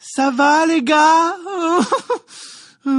Ça va les gars?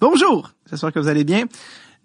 Bonjour, j'espère que vous allez bien.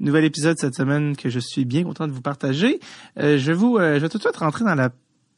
Nouvel épisode cette semaine que je suis bien content de vous partager. Euh, je vous, euh, vais tout de suite rentrer dans la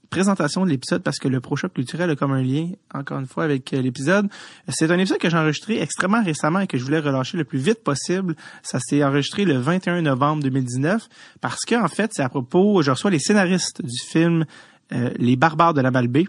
présentation de l'épisode parce que le prochain culturel a comme un lien, encore une fois, avec euh, l'épisode. C'est un épisode que j'ai enregistré extrêmement récemment et que je voulais relâcher le plus vite possible. Ça s'est enregistré le 21 novembre 2019 parce que en fait, c'est à propos, je reçois les scénaristes du film Les Barbares de la Malbaie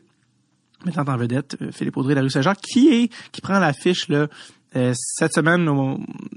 mettant en vedette euh, Philippe Audrey de la rue Saint-Jacques, qui est qui prend l'affiche là euh, cette semaine,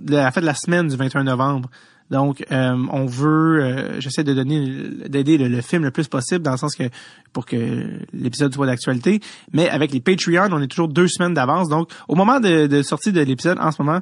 la fin de la semaine du 21 novembre. Donc, euh, on veut, j'essaie de donner, d'aider le, film le plus possible dans le sens que pour que l'épisode soit d'actualité. Mais avec les Patreons, on est toujours deux semaines d'avance. Donc, au moment de, de sortie de l'épisode, en ce moment,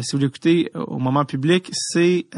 si vous l'écoutez au moment public, c'est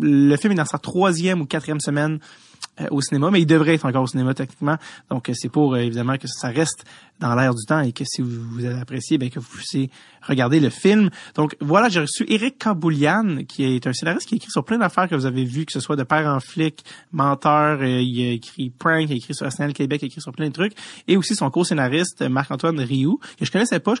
le film est dans sa troisième ou quatrième semaine euh, au cinéma, mais il devrait être encore au cinéma techniquement. Donc euh, c'est pour euh, évidemment que ça reste dans l'air du temps et que si vous, vous avez apprécié, ben, que vous puissiez regarder le film. Donc voilà, j'ai reçu Eric Kaboulian, qui est un scénariste qui écrit sur plein d'affaires que vous avez vues, que ce soit de père en flic, menteur, il a écrit Prank, il a écrit sur SNL Québec, il a écrit sur plein de trucs, et aussi son co-scénariste Marc-Antoine Rioux, que je connaissais pas, je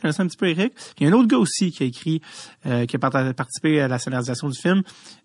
connaissais un petit peu Eric. Il y a un autre gars aussi qui a écrit, qui a participé à la scénarisation du film,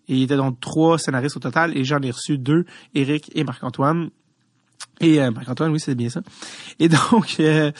et il était donc trois scénaristes au total, et j'en ai reçu deux, Eric et Marc-Antoine. Et euh, Marc-Antoine, oui, c'est bien ça. Et donc, euh,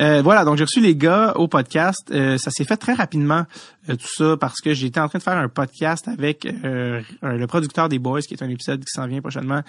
euh, voilà, donc j'ai reçu les gars au podcast. ça s'est fait très rapidement, tout ça, parce que j'étais en train de faire un podcast avec le producteur des Boys, qui est un épisode qui s'en vient prochainement,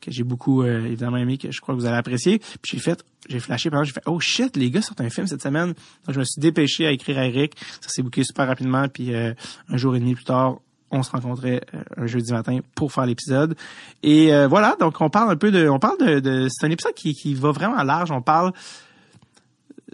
que j'ai beaucoup évidemment aimé, que je crois que vous allez apprécier. Puis j'ai fait, j'ai flashé pendant, j'ai fait, oh shit, les gars sortent un film cette semaine. Donc je me suis dépêché à écrire à Eric. Ça s'est bouclé super rapidement, puis un jour et demi plus tard, on se rencontrait euh, un jeudi matin pour faire l'épisode. Et euh, voilà, donc on parle un peu de, on parle de, c'est un épisode qui, qui va vraiment large. On parle,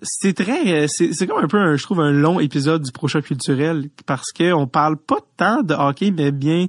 c'est très, c'est, c'est comme un peu, je trouve, un long épisode du prochain culturel parce que on parle pas tant de hockey, mais bien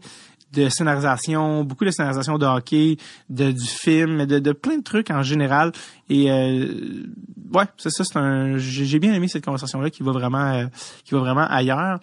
de scénarisation, beaucoup de scénarisation de hockey, de du film, de, de plein de trucs en général. Et euh, ouais, c'est ça, c'est un. J'ai bien aimé cette conversation là qui va vraiment, qui va vraiment ailleurs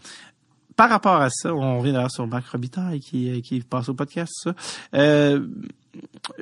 par rapport à ça, on vient d'ailleurs sur Marc Robitaille qui, qui passe au podcast, ça. Euh,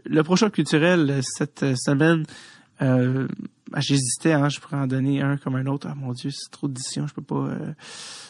le prochain culturel cette semaine, euh, ah, j'hésitais, hein, je pourrais en donner un comme un autre. Ah mon dieu, c'est trop d'édition, je peux pas. Euh.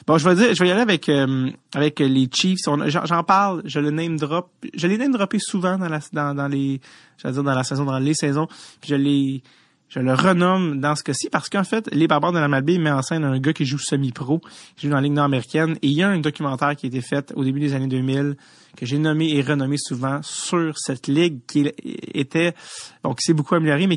Bon, je vais dire, je vais y aller avec euh, avec les Chiefs. J'en parle, je le name drop, je l'ai name droppé souvent dans la dans, dans les, j'allais dire dans la saison, dans les saisons. Puis je l'ai je le renomme dans ce cas-ci parce qu'en fait, Les Barbares de la Malbaie met en scène un gars qui joue semi-pro, qui joue dans la Ligue nord-américaine. Et il y a un documentaire qui a été fait au début des années 2000 que j'ai nommé et renommé souvent sur cette ligue qui était, bon, qui s'est beaucoup améliorée, mais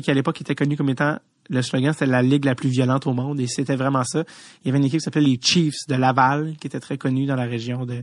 qui à l'époque était connue comme étant le slogan, c'était la ligue la plus violente au monde et c'était vraiment ça. Il y avait une équipe qui s'appelait les Chiefs de Laval, qui était très connue dans la région de,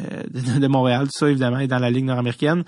euh, de, de, Montréal, tout ça évidemment, et dans la ligue nord-américaine.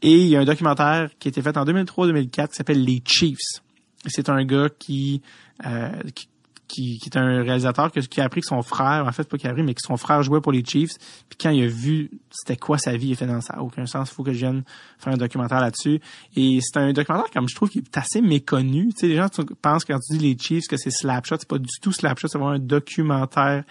Et il y a un documentaire qui a été fait en 2003-2004 qui s'appelle Les Chiefs c'est un gars qui, euh, qui qui, est un réalisateur qui a appris que son frère, en fait pas qui a appris, mais que son frère jouait pour les Chiefs. Puis quand il a vu c'était quoi sa vie, il a fait non, ça aucun sens, faut que je vienne faire un documentaire là-dessus. Et c'est un documentaire comme je trouve qui est assez méconnu. Tu sais, les gens pensent quand tu dis les Chiefs que c'est Slapshot, c'est pas du tout Slapshot, c'est vraiment un documentaire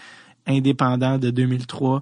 indépendant de 2003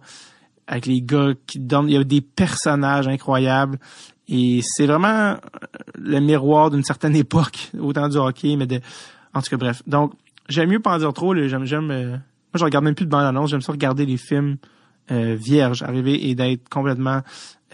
avec les gars qui donnent, il y a des personnages incroyables. Et c'est vraiment le miroir d'une certaine époque, autant du hockey, mais de... En tout cas, bref. Donc, j'aime mieux pas en dire trop. J'aime, j'aime, euh, moi, je regarde même plus de bande-annonce. J'aime ça regarder les films euh, vierges, arriver et d'être complètement,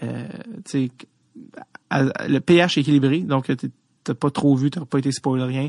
euh, tu sais, le pH équilibré. Donc, t'as pas trop vu, t'as pas été spoilé rien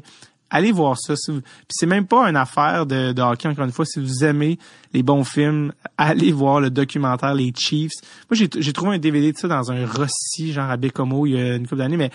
allez voir ça. Si c'est même pas une affaire de, hockey, encore une fois. Si vous aimez les bons films, allez voir le documentaire Les Chiefs. Moi, j'ai trouvé un DVD de ça dans un Rossi, genre à Bécomo, il y a une couple d'années, mais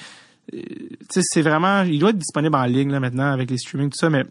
euh, c'est vraiment... Il doit être disponible en ligne là maintenant avec les streamings, tout ça, mais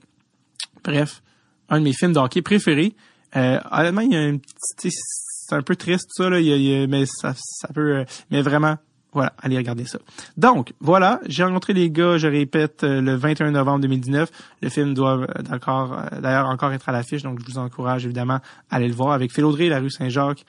bref, un de mes films de hockey préférés. Euh, honnêtement, il y a un petit... C'est un peu triste, tout ça, là, il y a, mais ça, ça peut... Euh, mais vraiment, voilà, allez regarder ça. Donc, voilà, j'ai rencontré les gars, je répète, euh, le 21 novembre 2019. Le film doit euh, euh, d'ailleurs encore être à l'affiche, donc je vous encourage évidemment à aller le voir avec Phil la rue Saint-Jacques,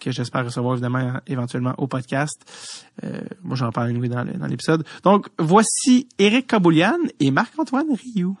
que j'espère recevoir évidemment éventuellement au podcast. moi, j'en parle dans l'épisode. Donc, voici Eric Kaboulian et Marc-Antoine Rioux.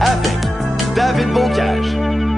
Avec David Bocage.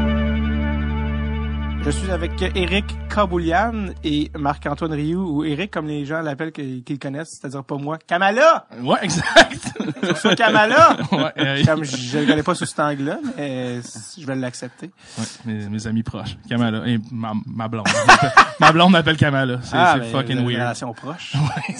Je suis avec Eric Kaboulian et Marc-Antoine Rioux, ou Eric comme les gens l'appellent qu'ils connaissent, c'est-à-dire pas moi. Kamala! Ouais, exact. C'est Kamala! ouais, euh, Comme je je le connais pas sous cet angle-là, mais je vais l'accepter. ouais, mes, mes amis proches. Kamala. Et ma, ma blonde. ma blonde m'appelle Kamala. C'est Ah, c'est ben, fucking une weird. relation proche. Ouais,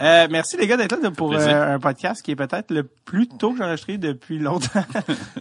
Euh, merci les gars d'être là pour euh, un podcast qui est peut-être le plus tôt que j'ai enregistré depuis longtemps.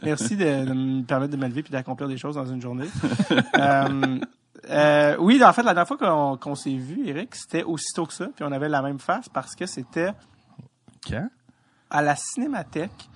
merci de, de me permettre de me lever puis d'accomplir des choses dans une journée. euh, euh, oui, en fait, la dernière fois qu'on s'est vu, Eric, c'était aussitôt que ça, puis on avait la même face parce que c'était Quand? à la Cinémathèque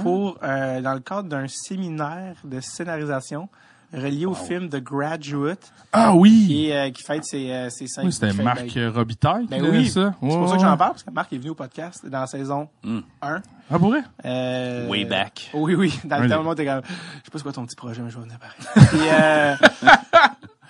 pour euh, dans le cadre d'un séminaire de scénarisation relié au film The Graduate Ah oui! qui, euh, qui fête ses, euh, ses cinq Oui, c'était Marc ben, Robitaille qui ben oui, ça. c'est pour Ouais, ça que j'en parle, parce que Marc est venu au podcast dans la saison Mm. 1. Ah, pour vrai? Euh, Way back. Oui, oui. Dans le Un temps, moi, t'es comme, je sais pas c'est quoi ton petit projet, mais je vais venir pareil. puis, euh,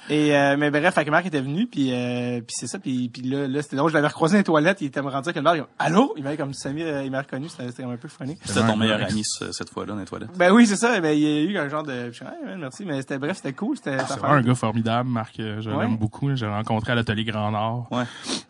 et, euh, mais bref, fait que Marc était venu, puis, euh, puis c'est ça, puis, puis là, là c'était drôle, je l'avais recroisé dans les toilettes, il était me rendu avec une barre, il dit, allô? Il m'avait comme Samy, euh, il m'a reconnu, c'était comme un peu funny. C'était ton meilleur ami ce- cette fois-là dans les toilettes. Ben oui, c'est ça, ben, il y a eu un genre de, je suis, hey, man, merci, mais c'était, bref, c'était cool, c'était, C'est vraiment un gars formidable, Marc. euh, Je Ouais. l'aime beaucoup. J'ai rencontré à l'Atelier Grand Nord. Ouais.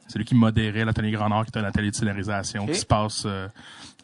C'est lui qui modérait l'Atelier Grand Nord, qui est un atelier de scénarisation qui se passe euh,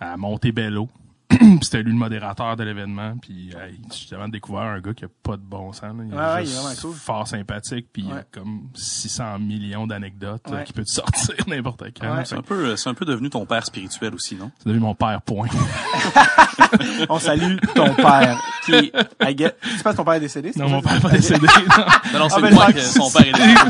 à Montebello. Puis c'était lui le modérateur de l'événement. Puis euh, j'ai vraiment découvert un gars qui a pas de bon sens. là. Il est Ouais, ouais, juste il est vraiment cool. fort sympathique. Puis il a Ouais. comme 600 millions d'anecdotes euh, Ouais. qui peut te sortir n'importe quand. Ouais. C'est un peu, c'est un peu devenu ton père spirituel aussi, non? C'est devenu mon père point. On salue ton père, qui, I get, tu penses que ton père est décédé? c'est non, mon père est pas décédé. non. Non, non, c'est Ah, ben, moi que son père est décédé.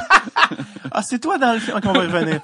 Ah, c'est toi dans le film. Ok, on va y revenir.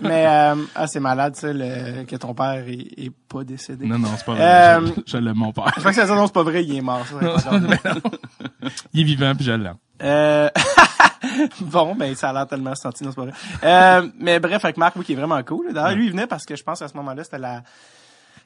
Mais, euh, ah, c'est malade, ça, le, que ton père est, est pas décédé. Non, non, c'est pas vrai. Euh, Je, je l'aime, mon père. Je crois que c'est ça, non, c'est pas vrai, il est mort, ça. pas. Il est vivant, puis je l'aime. Euh, bon, ben, ça a l'air tellement senti, non, c'est pas vrai. Euh, mais bref, avec Marc, oui, qui est vraiment cool. D'ailleurs, lui, il venait parce que je pense qu'à ce moment-là, c'était la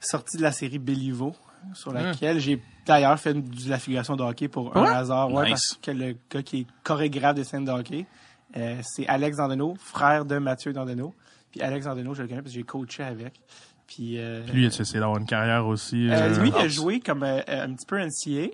sortie de la série Béliveau, sur laquelle j'ai d'ailleurs fait de la figuration de hockey pour un hasard. Ouais, Nice. parce que le gars qui est chorégraphe des scènes de hockey, euh, c'est Alex Dandeno, frère de Mathieu Dandeno. Puis Alex Dandeno, je le connais parce que j'ai coaché avec. Puis, euh, Puis lui, il a essayé d'avoir une carrière aussi. euh, euh, lui, il a joué comme euh, un petit peu NCA.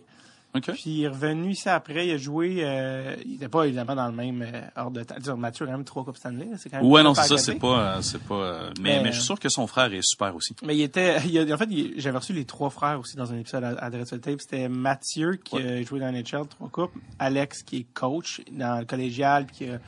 OK. Puis il est revenu ici après, il a joué, euh, il était pas évidemment dans le même euh, ordre de temps. Disons, Mathieu a quand même trois Coupes Stanley, là, c'est quand même Ouais, non, c'est ça, c'est pas, euh, c'est pas, euh, mais, Mais- mais je suis sûr que son frère est super aussi. Mais il était, il a- en fait, il- j'avais reçu les trois frères aussi dans un épisode à, à Dreadful Tape. C'était Mathieu qui a joué dans NHL, trois coupes. Alex qui est coach dans le collégial, puis qui, a-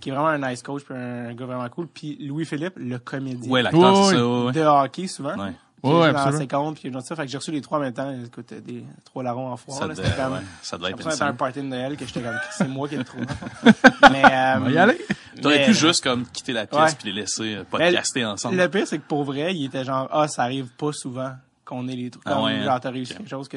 qui est vraiment un nice coach, puis un, un gars vraiment cool. Puis Louis-Philippe, le comédien Ouais, l'acteur, Ouais, c'est ça, ouais, de hockey souvent. ouais. Ouais, dans absolument. 50, puis genre ça. Fait que j'ai reçu les trois en même temps. Écoute, des trois larrons en foire. Ça là, devait, C'était comme, ouais, ça devait j'ai être un party de Noël que j'étais comme, c'est moi qui ai le trou. mais, euh, On va y aller. T'aurais pu juste comme quitter la pièce Ouais. puis les laisser euh, Mais podcaster ensemble. Le pire, c'est que pour vrai, il était genre, ah, ça arrive pas souvent qu'on ait les trucs. Ah Comme, ouais, hein? genre, t'as réussi quelque chose que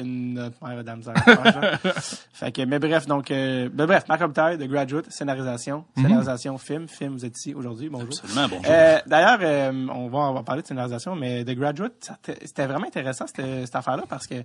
notre mère a de la misère à faire, genre. fait que, mais bref, donc, euh, ben bref, Marc Robitaille, The Graduate, scénarisation, scénarisation, film, film, vous êtes ici aujourd'hui, bonjour. Absolument, bonjour. Euh, D'ailleurs, euh, on, va, on va parler de scénarisation, mais The Graduate, c'était vraiment intéressant cette, cette affaire-là parce que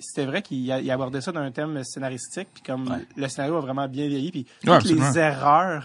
c'était vrai qu'il abordait ça d'un thème scénaristique, puis comme Ouais. le scénario a vraiment bien vieilli, puis Ouais, toutes les erreurs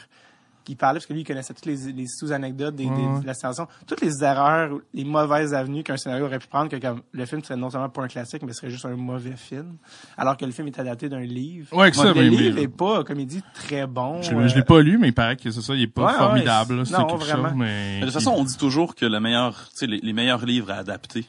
qu'il parlait, parce que lui, il connaissait toutes les, les sous-anecdotes des, des- Ouais. de la scénarisation, toutes les erreurs, les mauvaises avenues qu'un scénario aurait pu prendre, que comme le film serait non seulement pas un classique, mais serait juste un mauvais film, alors que le film est adapté d'un livre. Ouais, que ça, le mais- livre mais- est pas, comme il dit, très bon. Je, l'ai- je l'ai euh, pas lu, mais il paraît que c'est ça, il est pas Ouais, ouais, formidable. là, c'est- quelque vraiment. chose, mais... Mais de toute façon, on dit toujours que le meilleur, tu sais, les, les meilleurs livres à adapter,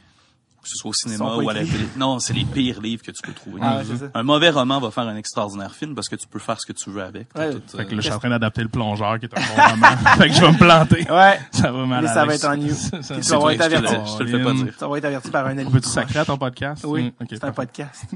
que ce soit au cinéma ou à la télé. Non, c'est les pires livres que tu peux trouver. Ah ouais. Un mauvais roman va faire un extraordinaire film parce que tu peux faire ce que tu veux avec. T'as Ouais. tout, Fait que euh, là, je suis en train d'adapter le plongeur, qui est un bon roman. fait que je vais me planter. Ouais. Ça va mal Mais ça va être en you. Ça- ça- toi, être averti. je te le fais pas dire. Ça va être averti par un ami. Peux-tu sacrer à ton podcast? Oui, Mm, c'est un podcast.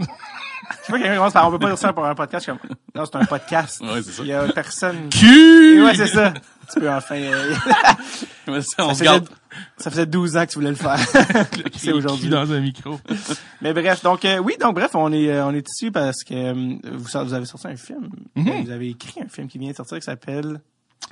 Je sais pas quelqu'un commence par on peut pas dire ça pour un podcast comme non, c'est un podcast. Ouais, c'est ça. Il y a personne. Ouais, c'est ça. Tu peux enfin euh, ça, on se faisait, garde. ça faisait 12 ans que tu voulais le faire. c'est aujourd'hui. dans un micro. Mais bref, donc euh, oui, donc bref, on est euh, on est ici parce que euh, vous, avez sorti un film. Mhm. Euh, Vous avez écrit un film qui vient de sortir qui s'appelle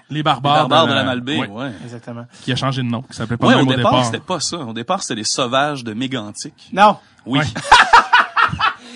Les barbares, Barbare de la Malbaie, ouais, ouais. exactement. Qui a changé de nom, qui s'appelait pas Ouais, même au au départ, départ. c'était pas ça. Au départ, c'était les sauvages de Mégantic. Non, Oui. Ouais.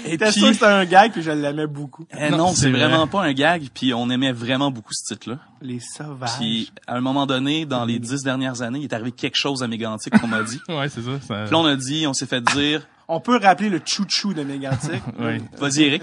Et puis, sûr que c'était un gag puis je l'aimais beaucoup. eh Non, non, c'est c'est vrai. vraiment pas un gag, puis on aimait vraiment beaucoup ce titre-là. Les sauvages. Puis, à un moment donné, dans les dix dernières années, il est arrivé quelque chose à Mégantic qu'on m'a dit. Ouais, c'est ça. ça... Puis là, on a dit, on s'est fait dire, On peut rappeler le chou-chou de Mégantic. Oui. Vas-y, Eric.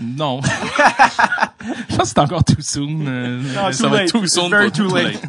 Non. Je pense que c'est encore too soon. euh, Non, ça too va late. too soon Very too too late. late.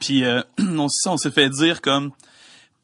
Puis euh, on, ça, on s'est fait dire comme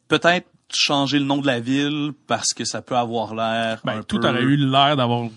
peut-être changer le nom de la ville parce que ça peut avoir l'air ben, un tout peu- aurait eu l'air d'avoir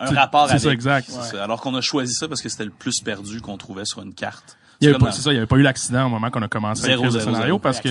un rapport c'est avec. ça, exact. C'est ça. Alors qu'on a choisi ça parce que c'était le plus perdu qu'on trouvait sur une carte. Il y avait pas, c'est ça, il y avait pas eu l'accident au moment qu'on a commencé à Zéro, écrire le scénario zéro. parce que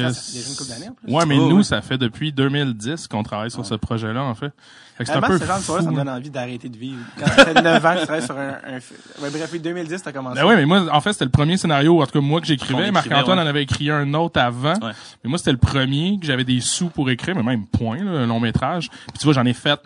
ouais, mais Oh, nous ça fait depuis 2010 qu'on travaille sur ce projet-là en fait. Fait que C'est un Honnêtement, peu ce genre de soirée, ça me donne envie d'arrêter de vivre. Quand ça fait 9 ans que tu travailles sur un, un. Ouais, bref, oui, 2010, t'as commencé. Ben oui, mais moi, en fait, c'était le premier scénario, en tout cas moi, que j'écrivais. Marc-Antoine ouais. en avait écrit un autre avant. Ouais. Mais moi, c'était le premier que j'avais des sous pour écrire, mais même point, là, un long métrage. Puis tu vois, j'en ai fait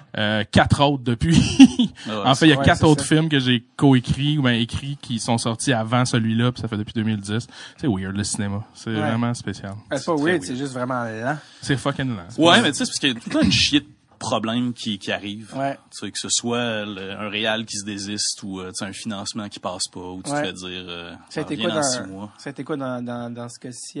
euh, quatre autres depuis. Ah ouais, en fait, il y a ouais, quatre c'est autres ça. films que j'ai coécrits ou ben écrits qui sont sortis avant celui-là, puis ça fait depuis 2010. C'est weird le cinéma. C'est Ouais. vraiment spécial. Ben, C'est pas weird, weird. c'est juste vraiment lent. C'est fucking lent. Ouais, mais tu sais, parce qu'il y a tout le temps une chier de problèmes qui, qui arrivent. Ouais. Tu sais, que ce soit le- un réal qui se désiste ou euh, tu sais, un financement qui passe pas ou tu Ouais. te fais dire euh, Ça a été reviens quoi dans six dans, mois. ça a été quoi dans, dans, dans ce cas-ci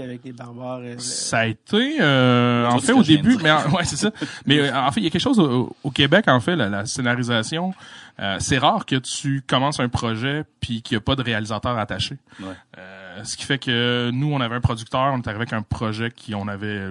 avec les barbares? euh, le- Ça a été euh, en fait au début, mais en- ouais c'est ça. Mais euh, en fait il y a quelque chose au, au Québec en fait la, la scénarisation. euh, c'est rare que tu commences un projet puis qu'il n'y a pas de réalisateur attaché. Ouais. Euh, ce qui fait que nous on avait un producteur, on est arrivé avec un projet qui on avait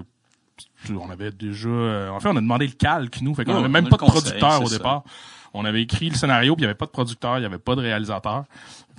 on avait déjà euh, en fait on a demandé le calque nous fait qu'on Ouais, avait même pas de producteur au ça. départ. On avait écrit le scénario, puis il y avait pas de producteur, il y avait pas de réalisateur.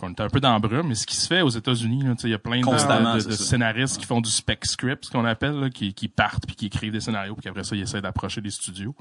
Qu'on était un peu dans le mais ce qui se fait aux États-Unis, il y a plein de, scénaristes qui font du spec script, ce qu'on appelle, là, qui, qui partent puis qui écrivent des scénarios, puis qu'après ça, ils essaient d'approcher des studios.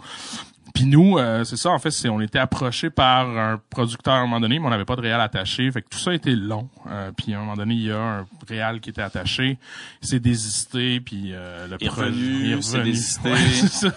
Puis nous, euh, c'est ça, en fait, c'est on était approché par un producteur à un moment donné, mais on n'avait pas de réal attaché. Fait que tout ça a été long. Euh, puis à un moment donné, il y a un réal qui était attaché, il s'est désisté, puis euh, le Il est projet revenu, il est désisté. Ouais, c'est ça.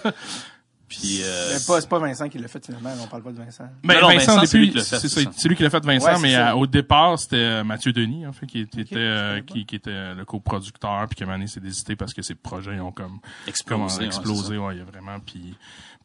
Puis euh, Mais pas, c'est pas Vincent qui l'a fait finalement, on parle pas de Vincent. Ben, Non, non, Vincent, c'est lui qui l'a fait, c'est lui qui l'a fait Vincent, Ouais, mais euh, au départ, c'était euh, Mathieu Denis, en fait, qui était, euh, qui, qui était le coproducteur, puis donné s'est désisté parce que ses projets ont comme explosé. explosé, ouais, il y a vraiment, puis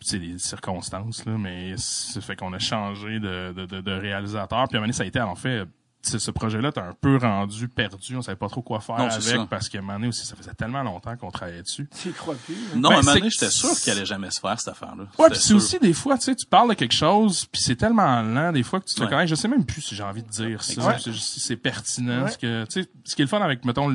c'est des circonstances là, mais ça fait qu'on a changé de, de, de, de réalisateur, puis à un moment donné, ça a été en fait ce projet-là, t'as un peu rendu perdu, on savait pas trop quoi faire Non, avec ça. parce qu'à un moment donné aussi, ça faisait tellement longtemps qu'on travaillait dessus. Tu y crois plus? hein? Non, Ben, à un moment c'est- donné, j'étais sûr qu'il allait jamais se faire, cette affaire-là. Ouais, puis c'est aussi des fois, tu sais, tu parles de quelque chose, puis c'est tellement lent des fois que tu te Ouais. connais. Je sais même plus si j'ai envie de dire ça, Ouais. si c'est pertinent. Ouais. Ce que, tu sais, ce qui est le fun avec mettons le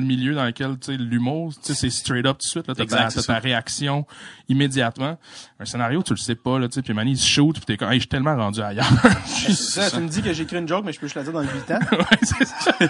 milieu dans lequel tu sais l'humour, tu sais, c'est straight up tout de suite. Là, t'as ta, ta réaction immédiatement. Un scénario, tu le sais pas là, tu sais, puis Manny il se shoot, puis t'es comme, hey, je suis tellement rendu ailleurs. Ça, tu me dis que j'écris une joke, mais je peux juste la dire dans 8 ans. Ouais,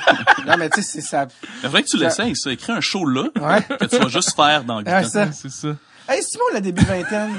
non, mais tu sais, c'est ça. Il faudrait que tu l'essayes, ça. Écris un show là, Ouais. que tu vas juste faire dans ans. ça. c'est ça. Hey, Simon, le début vingtaine.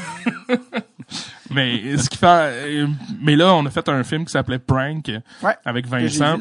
Mais ce qui fait, euh, mais là, on a fait un film qui s'appelait Prank Ouais. avec Vincent.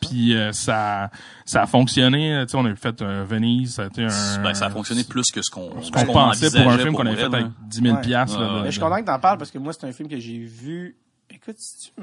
Puis euh, ça, ça a fonctionné. Tu sais, on a fait un Venise, ça a été un. Ben, ça a fonctionné plus que ce qu'on ce qu'on pensait pour un film qu'on avait fait avec hein. 10 000 Ouais. piastres. Ouais, ouais. Je suis content que t'en parles parce que moi, c'est un film que j'ai vu. Écoute, si tu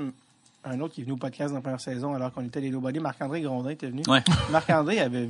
un autre qui est venu au podcast dans la première saison alors qu'on était les Nobody, Marc-André Grondin était venu. Ouais. Marc-André avait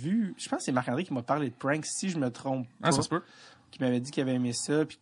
vu, je pense que c'est Marc-André qui m'a parlé de prank, si je me trompe pas, Ah, ça se peut. qui m'avait dit qu'il avait aimé ça, puis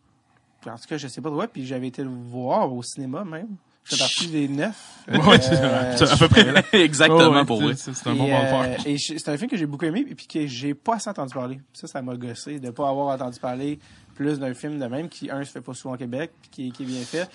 en tout cas, je sais pas trop, puis j'avais été le voir au cinéma même. Je fais partie des neuf. Ouais, c'est Euh, à peu près. Exactement Ouais, ouais, pour vrai. C'est un bon euh, ballpark. et je- c'est un film que j'ai beaucoup aimé et puis que j'ai pas assez entendu parler. Ça, ça m'a gossé de pas avoir entendu parler plus d'un film de même qui, un, se fait pas souvent au Québec puis qui, est- qui est bien fait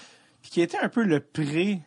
puis qui était un peu le pré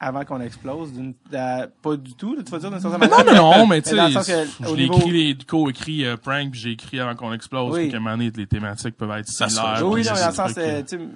avant qu'on explose. d'une- de- pas du tout, tu vas dire d'une certaine manière. non, mais non, mais tu dans le sens sais, que, je l'ai écrit, les co-écrit euh, Prank, puis j'ai écrit avant qu'on explose. Oui. Fait qu'à un moment donné, les thématiques peuvent être Ça se similaires. Oui, puis non, mais dans le sens, euh, tu sais, euh,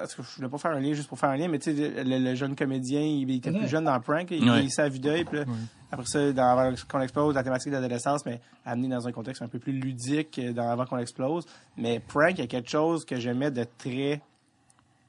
parce que je voulais pas faire un lien juste pour faire un lien, mais tu sais, le, le jeune comédien, il, il était plus jeune dans Prank, il Ouais. vieillissait à vue d'œil, puis là, après ça, dans Avant qu'on explose, la thématique de l'adolescence, mais amené dans un contexte un peu plus ludique euh, dans Avant qu'on explose. Mais Prank, il y a quelque chose que j'aimais de très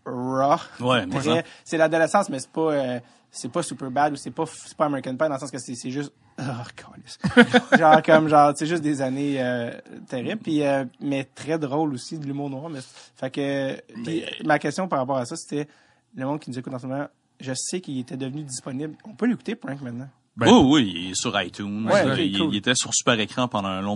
raw. Ouais, mais ça. c'est l'adolescence, mais c'est pas, euh, c'est pas super bad ou c'est pas, c'est pas American Pie dans le sens que c'est, c'est juste, oh, genre comme genre, c'est juste des années euh, terribles, puis euh, mais très drôle aussi de l'humour noir. Mais fait que puis ma question par rapport à ça, c'était le monde qui nous écoute en ce moment. Je sais qu'il était devenu disponible. On peut l'écouter Prank maintenant. Ben, oui, oui, il est sur iTunes. Ouais, Euh, il, cool. il était sur Super Écran pendant un long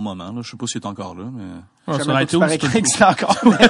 moment. Là. Je sais pas s'il est encore là, mais... ouais, sur iTunes, super c'est encore. Mais,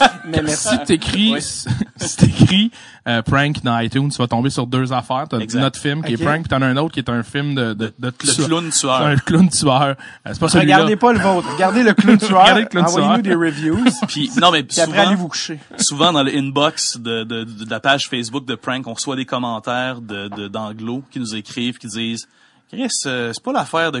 Mais merci. si t'écris, Ouais. si t'écris euh, prank dans iTunes, tu vas tomber sur deux affaires. T'as notre film qui est prank, puis t'en as un autre qui est un film de de, de, Le clown tueur. un clown tueur. Euh, c'est pas celui-là. Regardez pas le vôtre. Regardez le clown tueur. Regardez le clown Envoyez-nous des reviews. Puis, non, mais Puis après, allez souvent, vous coucher. souvent dans le inbox de, de, de la page Facebook de Prank, on reçoit des commentaires de, de, d'anglo qui nous écrivent, qui disent Chris, euh, c'est pas l'affaire de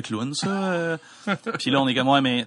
clown, ça. euh. Puis là, on est comme, ouais, mais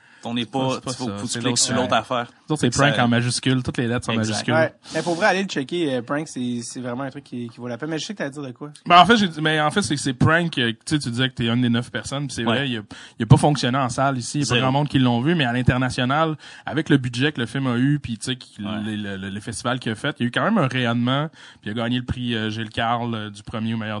on n'est pas, C'est pas faut, que tu cliques l'autre- sur ouais. l'autre affaire. C'est Ça- prank en majuscule. Toutes les lettres sont Exact. majuscules. Ouais. Mais pour vrai, aller le checker, euh, Prank, c'est, c'est vraiment un truc qui, qui vaut la peine. Mais je sais que t'allais dire de quoi. Ben, en fait, j'ai dit- mais en fait, c'est, c'est prank, tu sais, tu disais que t'es une des neuf personnes, c'est Ouais. vrai, il a, il a pas fonctionné en salle ici, il y a pas grand monde qui l'ont vu, mais à l'international, avec le budget que le film a eu, puis tu sais, qu'il- Ouais. les, le- festivals qu'il a fait, il y a eu quand même un rayonnement, puis il a gagné le prix euh, Gilles Carle euh, du premier au meilleur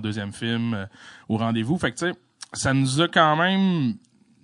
deuxième film euh, au rendez-vous. Fait que tu sais, ça nous a quand même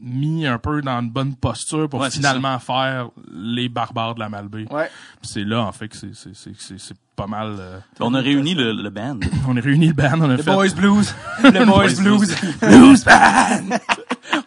mis un peu dans une bonne posture pour Ouais, finalement faire les barbares de la Malbaie. Ouais. C'est là, en fait, que c'est, c'est, c'est, c'est, c'est pas mal... euh, On a réuni le, le band. on a réuni le band, on a The fait... Boys Blues. Le Boys Blues. Blues Band!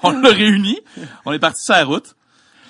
on l'a réuni. On est parti sur la route.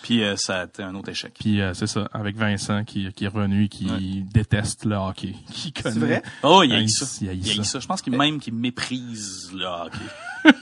Puis euh, ça a été un autre échec. Puis euh, c'est ça, avec Vincent qui, qui est revenu, et qui Ouais. déteste le hockey, qui connaît. C'est vrai? Oh, il y a eu il- ça. il y a eu Il y a eu ça. ça. Je pense qu'il même qu'il méprise le hockey.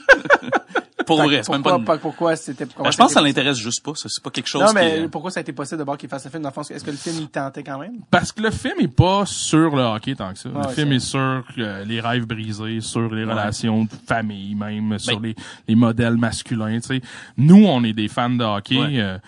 Pour vrai, c'est même pas pourquoi, une... pas- pourquoi c'était, Ben, je pense que ça l'intéresse juste pas. Ça, C'est pas quelque chose Non, mais pourquoi ça a été possible d'abord qu'il fasse le film dans le fond? Est-ce que le film, il tentait quand même? Parce que le film est pas sur le hockey tant que ça. Ah le ouais, film est sur euh, les rêves brisés, sur les Ouais. relations de famille même, sur Ben- les, les modèles masculins. Tu sais, nous, on est des fans de hockey. Ouais. euh,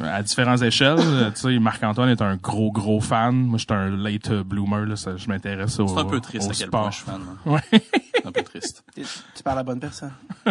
à différentes échelles, Euh, tu sais, Marc-Antoine est un gros, gros fan. Moi, je suis un late bloomer, là, ça, je m'intéresse au C'est un peu triste à quel sport. point je suis fan. hein. Ouais. C'est un peu triste. Tu tu parles à la bonne personne.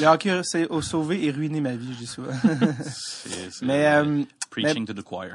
le hockey c'est a sauvé et ruiné ma vie, je dis souvent. C'est- c'est- mais, euh, Preaching to the choir.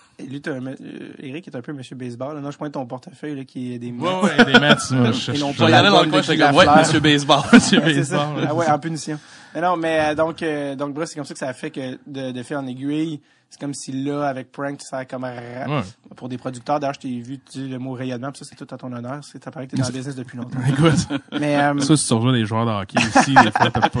Lui, t'as un, euh, Eric est un peu monsieur baseball. là. Non, je pointe ton portefeuille, là, qui est des Ouais, ouais, des Mets, moi, je- Et non je- pas la dans le bonne coin, j'étais comme, ouais, monsieur baseball. Monsieur Ouais, c'est Baseball, Ah ouais, en punition. Mais non, mais euh, donc, euh, donc, bref, c'est comme ça que ça a fait que de, de fil en aiguille, c'est comme si là, avec Prank, ça a comme Ouais. pour des producteurs. D'ailleurs, je t'ai vu dire le mot rayonnement, puis ça, c'est tout à ton honneur. C'est parlé que t'es dans le business depuis longtemps. Écoute, Mais euh, ça, si tu rejoins des joueurs de hockey aussi, des fois, t'as pas...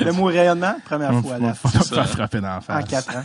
le mot rayonnement, première On fois va là, pas ça. faire frapper dans la en face. quatre ans.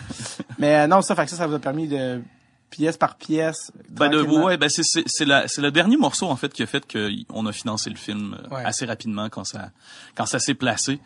Mais euh, non, ça fait que ça, ça vous a permis de pièce par pièce. Ben, de, ouais, ben c'est c'est c'est la c'est le dernier morceau en fait qui a fait qu'on a financé le film euh, Ouais. assez rapidement quand ça quand ça s'est placé.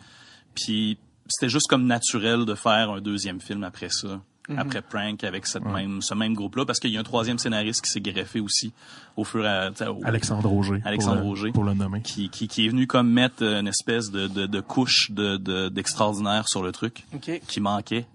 Puis c'était juste comme naturel de faire un deuxième film après ça, Mhm. après Prank avec cette même ce même groupe là parce qu'il y a un troisième scénariste qui s'est greffé aussi au fur et à au- Alexandre Auger. Alexandre pour le- Auger. Pour le nommer. qui, qui qui est venu comme mettre euh, une espèce de de, de couche de de- d'extraordinaire sur le truc Ok. qui manquait.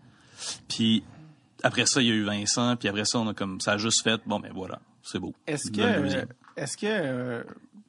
Puis après ça, il y a eu Vincent, puis après ça, on a comme ça a juste fait bon ben voilà, c'est beau. Est-ce que, est-ce que, euh,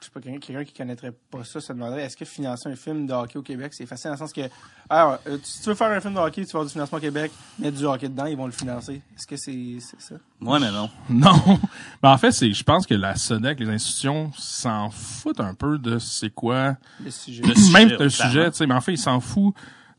je sais pas, quelqu'un quelqu'un qui connaîtrait pas ça se demanderait, est-ce que financer un film de hockey au Québec, c'est facile dans le sens que, alors, euh, si tu veux faire un film de hockey, tu vas avoir du financement au Québec, mettre du hockey dedans, ils vont le financer. Est-ce que c'est, c'est ça? Ouais, mais non. Non. Mais en fait, c'est, je pense que la SODEC, les institutions s'en foutent un peu de c'est quoi, Le sujet. Le sujet, même le sujet, tu sais, mais en fait, ils s'en foutent.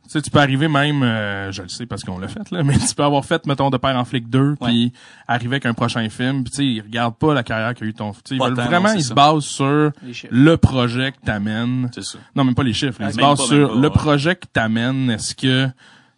Tu sais, tu peux arriver même, euh, je le sais parce qu'on l'a fait, là, mais tu peux avoir fait, mettons, de père en flic 2, puis arriver avec un prochain film, puis tu sais, ils regardent pas la carrière qu'a eu ton... Tu sais, ils veulent vraiment, non, ils se basent sur le projet que t'amènes. C'est ça. Non, même pas les chiffres. Ils se basent pas, sur pas, le projet que t'amènes. Est-ce que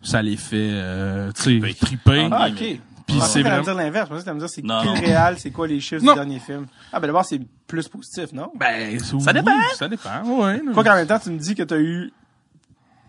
ça les fait, euh, tu sais, Triper. triper? Ah, ok. Puis c'est vraiment... dire l'inverse. Je pensais que t'allais me dire c'est Non, qui non. le réel, c'est quoi les chiffres Non. du dernier film? Ah, ben d'abord, c'est plus positif, non? Ben, Ça oui, dépend. Ça dépend, ouais. Quoi qu'en même temps, tu me dis que t'as eu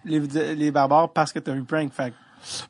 les, les barbares parce que t'as eu prank. Fait que-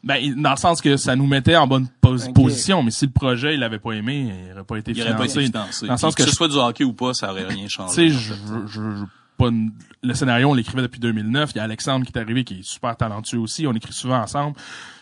Ben, dans le sens que ça nous mettait en bonne pos- position, mais si le projet, il avait pas aimé, il aurait pas été Il aurait pas été financé. financé. Dans le sens Puis que ce soit du hockey ou pas, ça aurait rien Tu changé. sais, je, je, je- je- pas une- le scénario, on l'écrivait depuis 2009. Il y a Alexandre qui est arrivé, qui est super talentueux aussi. On écrit souvent ensemble.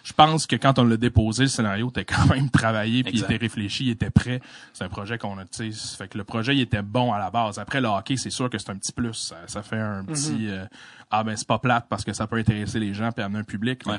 Je pense que quand on l'a déposé, le scénario était quand même travaillé, puis il était réfléchi, il était prêt. C'est un projet qu'on a, tu sais, fait que le projet, il était bon à la base. Après, le hockey, c'est sûr que c'est un petit plus. Ça, ça fait un petit, euh, ah ben, c'est pas plate parce que ça peut intéresser les gens puis amener un public. mais Ouais.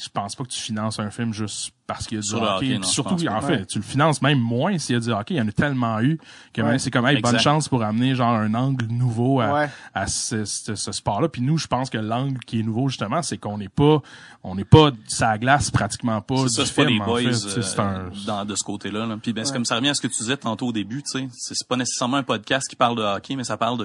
Je pense pas que tu finances un film juste parce qu'il y a du Sur hockey. non, surtout, en fait, tu le finances même moins s'il y a du hockey. Il y en a tellement eu que Ouais. c'est comme, hey, bonne chance pour amener genre un angle nouveau à, Ouais. à ce, ce, ce sport-là. Puis nous, je pense que l'angle qui est nouveau justement, c'est qu'on n'est pas, on n'est pas sa la glace pratiquement pas du ça, pas film, en boys fait. Tu sais, c'est euh, un... dans, de ce côté-là. Là. Puis ben, c'est Ouais. comme ça revient à ce que tu disais tantôt au début, tu sais. C'est pas nécessairement un podcast qui parle de hockey, mais ça parle de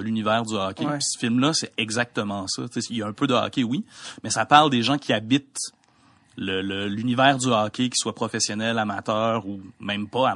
l'univers du hockey. Ouais. Puis ce film-là, c'est exactement ça. Tu sais, il y a un peu de hockey, oui, mais ça parle des gens qui habitent le- le- l'univers du hockey, qu'ils soient professionnels, amateurs ou même pas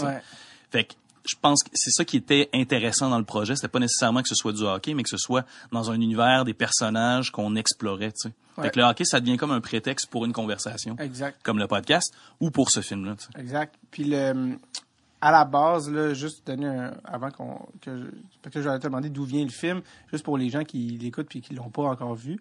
sais. Ouais. Fait que je pense que c'est ça qui était intéressant dans le projet. C'était pas nécessairement que ce soit du hockey, mais que ce soit dans un univers des personnages qu'on explorait. Tu sais. Ouais. Fait que le hockey, ça devient comme un prétexte pour une conversation, Exact. comme le podcast, ou pour ce film-là. Exact. Puis le à la base là, juste donner un, avant qu'on que je, parce que j'allais te demander d'où vient le film, juste pour les gens qui l'écoutent puis qui l'ont pas encore vu.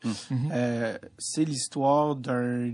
Euh, c'est l'histoire d'un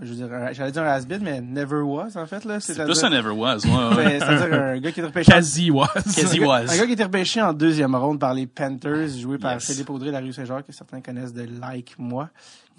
je veux dire un- j'allais dire un has mais never was en fait là, C'est c'est-à-dire plus un Never Was. Ouais, ouais. ben, c'est-à-dire un gars qui est repêché Quasi was. Quasi un was. Un gars qui était repêché en deuxième ronde par les Panthers, joué par Yes. Philippe Audrey de la rue Saint-Jacques, que certains connaissent de Like Moi,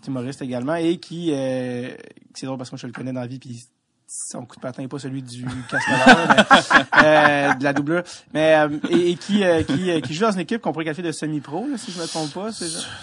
qui est humoriste également, et qui, euh, c'est drôle parce que moi je le connais dans la vie, puis son coup de patin n'est pas celui du mais, euh, de la doublure, mais euh, et, et qui, euh, qui, euh, qui joue dans une équipe qu'on pourrait qualifier de semi-pro, là, si je me trompe pas.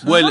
Ouais,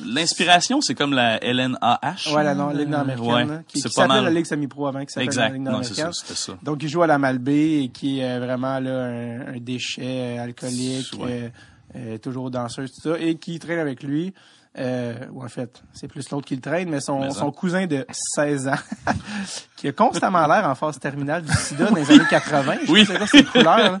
l'inspiration, c'est comme la LNAH. Ouais, la non, Ligue nord-américaine, Ouais, là, qui, c'est qui pas s'appelait mal. la Ligue semi-pro avant, qui s'appelle la Exact. Ligue Non, c'est nord-américaine. ça, c'était ça. Donc, il joue à la Malbaie et qui est euh, vraiment là, un, un déchet euh, alcoolique, Ouais. euh, euh, toujours danseuse, tout ça, et qui traîne avec lui. Euh, ou en fait, c'est plus l'autre qui le traîne, mais son, Mais son cousin de 16 ans, qui a constamment l'air en phase terminale du sida dans les années 80. Je Oui. sais pas ses couleurs. là.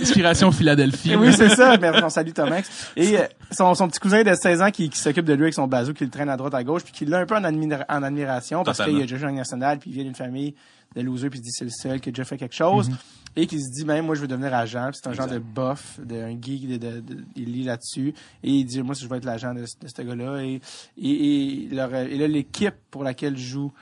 Inspiration Philadelphie. Oui, c'est ça. Mais on salue Tomax. Et euh, son, son petit cousin de 16 ans qui, qui s'occupe de lui avec son bazou, qui le traîne à droite à gauche, puis qui l'a un peu en, admira- en admiration parce qu'il a déjà joué en national, puis il vient d'une famille de losers, puis il se dit c'est le seul qui a déjà fait quelque chose. Et qui se dit, même moi, je veux devenir agent. C'est un genre de buff, de, un geek, de, de- de- il lit là-dessus. Et il dit, moi, si je veux être l'agent de, ce- de ce gars-là. Et, et, et, leur- et là, l'équipe pour laquelle joue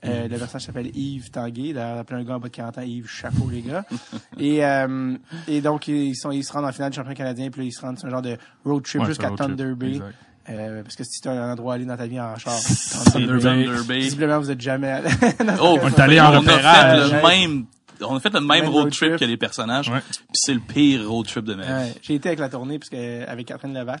euh, le personnage s'appelle Yves Tanguay. Là, appelé un gars en bas de 40 ans, Yves, chapeau, les gars. et, euh, et donc, ils, sont, ils se rendent en finale du championnat canadien. Puis là, ils se rendent, c'est un genre de road trip Ouais, jusqu'à trip, Thunder Bay. exact. Euh, parce que si tu as un endroit à aller dans ta vie en char, C'est Thunder Bay. Thunder Bay. Visiblement, vous êtes jamais allé. Oh, On est allé en on a repérage. fait le même, on a fait le même Même road road trip trip. que les personnages. Ouais. Puis c'est le pire road trip de ma vie. Ouais, j'ai été avec la tournée parce que avec Catherine Levac.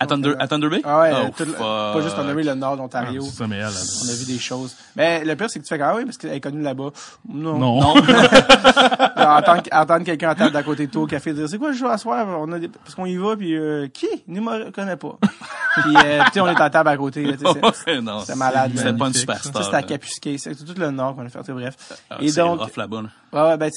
À Thunder, à Thunder Bay? Ah ouais, Oh, tout le- fuck. pas juste Thunder Bay, le nord Ah, d'Ontario. c'est ça, mais elle, elle- on a vu des choses. Mais le pire, c'est que tu fais ah oui, parce qu'elle est connue là-bas. Non. Non. Non. entendre, entendre quelqu'un à table d'à côté de toi au café dire, c'est quoi le jeu à soir? On a des... Parce qu'on y va, puis euh, qui? Nous, me connaît pas. puis, euh, tu sais, on est à table à côté. là, tu sais, c'est- Ouais. C'est malade, C'était là. pas une superstar. C'était à. Capusquet. C'est tout le nord qu'on a fait. tu sais, Bref. Ah, Et c'est donc, rough là-bas. là. ouais, ouais, ben,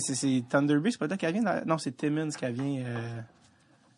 c'est, c'est Thunder Bay, c'est pas là qu'elle vient. dans- Non, c'est Timmins qu'elle vient,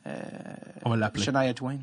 euh, On va l'appeler. Shania Twain.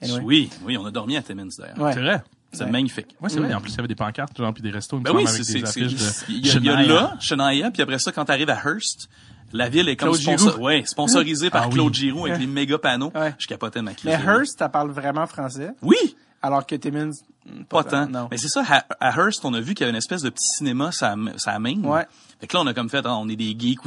Anyway. Oui, oui, on a dormi à Timmins d'ailleurs. Ouais. C'est vrai. C'est Ouais. magnifique. Ouais, c'est vrai. En plus, il y avait des pancartes, genre, puis des restos, Ben oui, c'est, il y a, y là, Shania, puis après ça, quand t'arrives à Hearst, la ville est comme Claude sponsor- ouais, sponsorisée par Ah oui. Claude Giroux avec les méga panneaux. Ouais. Je capotais ma crise. Mais Hearst, ça parle vraiment français. Oui! Alors que Timmins, hmm, Pas tant. Non. Mais c'est ça, à, à Hearst, on a vu qu'il y avait une espèce de petit cinéma, ça, ça main. Ouais. Fait que là, on a comme fait, ah, on est des geeks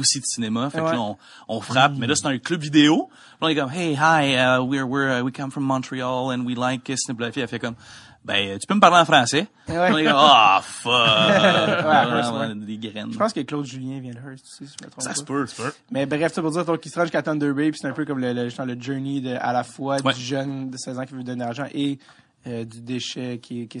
aussi de cinéma. Fait que là, on, on frappe. Mais là, c'est un club vidéo. Là, on est comme, hey, hi, uh, we're, we're, uh, we come from Montreal and we like uh, cinéma. Elle fait comme, ben, tu peux me parler en français? Ouais. On est comme, ah, fuck. Hearst, ouais. Des graines. Je pense que Claude Julien vient de Hearst aussi, si je me trompe ça pas. se peut, ça se peut. Mais bref, ça pour dire, donc, il se jusqu'à Thunder Bay, puis c'est un peu comme le, le, genre, le journey de, à la fois du jeune de 16 ans qui veut donner de l'argent et euh, du déchet qui, est- qui est.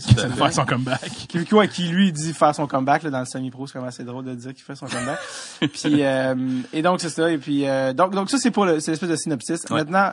Faire son comeback. qui, qui, ouais, qui lui dit faire son comeback là, dans le semi-pro, c'est quand même assez drôle de dire qu'il fait son comeback. puis euh, et donc c'est ça et puis euh, donc donc ça c'est pour le c'est l'espèce de synopsis. Ouais. Maintenant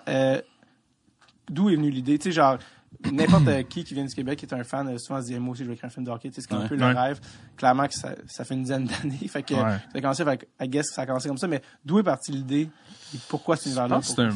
d'où est venue l'idée, tu sais genre n'importe qui qui vient du Québec qui est un fan souvent se dit moi aussi je veux écrire un film de hockey, tu sais c'est comme un Ouais. peu le Ouais. rêve. Clairement que ça, ça fait une dizaine d'années, fait que Ouais. ça a commencé fait I guess ça a commencé comme ça mais d'où est partie l'idée et pourquoi Je un...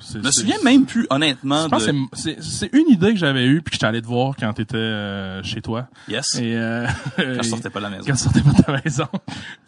c'est- Je me souviens même plus, honnêtement, Je pense de... que c'est- une idée que j'avais eue puis que allé te voir quand t'étais euh, chez toi. Yes. Et euh, Quand je sortais pas de la maison. quand tu sortais pas de ta maison.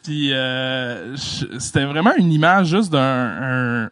Puis euh, je- c'était vraiment une image juste d'un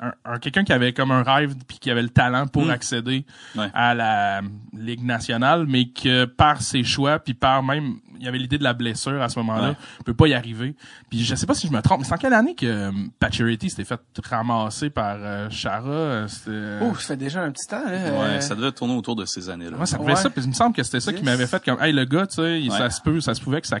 un, un- un- quelqu'un qui avait comme un rêve puis qui avait le talent pour Mm. accéder Ouais. à la Ligue nationale, mais que par ses choix puis par même il y avait l'idée de la blessure à ce moment-là, Ouais. peut pas y arriver. Puis je sais pas si je me trompe, mais c'est en quelle année que euh, Pacioretty s'était fait ramasser par euh, Chara c'était Oh, ça fait déjà un petit temps là. euh, Ouais, ça devait tourner autour de ces années-là. Ouais, ça pouvait Ouais. ça, puis il me semble que c'était ça qui m'avait fait comme hey le gars, tu sais, ça se peut, ça se pouvait que sa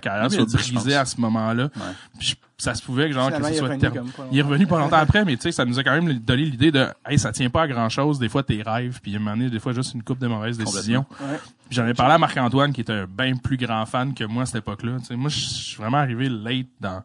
carrière 2010, soit brisée à ce moment-là. Ça se pouvait que genre que ce il est soit revenu terminé. comme pas Il est longtemps. revenu pas longtemps après, mais tu sais, ça nous a quand même donné l'idée de, hey, ça tient pas à grand chose, des fois tes rêves, puis à un moment donné, des fois juste une coupe de mauvaises décisions. Ouais. J'en ai parlé à Marc-Antoine, qui était un bien plus grand fan que moi à cette époque-là. Tu sais, moi, je suis vraiment arrivé late dans,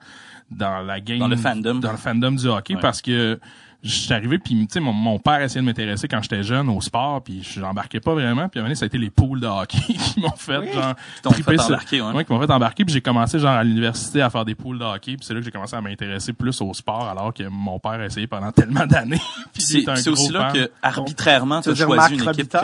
dans la game. Dans le fandom. Dans le fandom du hockey, Ouais. parce que je suis arrivé, puis tu sais, mon, mon père essayait de m'intéresser quand j'étais jeune au sport, puis j'embarquais pas vraiment. Puis à un moment donné, ça a été les poules de hockey qui m'ont fait, Oui. genre, triper fait sur- embarquer, ouais. Ouais, qui m'ont fait embarquer, puis j'ai commencé genre à l'université à faire des poules de hockey, puis c'est là que j'ai commencé à m'intéresser plus au sport, alors que mon père a essayé pendant tellement d'années. Puis C'est gros aussi là fan. que arbitrairement Tu as choisi Marc une équipe.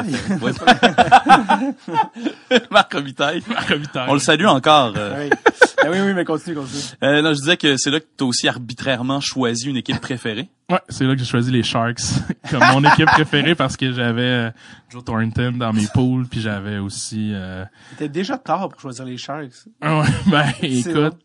Marc Robitaille. Marc Robitaille. On le salue encore. euh. Oui. Ah oui, oui, mais continue, continue. Euh, non, je disais que c'est là que tu as aussi arbitrairement choisi une équipe préférée. Ouais, c'est là que j'ai choisi les Sharks comme mon équipe préférée parce que j'avais euh, Joe Thornton dans mes poules, puis j'avais aussi... Euh... C'était déjà tard pour choisir les Sharks. ah ouais, ben écoute...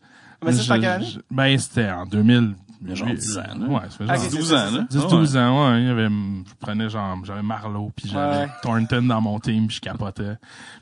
Mais je- Ben c'était en 2000... Genre 10 ans, là. Ouais, ça fait Ah, genre ok, c'est 12 ça, ans, c'est là. 10, Ah, 12 ans, ouais. Il y avait, je prenais genre, j'avais Marlowe, puis j'avais Ouais. Thornton dans mon team, puis je capotais.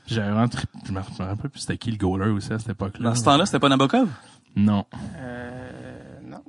Puis j'avais vraiment, tri- je me je me rappelle plus c'était qui le goaler aussi à cette époque-là. Dans ce temps-là, c'était pas Nabokov? Non. Euh,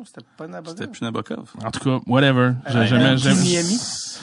c'était pas Nabokov. C'était plus Nabokov. En tout cas, whatever. J'ai Euh, jamais, euh, jamais- Niemi?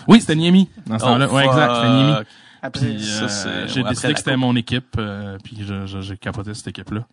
Oui, c'était Niemi. Dans ce Oh, temps-là. Ouais, exact, c'était Niemi. Puis, Ça, euh, c'est- j'ai ouais, décidé que c'était mon équipe, euh, puis j'ai capoté cette équipe-là.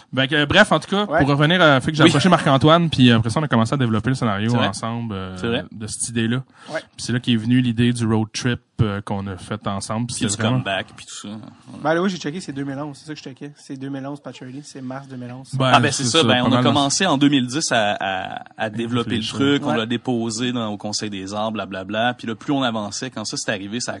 Ben, que, bref, en tout cas, Ouais. pour revenir à fait que j'ai Oui. approché Marc-Antoine, puis après ça, on a commencé à développer le scénario C'est ensemble euh, C'est de cette idée-là. Ouais. Puis c'est là qu'est venue l'idée du road trip euh, qu'on a fait ensemble. Puis Puis du vraiment... comeback, puis tout ça. Ben là, oui, j'ai checké, c'est 2011. C'est ça que je checkais. C'est 2011, Patcherly. C'est mars 2011. Ben, Ah ben c'est ça, ben on a commencé en 2010 à, à, à développer le truc, on l'a déposé dans, au Conseil des arts, blablabla. Puis là, plus on avançait, quand ça s'est arrivé, ça a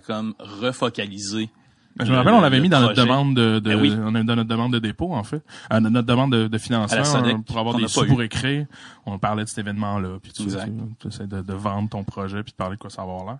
comme refocalisé. Ben, je me le- rappelle, on l'avait mis dans notre demande de, de Ben oui. on a dans notre demande de dépôt en fait, euh, notre demande de, de financement SODEC, euh, pour avoir des sous pour écrire. On parlait de cet événement-là, puis tu tu essaies de, de vendre ton projet puis de parler de quoi ça va avoir l'air.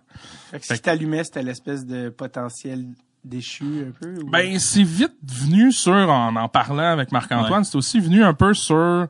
Fait que ce qui t'allumait, c'était l'espèce de potentiel déchu, un peu? ou- Ben, c'est vite venu sur, en en parlant avec Marc-Antoine, c'est aussi venu un peu sur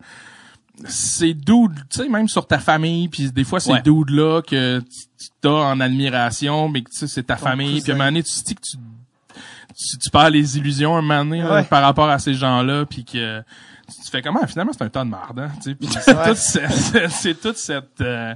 ces dudes, tu sais, même sur ta famille, puis des fois, ces Ouais. dudes-là que tu as en admiration, mais que tu sais, c'est ta Ton famille, puis à un moment donné, tu te dis que tu, tu, tu perds les illusions un moment donné, là, par rapport à ces gens-là, puis que tu fais comment, finalement, c'est un tas de marde, hein, tu sais, c'est toute cette, c'est- c'est toute cette, euh,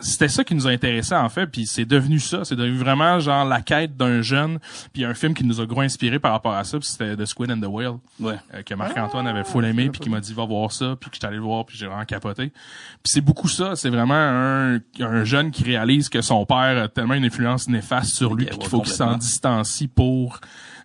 c'était ça qui nous a intéressé en fait puis c'est devenu ça. C'est devenu vraiment genre la quête d'un jeune puis un film qui nous a gros inspiré par rapport à ça puis c'était The Squid and the Whale Ouais. euh, que Marc-Antoine avait full aimé puis qui m'a dit va voir ça puis que j'étais allé le voir puis j'ai vraiment capoté. Puis c'est beaucoup ça c'est vraiment un, un jeune qui réalise que son père a tellement une influence néfaste sur lui puis qu'il faut qu'il s'en distancie pour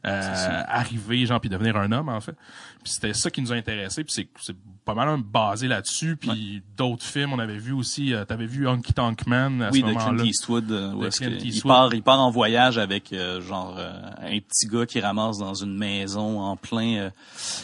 euh, arriver genre puis devenir un homme en fait c'était ça qui nous a intéressé puis c'est c'est pas mal basé là-dessus puis d'autres films on avait vu aussi euh, t'avais vu Honky Tonk Man à Oui, ce de moment-là Clint Eastwood, euh, où De est-ce Clint que- il Eastwood. part, il part en voyage avec euh, genre euh, un petit gars qui ramasse dans une maison en plein. euh,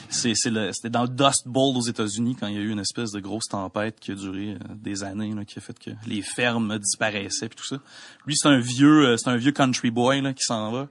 c'est c'est le- c'était dans le Dust Bowl aux États-Unis quand il y a eu une espèce de grosse tempête qui a duré des années, là, qui a fait que les fermes disparaissaient puis tout ça. Lui, c'est un vieux, euh, c'est un vieux country boy là qui s'en va.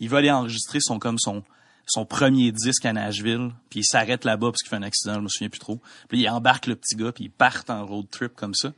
Il va aller enregistrer son comme son son premier disque à Nashville, puis il s'arrête là-bas parce qu'il fait un accident, je me souviens plus trop. Puis il embarque le petit gars, puis ils partent en road trip comme ça.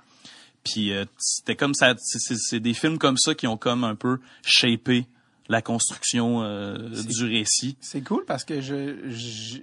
Puis euh, c'était comme ça, c'est- des films comme ça qui ont comme un peu shapé la construction euh, du récit. C'est cool parce que je, je-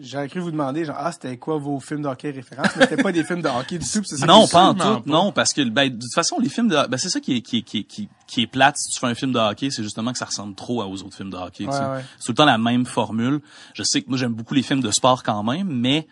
j'aurais cru vous demander, genre, ah, c'était quoi vos films de hockey références? Mais c'était pas des films de hockey du tout, c'est ça? Non, pas en tout. pas. Non, parce que ben, de toute façon, les films de ben, c'est ça qui est, qui, est, qui, est, qui, qui est plate si tu fais un film de hockey, c'est justement que ça ressemble trop aux autres films de hockey. tu Ouais, sais. ouais. C'est tout le temps la même formule. Je sais que moi j'aime beaucoup les films de sport quand même, mais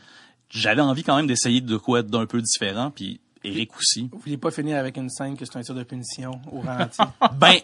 j'avais envie quand même d'essayer de quoi d'un peu différent. Puis Eric aussi. Vous vouliez pas finir avec une scène que c'est un tir de punition au ralenti? Ben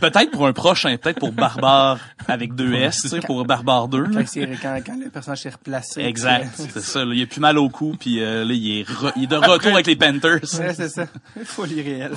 peut-être pour un prochain, peut-être pour Barbare avec deux S, tu sais, pour Barbare 2. là. quand, c'est- quand, quand le personnage s'est replacé. Exact, euh, c'est ça. Là, il a plus mal au cou, puis euh, là il est, re- il est de retour avec les Panthers. Ouais, c'est ça. Folie réelle.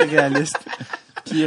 Réaliste.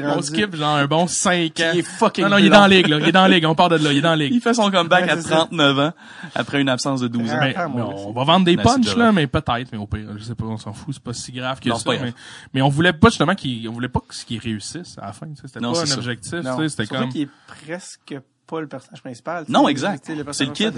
On skip genre un bon 5 ans Il est fucking non non il est dans la ligue là il est dans la ligue on part de là il est dans la ligue Il fait son comeback Ouais, à c'est ça. 39 ans après une absence de 12 ans. Mais on va vendre des punchs là, mais peut-être, mais au pire, je sais pas, on s'en fout, c'est pas si grave que Non, ça. pas Mais, grave. mais on voulait pas justement qu'ils, on voulait pas qu'ils réussissent à la fin. C'était pas un c'est ça. objectif. Non, tu sais, C'était comme. qu'il est presque pas le personnage principal. Non, exact. Le C'est le kid.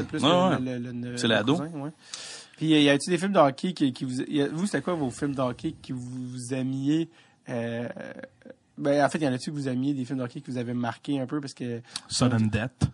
C'est l'ado. Puis y a-tu des films de hockey qui, qui vous, vous c'était quoi vos films de hockey qui vous aimiez euh, ben en fait, y en a-tu que vous aimiez des films de hockey que vous avez marqué un peu? Parce que Sudden Death.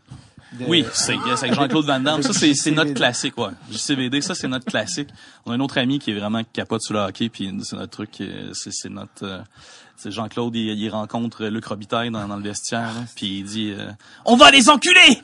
De- Oui, c'est avec Jean-Claude Van Damme. Ça, c'est, c'est notre classique, ouais. JCVD, ça, c'est notre classique. On a un autre ami qui est vraiment capote sur le hockey, puis c'est notre truc, euh, c'est, c'est notre... euh, c'est Jean-Claude, il, il rencontre Luc Robitaille dans, dans le vestiaire, là, puis il dit euh, On va les enculer! »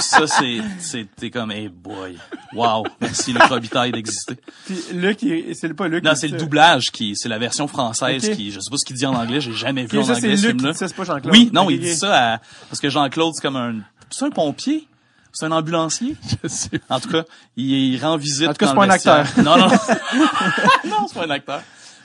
Ça, c'est... c'est t'es comme « Hey boy, wow, merci Luc Robitaille d'exister. Puis Luc, c'est pas Luc. Non, c'est le doublage, qui c'est la version française, qui... Je sais pas ce qu'il dit en anglais, j'ai jamais vu Ok, en ça, c'est anglais ce film-là. dit ça, c'est pas Jean-Claude. Oui, non, il dit ça à- parce que Jean-Claude, c'est comme un... C'est un pompier? C'est un ambulancier? Je sais. En tout cas, il, il rend visite. En tout cas, c'est pas un vestiaire. Non, non. non, c'est pas un acteur.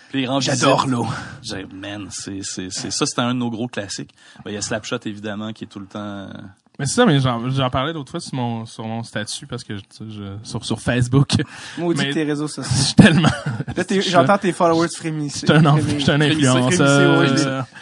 Puis il rend J'adore l'eau. J'ai- Man, c'est, c'est, c'est, ça, c'était un de nos gros classiques. Ben, il y a Slapshot, évidemment, qui est tout le temps... Mais c'est ça, mais j'en, parlais l'autre fois sur mon, sur mon statut parce que je, je- sur, sur Facebook. Maudit tes réseaux sociaux. Je suis tellement, Là, j'entends tes followers frémisser. je suis un, influenceur. ouais,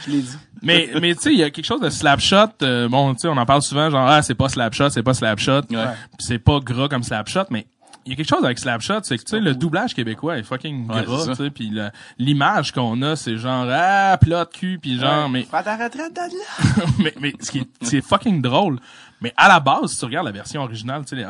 je l'ai- dit. mais, mais tu sais, il y a quelque chose de slapshot. euh, bon, tu sais, on en parle souvent, genre, ah, c'est pas slapshot, c'est pas slapshot. Ouais. C'est pas gras comme slapshot, mais il y a quelque chose avec slapshot, c'est que tu sais le doublage québécois est fucking Ouais, gras, tu sais, puis l'image qu'on a c'est genre ah plat de cul puis genre mais Prends ta retraite, donne là. mais mais ce qui est, c'est fucking drôle. Mais à la base, si tu regardes la version originale, tu sais,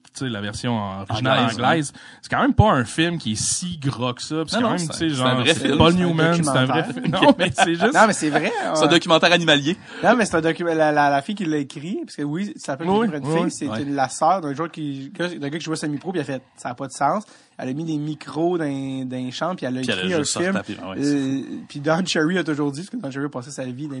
sais, la version originale Anglaise, anglaise, c'est quand même pas un film qui est si gras que ça. C'est Non, quand même, tu sais, genre, un c'est Paul un Newman, c'est un vrai documentaire. film. Non, mais c'est juste. Non, mais c'est vrai. C'est un ouais. documentaire animalier. Non, mais c'est un document. La, la, la fille qui l'a écrit, parce que oui, ça peut être Oui, une oui, fille, c'est Ouais. une- la sœur d'un joueur qui, d'un gars qui jouait semi-pro, puis elle a fait, ça n'a pas de sens. Elle a mis des micros dans, dans les chambres, puis elle a écrit un film. Euh, puis Don Cherry a toujours dit, parce que Don Cherry a passé sa vie dans les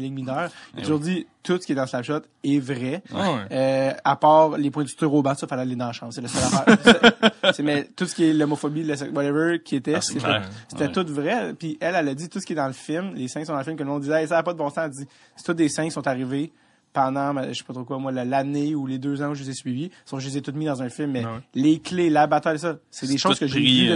ligues mineures, il a Eh toujours dit, tout ce qui est dans Slapshot est vrai. Ouais. Euh, à part les points du tour au bas, ça fallait aller dans la chambre. C'est seule affaire. C'est- mais tout ce qui est l'homophobie, le sex- whatever, qui était, Ah, c'était Ouais. tout vrai. Puis elle, elle a dit tout ce qui est dans le film. Les scènes sont dans le film que le monde disait, hey, ça n'a pas de bon sens. Elle dit, c'est tous des scènes qui sont arrivés pendant, je sais pas trop quoi, moi, la- l'année ou les deux ans où je les ai suivis. Sauf que je les ai toutes mis dans un film. Mais Ouais. les clés, la bataille, ça, c'est des choses que j'ai vues de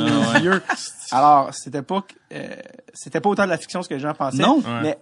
euh, mes yeux. Alors, c'était pas, euh, c'était pas autant de la fiction ce que les gens pensaient. Non. Ouais. Mais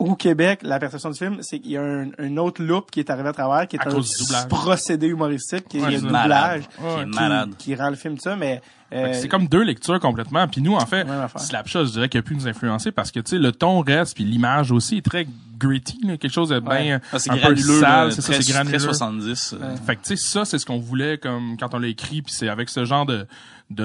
au Québec, la perception du film, c'est qu'il y a un, un autre loop qui est arrivé à travers, qui est À un procédé humoristique, qui Ouais, est c'est le doublage, Qui Ouais, est qui- malade. qui rend le film ça, mais euh, C'est comme deux lectures complètement. Puis nous, en fait. Slapshot, je dirais qu'il a pu nous influencer parce que tu sais le ton reste puis l'image aussi est très gritty, là, quelque chose de bien Ah, c'est un peu granuleux, sale, c'est ça, très, c'est très granuleux. 70. euh, Fait que tu sais ça c'est ce qu'on voulait comme quand on l'a écrit puis c'est avec ce genre de de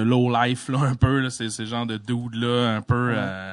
low life là un peu là, c'est ce genre de dude là un peu euh,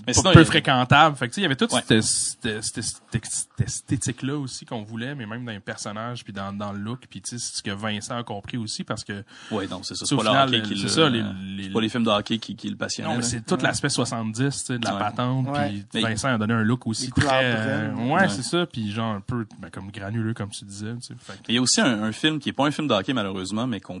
Mais sinon, peu il fréquentable. Fait que tu sais il y avait toute Ouais. cette, cette, cette- cette esthétique là aussi qu'on voulait mais même dans les personnages puis dans dans le look puis tu sais c'est ce que Vincent a compris aussi parce que Ouais, non, c'est ça. C'est pas le final, hockey qui c'est le- ça, les- pas les films de hockey qui, qui le passionnent. non mais c'est tout l'aspect 70 tu sais de la Ouais. patente puis Mais- Vincent a donné un look aussi très euh, ouais, Ouais. c'est ça puis genre un peu ben, comme granuleux comme tu disais tu sais Fait que- Il y a aussi un, un film qui est pas un film de hockey malheureusement, mais qu'on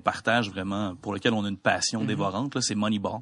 partage vraiment, pour lequel on a une passion dévorante. Là, c'est Moneyball,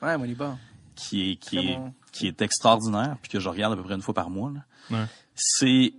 ouais, Moneyball. qui est qui est bon. Qui est extraordinaire, puis que je regarde à peu près une fois par mois. là. Ouais. C'est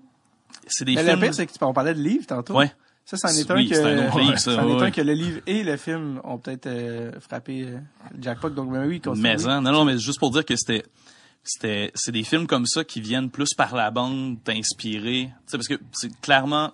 c'est des Mais films. le pire, c'est que tu on parlait de livres tantôt. Ouais. Ça, c'en est C'est- un oui, que, c'est un autre livre, ça, c'en est ouais. un que le livre et le film ont peut-être euh, frappé euh, jackpot. Donc, ben oui. Mais hein, non, non, mais juste pour dire que c'était c'était c'est des films comme ça qui viennent plus par la bande t'inspirer. Tu sais parce que c'est clairement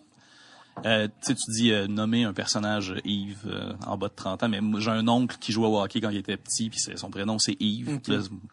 euh, tu sais tu dis euh, nommer un personnage euh, Yves euh, en bas de 30 ans mais j'ai un oncle qui jouait au hockey quand il était petit puis son prénom c'est Yves.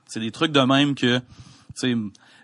C'est des trucs de même que tu sais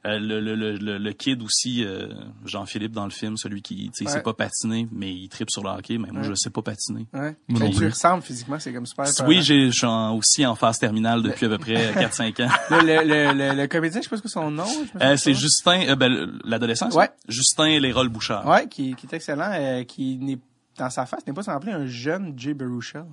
euh, le, le, le, le, le kid aussi, euh, Jean-Philippe dans le film, celui qui, tu sais, il Ouais. sait pas patiner, mais il tripe sur le hockey, mais moi, Ouais. je sais pas patiner. Ouais. Moi non tu ressembles physiquement, c'est comme super. Oui, j'ai, je suis en- aussi en phase terminale depuis à peu près 4-5 ans. Le, le, le, le, le comédien, je sais pas ce que son nom. Euh, c'est. Justin, euh, ben, l'adolescent? Ouais. Justin Lérol Bouchard. Ouais, qui, qui est excellent, euh, qui n'est dans sa face n'est pas semblé un jeune Jay Baruchel.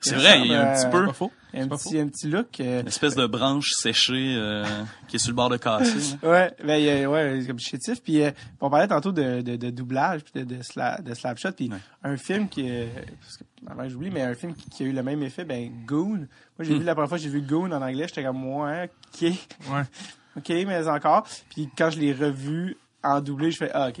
C'est vrai, il y a un petit c'est peu pas faux Un c'est petit, un petit look. euh, une espèce de branche séchée euh, qui est sur le bord de casser. Ouais, ben, il y a- ouais, comme chétif. Puis euh, on parlait tantôt de, de, de doublage, puis de, de, sla, de slapshot. Puis Ouais. un film qui, euh, parce que avant j'oublie, mais un film qui, qui a eu le même effet, ben Goon. Moi j'ai Hmm. vu la première fois, j'ai vu Goon en anglais, j'étais comme ouais, ok, ouais ok, mais encore. Puis quand je l'ai revu en doublé, je fais ah ok,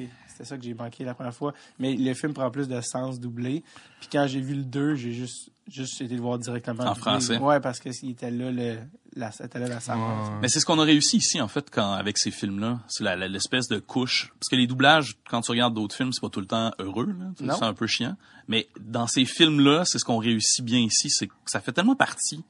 c'était ça que j'ai manqué la première fois. Mais le film prend plus de sens doublé. Puis quand j'ai vu le 2, j'ai juste juste été le voir directement En français. Ouais, parce que était là le la, c'était là la salle. Ouais. Mais c'est ce qu'on a réussi ici, en fait, quand avec ces films-là. C'est l'espèce de couche. Parce que les doublages, quand tu regardes d'autres films, c'est pas tout le temps heureux. là. C'est un peu chiant. Mais dans ces films-là, c'est ce qu'on réussit bien ici. C'est que ça fait tellement partie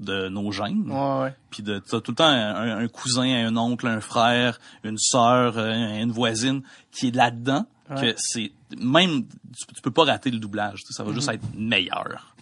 de nos gènes. Ouais, ouais. Puis de t'as tout le temps un, un cousin, un oncle, un frère, une sœur, euh, une voisine qui est là-dedans. Ouais. Que c'est même, tu, tu peux pas rater le doublage. tu sais, Ça va juste être meilleur.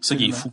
C'est ça qui est fou.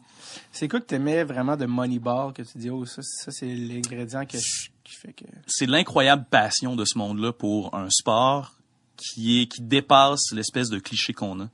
C'est quoi que t'aimais vraiment de Moneyball que tu dis, oh, ça, ça c'est l'ingrédient que qui fait que. c'est l'incroyable passion de ce monde-là pour un sport qui est qui dépasse l'espèce de cliché qu'on a.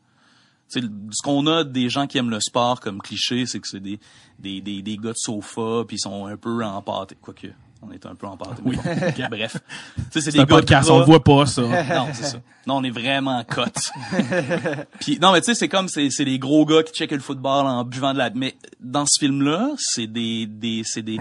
Ce qu'on a des gens qui aiment le sport comme cliché, c'est que c'est des, des, des, des gars de sofa puis ils sont un peu empâtés. Quoique, on est un peu empâtés. Oui. Bref. Tu sais, c'est C'est un des gars podcast, on voit pas ça. Non, c'est ça. Non, on est vraiment cote. Puis non, mais tu sais, c'est comme c'est c'est les gros gars qui checkent le football en buvant de la. Mais dans ce film-là, c'est des des c'est des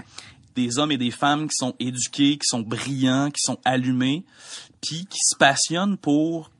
des hommes et des femmes qui sont éduqués, qui sont brillants, qui sont allumés, puis qui se passionnent pour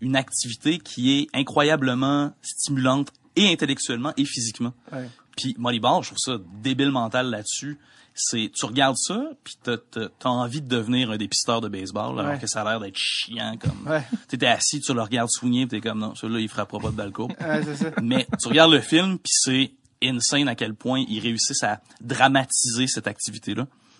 une activité qui est incroyablement stimulante et intellectuellement et physiquement. Ouais. Puis Moneyball, je trouve ça débile mental là-dessus. C'est tu regardes ça, puis t'as t'as- t'as envie de devenir un dépisteur de baseball, alors Ouais. que ça a l'air d'être chiant comme. Ouais. T'étais assis, tu le regardes soigner, t'es comme non, celui-là il frappera pas de balle courbe. Ouais, c'est ça. Mais tu regardes le film, puis c'est insane à quel point ils réussissent à dramatiser cette activité-là.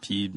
Puis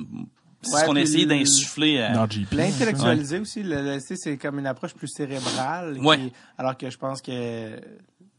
c'est Ouais, ce qu'on a essayé d'insuffler à... L'intellectualiser aussi, le, le- c'est comme une approche plus cérébrale. qui- alors que je pense que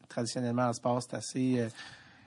traditionnellement en sport, c'est assez, euh,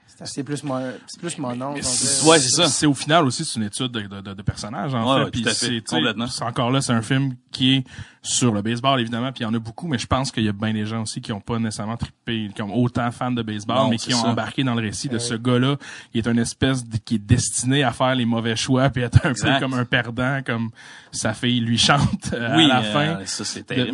c'est assez plus mon, c'est plus mon nom. Ouais, c'est ça. C'est au final aussi c'est une étude de, de, de, de personnages en Ouais, fait. ouais, Puis tout à fait, c'est- tu sais, complètement. c'est encore là, c'est un film qui est sur le baseball évidemment, puis il y en a beaucoup, mais je pense qu'il y a bien des gens aussi qui ont pas nécessairement trippé, qui ont autant fans de baseball, Non, mais qui ont ça. embarqué dans le récit de Ouais. ce gars-là, qui est une espèce de, qui est destiné à faire les mauvais choix, puis être un Exact. peu comme un perdant, comme sa fille lui chante euh, oui, à la euh, fin. ça c'est De- terrible.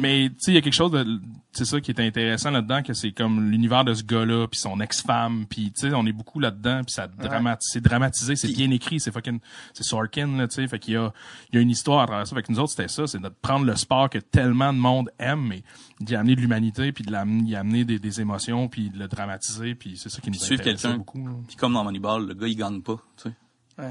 mais tu sais, il y a quelque chose de c'est ça qui est intéressant là-dedans que c'est comme l'univers de ce gars-là puis son ex-femme puis tu sais on est beaucoup là-dedans puis ça dramatise c'est dramatisé c'est bien écrit c'est fucking c'est Sorkin là tu sais fait qu'il y a il y a une histoire à travers ça fait que nous autres c'était ça c'est de prendre le sport que tellement de monde aime mais d'y amener de l'humanité puis de l'amener d'y amener des, des émotions puis de le dramatiser puis c'est ça qui nous intéresse beaucoup. Puis comme dans Moneyball, le gars, il gagne pas. Tu sais. Ouais.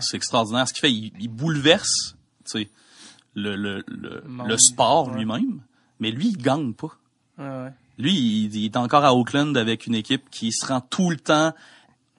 C'est extraordinaire. Ce qu'il fait, il, il bouleverse tu sais, le, le, le, Monde. le sport Ouais. lui-même, mais lui, il gagne pas. Ouais, ouais. Lui, il, il est encore à Oakland avec une équipe qui se rend tout le temps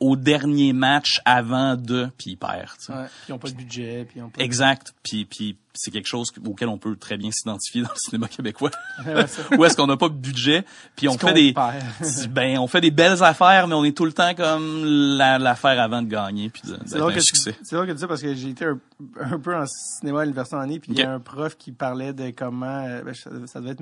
au dernier match avant de, puis il perd. tu sais. Ouais. Puis ils ont pas de budget, puis ils ont pas. Exact. Puis, puis c'est quelque chose auquel on peut très bien s'identifier dans le cinéma québécois. Ouais. Où est-ce qu'on n'a pas de budget, puis on fait des ben on fait des belles affaires, mais on est tout le temps comme la- l'affaire avant de gagner puis de- C'est d'être un que succès. c'est drôle que tu dis ça parce que j'ai été un, un peu en cinéma à l'université en année, puis il y a un prof qui parlait de comment euh, ben, ça, ça devait être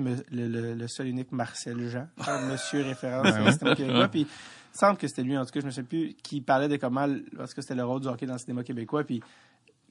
me- le, le- le seul unique Marcel Jean, Monsieur référence au cinéma québécois, puis il semble que c'était lui en tout cas, je me souviens plus, qui parlait de comment parce que c'était le rôle du hockey dans le cinéma québécois, puis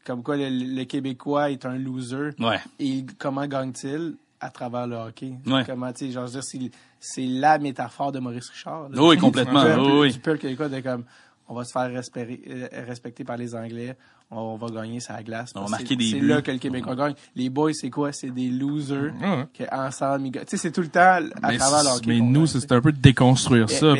comme quoi le, le Québécois est un loser Ouais. et comment gagne-t-il? À travers le hockey Ouais. Comment tu sais, genre je veux dire, c'est la métaphore de Maurice Richard. là. Oui, complètement. Oui, oui. Du peuple québécois de comme on va se faire respecter, euh, respecter par les Anglais, on va gagner sa glace. On va marquer que des C'est là que le Québécois gagne. Les boys, c'est quoi? C'est des losers. Que ensemble, ils gagnent. Tu sais, c'est tout le temps à mais, travers le c'est- hockey. mais nous, c'est un peu de déconstruire Mais- ça.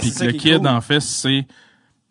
Puis que le qui kid, cool. en fait, c'est.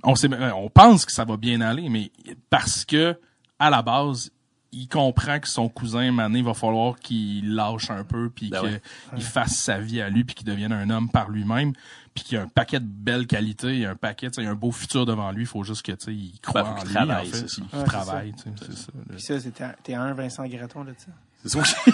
On, sait, on pense que ça va bien aller, mais parce que, à la base, il comprend que son cousin, Mané, va falloir qu'il lâche un peu, puis Ben qu'il ouais. fasse sa vie à lui, puis qu'il devienne un homme par lui-même, puis qu'il y a un paquet de belles qualités, il a un paquet, il a un beau futur devant lui, il faut juste que, tu sais, il croit Ben, en lui, travaille, en fait, c'est ça. puis qu'il Ouais, c'est travaille, c'est ça. là. Puis ça, t'es un Vincent Graton de ça. C'est ça.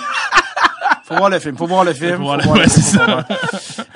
Faut voir le film. Faut voir le film. Faut voir le- ouais, c'est.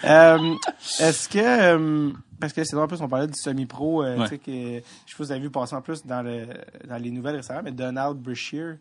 Euh, Est-ce que euh, parce que c'est drôle, en plus on parlait du semi-pro, euh, Ouais. tu sais que je sais pas si vous avez vu passer en plus dans le dans les nouvelles récemment, mais Donald Brashear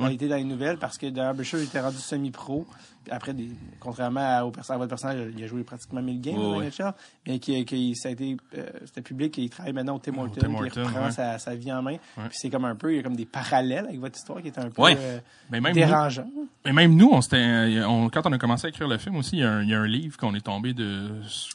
a Ouais. été dans les nouvelles parce que Donald Brashear était rendu semi-pro. Après, des, contrairement à, au perso- à votre personnage, il a joué pratiquement 1000 games Ouais, dans ouais. NHL, mais qui, qui ça a été euh, c'était public et il travaille maintenant au Tim Hortons, puis il reprend ouais. sa, sa vie en main. Ouais. Puis c'est comme un peu, il y a comme des parallèles avec votre histoire qui est un peu Ouais. euh, Mais même nous, dérangeant. Mais même nous, on s'était, on- quand on a commencé à écrire le film aussi, il y a un, il y a un livre qu'on est tombé de.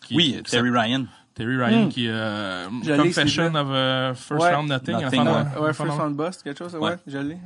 qui- Oui, qui Terry Ryan. Terry Ryan Hmm. qui euh, Confession of a First Ouais. Round Nothing. Nothing, enfin, ouais. First Round Bust, quelque chose, ouais, Ouais. je l'ai.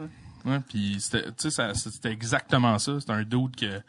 Ouais. Puis c'était, tu sais, ça- c'était exactement ça. C'était un doute que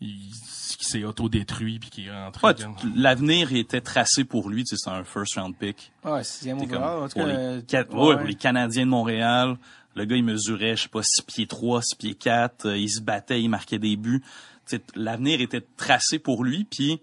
il- qui s'est autodétruit puis qui est rentré. Ouais, L'avenir était tracé pour lui. tu sais, C'est un first round pick. Ouais, sixième T'es overall. comme En tout pour, cas, les, euh, ouais, ouais, pour les Canadiens de Montréal. Le gars, il mesurait, je sais pas, 6 pieds 3, 6 pieds 4. euh, il se battait, il marquait des buts. Tu sais, L'avenir était tracé pour lui, puis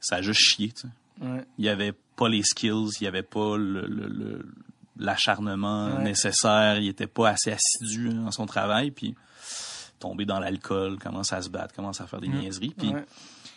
ça a juste chié. tu sais. ouais. Il y avait pas les skills, il y avait pas le, le- le- l'acharnement Ouais. nécessaire, il était pas assez assidu dans son travail, puis tomber dans l'alcool, commence à se battre, commence à faire des niaiseries. Puis Ouais.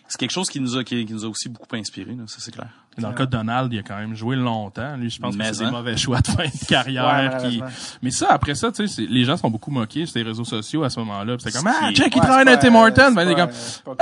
c'est quelque chose qui nous a qui, qui nous a aussi beaucoup inspiré, là, ça c'est clair. Dans le cas de Donald, il a quand même joué longtemps. Lui, je pense Mais que c'est hein. des mauvais choix de fin de Ouais, carrière. qui... Mais ça, après ça, tu sais, c'est- les gens sont beaucoup moqués sur les réseaux sociaux à ce moment-là. C'est comme, ah, check, il travaille dans Tim Hortons. Ben, comme,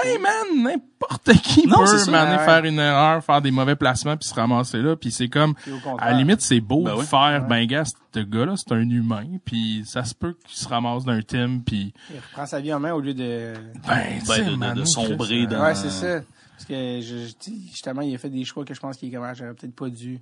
hey man, n'importe qui Non, peut, maner, ouais. faire une erreur, faire des mauvais placements puis se ramasser là. Puis c'est comme, à la limite, c'est beau Ben de oui. faire, ben gars, ce gars-là, c'est un humain. Puis ça se peut qu'il se ramasse d'un Tim. Puis, Il reprend sa vie en main au lieu de... ben, tu Ben, sais, de- de- de Manu, sombrer dans- Ouais, c'est ça. Parce que je, justement, il a fait des choix que je pense qu'il est comment j'aurais peut-être pas dû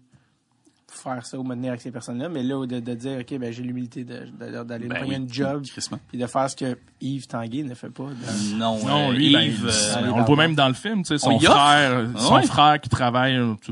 faire ça ou me tenir avec ces personnes-là. Mais là, de, de dire, OK, ben, j'ai l'humilité de- de- d'aller me Ben prendre oui, une job puis de faire ce que Yves Tanguay ne fait pas. dans- Non, Non, euh, lui, ben, Yves, euh, on le voit même dans le film, tu sais, son frère, Ah son ouais? frère qui travaille, euh, tu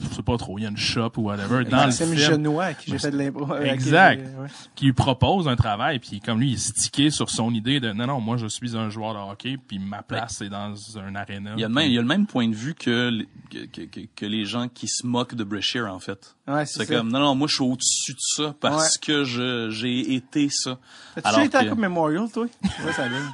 je sais pas trop, il y a une shop ou whatever, dans le film, Genois, qui j'ai fait de l'impro. avec qui Exact. ouais. qui lui propose un travail, puis comme lui, il est stické sur son idée de, non, non, moi, je suis un joueur de hockey, puis ma place, c'est dans un aréna. il y a le même il y a le même point de vue que les- que, que, que- que les gens qui se moquent de Brashear en fait. Ouais, c'est C'est ça. comme non non, moi je suis au-dessus de ça parce que je j'ai été ça. T'as-tu été à la Memorial, toi? Ouais, ça vient.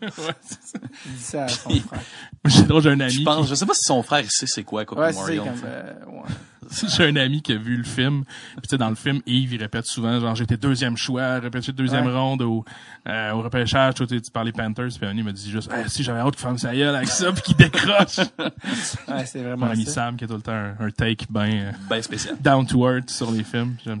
Il dit ça à son frère. J'ai un ami Je qui- pense, je sais pas si son frère sait c'est quoi Coupe Ouais, c'est ça, Memorial. comme, euh, ouais. J'ai un ami qui a vu le film. Puis tu sais, dans le film, Yves, il répète souvent, genre, j'étais deuxième choix, répété deuxième Ouais. ronde au, euh, au repêchage, toi, tu tu parlais Panthers, puis Annie me dit juste, Eh, si j'avais hâte qu'il fasse sa gueule avec ça, puis qu'il décroche. Ouais, c'est vraiment Mon ami ça. Sam, qui a tout le temps un, un take ben Ben spécial. down to earth sur les films, j'aime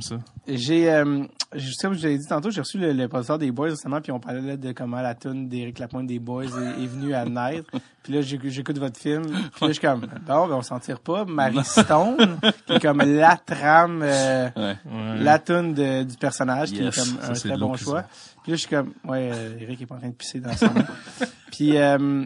ça. J'ai, euh, je sais, comme je l'ai dit tantôt, j'ai reçu le, le des Boys récemment, puis on parlait là de comment la tune d'Éric Lapointe des Boys est, est venue à naître. Puis là, j'éc- j'écoute votre film, puis là, je suis comme, bon, ben, on s'en tire pas. Marie Stone, qui est comme la trame, euh, Ouais. La tune de- du personnage, qui Yes, est comme ça, un très bon choix. Puis là, je suis comme, ouais, euh, Eric est pas en train de pisser dans son. Puis, euh,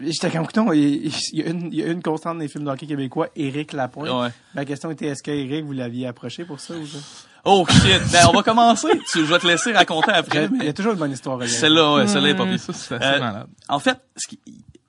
j'étais comme, écoute, il, il y a une, il y a une constante des films d'hockey québécois, Éric Lapointe. Ouais. Ma question était, est-ce que Éric, vous l'aviez approché pour ça ou ça? Oh shit. Ben on va commencer. Tu, je vais te laisser raconter après. Il y a toujours une bonne histoire. regarde. Celle-là, ouais, celle-là est pas pire. ça, c'est assez Euh, malade. En fait, ce qui,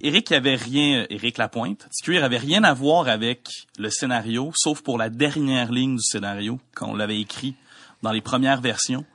Eric avait rien, Eric Lapointe, Ticuir avait rien à voir avec le scénario, sauf pour la dernière ligne du scénario quand on l'avait écrit dans les premières versions.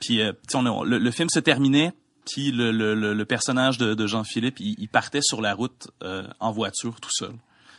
Puis, euh, tu sais, on a- le, le film se terminait, puis le, le, le, le personnage de, de Jean-Philippe, il, il partait sur la route euh, en voiture tout seul,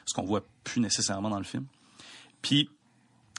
ce qu'on voit plus nécessairement dans le film. Puis,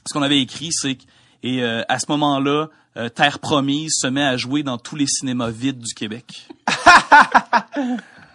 ce qu'on avait écrit, c'est que et euh, à ce moment-là, euh, Terre Promise se met à jouer dans tous les cinémas vides du Québec.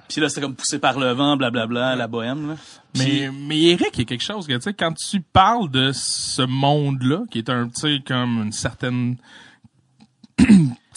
Puis là, c'était comme poussé par le vent, blablabla, la bohème. Là. Mais, mais Eric, il y a quelque chose que, tu sais, quand tu parles de ce monde-là, qui est un, tu sais, comme une certaine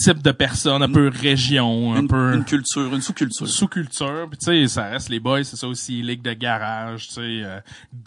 type de personne, un peu région, un une, peu une culture, une sous-culture. sous-culture, puis tu sais, ça reste les boys, c'est ça aussi, ligue de garage, tu sais, euh,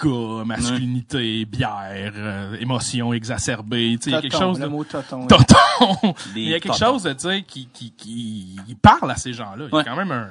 gars, masculinité, bière, euh, émotions exacerbées, tu sais, il y a quelque chose le de... mot toton. Tonton! Des Il y a quelque chose de, tu sais, qui, qui, qui, parle à ces gens-là. Il y a quand même un,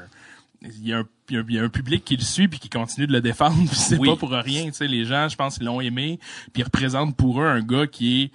il y a un, il y a un- public qui le suit puis qui continue de le défendre c'est Oui. pas pour rien, tu sais, les gens, je pense, ils l'ont aimé puis ils représentent pour eux un gars qui est,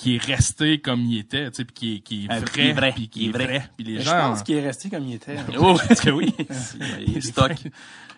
qui est resté comme il était, tu sais, puis qui est, qui est Un- vrai, qui est vrai, puis qui est vrai. vrai. Puis les Mais Je gens, pense qu'il est resté comme il était. hein. Oh, est-ce que oui? il est stock.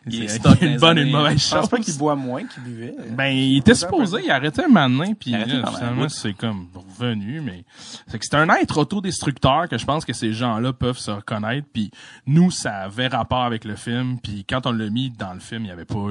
Il est stock. une bonne et une mauvaise Je pense chose. pas qu'il boit moins qu'il buvait. Ben, il était supposé, il a arrêté un moment donné, puis là, finalement, c'est comme revenu, mais c'est que c'est un être autodestructeur que je pense que ces gens-là peuvent se reconnaître, puis nous, ça avait rapport avec le film, puis quand on l'a mis dans le film, il y avait pas,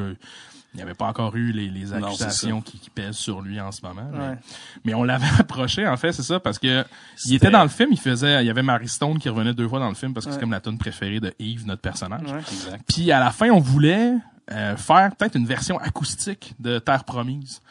il y avait pas encore eu les, les Non, c'est accusations qui, qui pèsent sur lui en ce moment. Mais, Ouais. mais on l'avait approché, en fait, c'est ça, parce que il était dans le film, il faisait, il y avait Mary Stone qui revenait deux fois dans le film parce que c'est comme la tune préférée de Yves, notre personnage. Ouais. Exact. Puis à la fin, on voulait euh, faire peut-être une version acoustique de Terre Promise.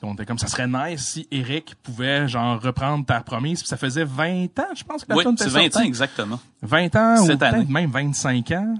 On était comme ça serait nice si Eric pouvait genre reprendre Terre Promise. Puis ça faisait 20 ans, je pense que la Oui, tune était c'est 20 ans exactement. 20 ans ou Cette année. peut-être même 25 ans.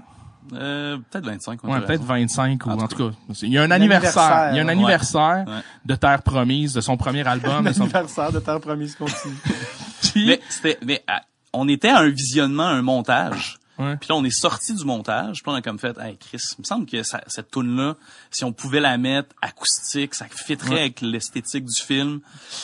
Euh, peut-être 25. on Ouais, peut-être ça. 25 ou En en tout cas. Il y a un anniversaire. Il y a un anniversaire, anniversaire Ouais. de Terre Promise, de son premier album. L'anniversaire de Terre Promise continue. Puis- Mais c'était, mais ah, on était à un visionnement, un montage. Ouais. Puis là, on est sorti du montage. Puis on a comme fait, hey Chris, il me semble que ça- cette tune là si on pouvait la mettre acoustique, ça fitterait Ouais. avec l'esthétique du film.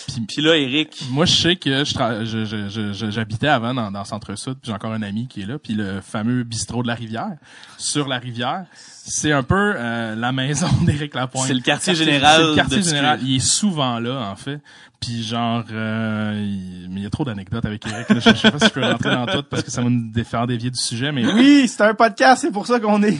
Puis- Puis là, Eric, Moi, je sais que tra- je- je- je- je- j'habitais avant dans, dans Centre-Sud, puis j'ai encore un ami qui est là, puis le fameux bistrot de la rivière, sur la rivière, c'est un peu euh, la maison d'Éric Lapointe. C'est le quartier général C'est le quartier de général. Il est souvent là, en fait. Puis genre, euh, il- mais il y a trop d'anecdotes avec Eric. là. Je, je sais pas si je peux rentrer dans tout parce que ça va nous faire dévier du sujet, mais Oui, c'est un podcast, c'est pour ça qu'on est.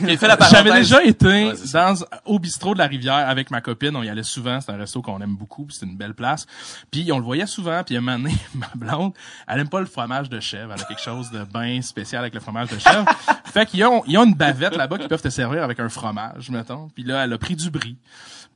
J'avais déjà été Ouais, dans au bistrot de la Rivière avec ma copine. On y allait souvent. C'est un resto qu'on aime beaucoup. puis C'est une belle place. Puis on le voyait souvent. Puis un moment donné, ma blonde, elle aime pas le fromage de chèvre. Elle a quelque chose de bien spécial avec le fromage de chèvre. fait qu'ils ont, ils ont une bavette là-bas qui peuvent te servir avec un fromage, mettons. Puis là, elle a pris du brie.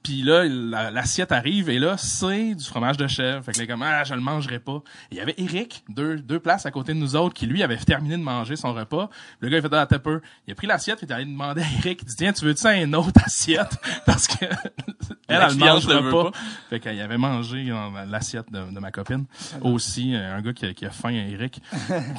Puis là, la- l'assiette arrive et là, c'est du fromage de chèvre. Fait que là, comme, ah, je le mangerai pas. Il y avait Eric, deux, deux places à côté de nous autres, qui lui avait terminé de manger son repas. Le gars, il fait, ah, peu. Il a pris l'assiette, puis il est allé demander à Eric, il dit, tiens, tu veux-tu une autre assiette? Parce que, elle, elle mangera le veut pas. Fait qu'il avait mangé l'assiette de, de ma copine. Aussi, euh, un gars qui a, qui a faim, Eric.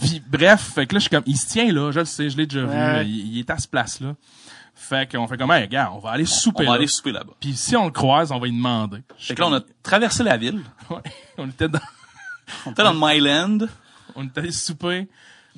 Puis, bref, fait que là, je suis comme, il se tient là, je le sais, je l'ai déjà Ouais. vu. Il, il est à ce place-là. Fait qu'on fait comme, hey, gars, on va aller souper On va là. aller souper là-bas. Puis si on le croise, on va lui demander. Fait que là, on a traversé la ville. Ouais, on était dans, On était dans le Myland, on est allé souper.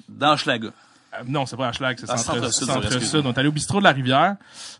dans Schlaga. Euh, non, c'est pas Schlag, c'est Ah, centre, Centre-Sud, centre excuse-moi. sud. On est allé au bistrot de la rivière.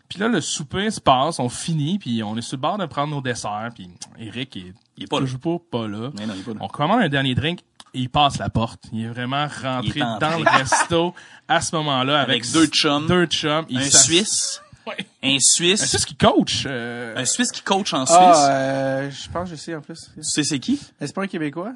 Puis là, le souper se passe, on finit, puis on est sur le bord de prendre nos desserts. Puis Eric est, Il est pas là. toujours pas, pas là. Mais non, il est pas là. On commande un dernier drink et il passe la porte. Il est vraiment rentré est dans le resto à ce moment-là avec, Avec deux chums. Deux chums. Il Un Suisse. Ouais. Un Un Suisse. Suisse qui coach. euh, Un Suisse qui coach en Suisse. Ah, euh, je pense que je sais en plus. Tu sais c'est qui? Mais c'est pas un Québécois?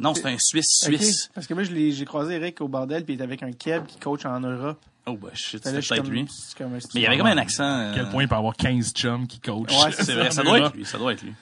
Non, c'est un Suisse suisse. Parce que moi, je l'ai- j'ai croisé Eric au bordel, puis il est avec un Keb qui coach en Europe. Oh, bah, shit, je suis peut-être comme- lui. comme Mais il y avait comme un accent. euh, à quel point il peut avoir 15 chums qui coachent. Ouais, C'est vrai, ça doit être lui, ça doit être lui.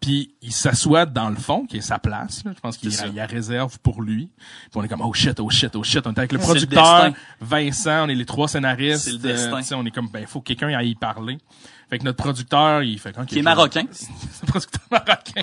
Puis il s'assoit dans le fond, qui est sa place. là. Je pense qu'il y a réserve pour lui. Puis on est comme oh shit, oh shit, oh shit. On est avec le producteur. Vincent, on est les trois scénaristes. C'est le destin. Euh, on est comme ben faut que quelqu'un aille y parler. Fait que notre producteur, il fait quand Qui est marocain. C'est un producteur marocain.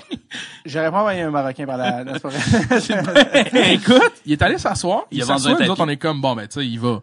J'aurais pas envoyé un Marocain par la, la soirée. Écoute, il est allé s'asseoir. Il Il, s'assoit. Nous autres, on est comme bon ben tu sais, il va,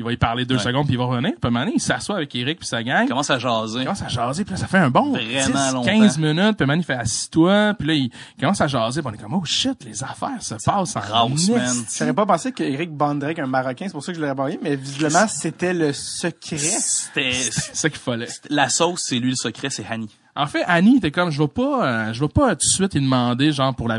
il va y parler deux Ouais. secondes puis il va revenir. Puis à un moment donné, il s'assoit avec Eric puis sa gang. Il commence à jaser. Il commence à jaser, puis là, ça fait un bon Vraiment 10, longtemps. 15 minutes, puis man, il fait assis-toi, puis là, il commence à jaser, puis on est comme, oh shit, les affaires se passent en Rause, man. J'aurais pas pensé qu'Eric avec un Marocain, c'est pour ça que je l'aurais envoyé, mais visiblement, c'était le secret. C'était, C'est ça qu'il fallait. la sauce, c'est lui le secret, c'est Hani. En fait, Annie était comme, je vais pas, euh, je vais pas tout de suite lui demander, genre, pour la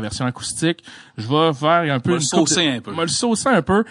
version acoustique, je vais faire un peu Va le saucer de- un peu. va le saucer un peu.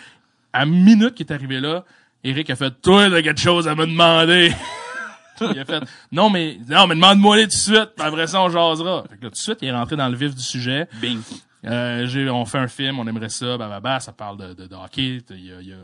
À une minute qu'il est arrivé là, Eric a fait, toi, t'as quelque chose à me demander. il a fait, non, mais, non, mais demande-moi les tout de suite, après ça, on jasera. Fait que là, tout de suite, il est rentré dans le vif du sujet. Bing. Euh, j'ai, on fait un film, on aimerait ça, bah, bah, bah, ça parle de, de, de hockey. Il y y a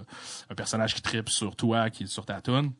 un personnage qui tripe sur toi, qui est sur ta toune.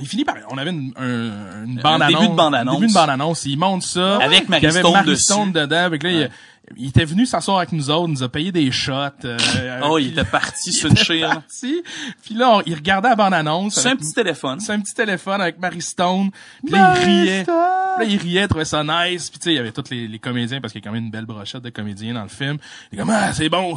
Il finit par, on avait une, un, une bande annonce. début de bande-annonce. Début de bande annonce. Il monte ça. Avec Marie Il y avait Marie. Stone dedans. Avec là, il, il était venu s'asseoir avec nous autres, il nous a payé des shots. euh, Oh, puis il était parti sur une chire. parti. Puis là, on- il regardait la bande annonce. C'est un petit téléphone. C'est un petit téléphone avec Marie Stone. Puis là, il riait. Puis Là, il riait, trouvait ça nice. Puis tu sais, il y avait tous les, les comédiens, parce qu'il y a quand même une belle brochette de comédiens dans le film. Il est comme, ah, c'est bon,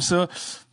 ça.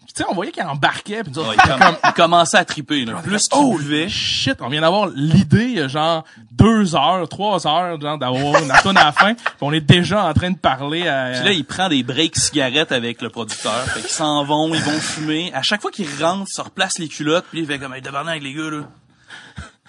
Tu sais, on voyait qu'il embarquait. Puis nous autres, Ouais, il, com- il commençait à triper, là. Plus qu'il oh, buvait. shit, on vient d'avoir l'idée, il y a genre deux heures, trois heures, genre d'avoir une tune à la fin. Puis on est déjà en train de parler à... Puis là, il prend des breaks cigarettes avec le producteur. Fait qu'ils s'en vont, ils vont fumer. À chaque fois qu'il rentre, il se replace les culottes, puis il fait comme, hey, avec les gars, là.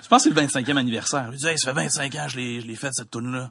Je pense que c'est le 25e anniversaire. Il dit, hey, ça fait 25 ans que je l'ai, je l'ai fait, cette tune là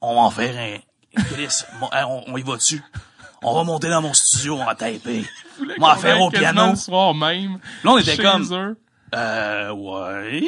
On va en faire un, Chris, mon- on, on y va dessus. On va monter dans mon studio, on va taper. On va faire au piano. le soir même. Là, on était comme- eux. Euh, ouais.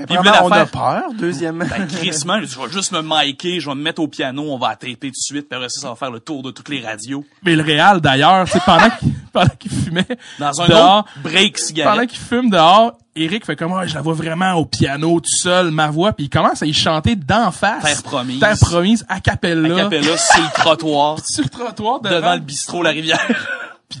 Puis on a peur. Deuxièmement, Ben, crissement, je vais juste me micer, je vais me mettre au piano, on va taper tout de suite, puis après ça, ça va faire le tour de toutes les radios. Mais le réal, d'ailleurs, c'est pendant qu'il pendant qu'il fumait Dans un dehors, autre break pendant qu'il fume dehors, Eric fait comme, Ah, je la vois vraiment au piano tout seul, ma voix, puis il commence à y chanter d'en face. Terre promise. Terre promise, a cappella. À Capella, sur le trottoir, Sur le trottoir devant, devant le bistrot La Rivière. Puis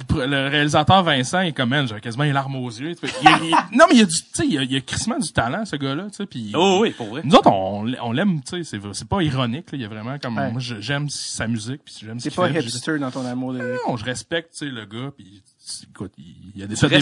le, le réalisateur Vincent, il est comme, man, j'ai quasiment les larmes aux yeux. Il- il- non, mais il y a du, tu sais, il y a, il y a crissement du talent, ce gars-là, tu sais, puis... Oh oui, pour vrai. Nous autres, on, on l'aime, tu sais, c'est, c'est pas ironique, là, il y a vraiment comme, Ouais. moi, j'aime sa musique, puis j'aime ce c'est qu'il pas fait, hipster dans ton amour de... Non, je respecte, tu sais, le gars, puis écoute, il, a des, Tu fait des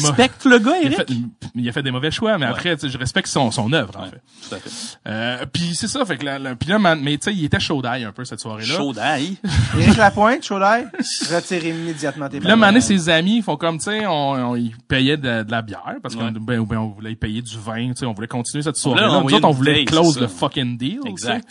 le gars, il a, Eric? fait, il a fait des mauvais choix, mais Ouais. après, tu sais, je respecte son, son œuvre, en fait. tout à fait. Euh, puis c'est ça, fait que là, là- puis là, man- mais tu sais, il était chaud d'ail un peu cette soirée-là. Chaud d'ail? Éric Lapointe, chaud d'ail, retire immédiatement tes Puis là, mané, ses amis font comme, tu sais, on, on, ils payaient de, de la bière parce qu'on ben, ben, on voulait y payer du vin, tu sais, on voulait continuer cette soirée-là. Nous envoyer autres, on voulait close le fucking deal. Exact.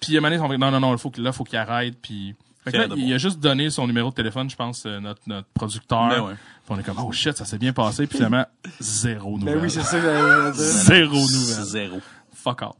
Puis à un moment donné, ils sont fait, non, non, non, il faut que, là, faut qu'il arrête. Puis là, il a juste donné son numéro de téléphone, je pense, euh, notre, notre producteur. Ben ouais. Puis on est comme, oh shit, ça s'est bien passé. Puis finalement, zéro nouvelle. Ben oui, c'est ça que j'allais dire. Zéro nouvelle. Zéro. Fuck out.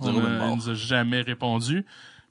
On mort. il nous a jamais répondu.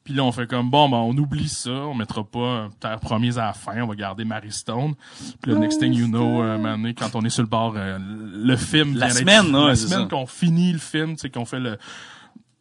Puis là, on fait comme, bon, ben, on oublie ça. On mettra pas euh, Terre promise à la fin. On va garder Mary Stone. Puis le next thing you know, euh, donné, quand on est sur le bord, euh, le film La semaine, ouais, la c'est semaine qu'on finit le film, tu sais, qu'on fait le,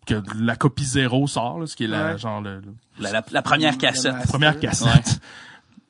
que la copie zéro sort, là, ce qui est la, Ouais. genre, le, le- La, la, la première cassette. La première cassette.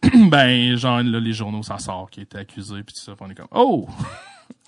ben, genre, là, les journaux, ça sort, qui était accusé, puis tout ça. On est comme, oh!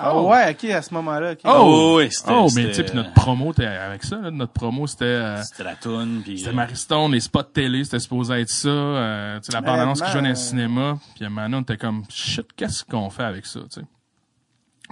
Ah ouais, ok, à ce moment-là. ok. Oh! oui, c'était- Oh, mais tu sais, puis notre promo, t'es avec ça, là, notre promo, c'était, euh, C'était la toune, puis... C'était Maristone, les spots télé, c'était supposé être ça. Euh, tu sais, la bande-annonce qui jouait dans le Honnêtement, cinéma. Puis à un moment donné, on était comme, shit, qu'est-ce qu'on fait avec ça, tu sais?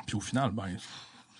Puis au final, ben,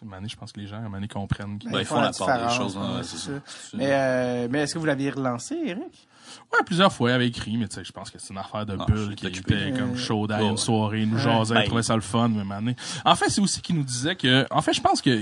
donné, je pense que les gens, donné, comprennent. qu'ils- Ben, ils font la part des choses, hein, ouais, c'est c'est ça. ça. Mais, euh, mais est-ce que vous l'aviez relancé, Eric? Ouais, plusieurs fois, il avait écrit, mais tu sais, je pense que c'est une affaire de Ah, bulle qui était comme chaude à une soirée, il nous jasait, Ben, il trouvait ça le fun, mais donné. En fait, c'est aussi qu'il nous disait que, en fait, je pense qu'ils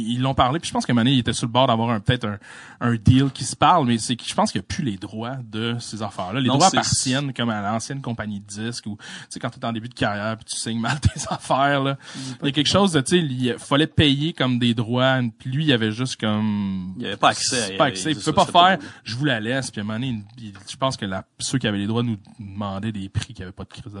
ils l'ont parlé, puis je pense moment donné, il était sur le bord d'avoir un, peut-être un, un deal qui se parle, mais c'est que je pense qu'il n'y a plus les droits de ces affaires-là. Les Non, droits appartiennent comme à l'ancienne compagnie de disques ou, tu sais, quand t'es en début de carrière puis tu signes mal tes affaires, là. Il y a quelque chose de, tu sais, il fallait payer comme des droits, puis lui, il avait juste comme, Il n'y avait pas accès. pas accès. Il c'est peut pas faire, je vous la laisse, puis à un moment donné, il- il- je pense que la, ceux qui avaient les droits nous demandaient des prix qui avaient pas de crise de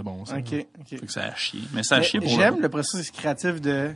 bon sens. Ok, ok. Fait que ça a chié. Mais ça a chié pour J'aime le... processus créatif de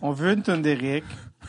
on veut une tonne d'Eric.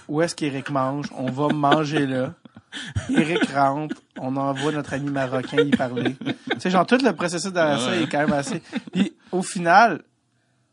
Où est-ce qu'Eric mange? On va manger là. Eric rentre. On envoie notre ami marocain y parler. Tu sais, genre, tout le processus derrière ça Ouais. est quand même assez. Puis, au final,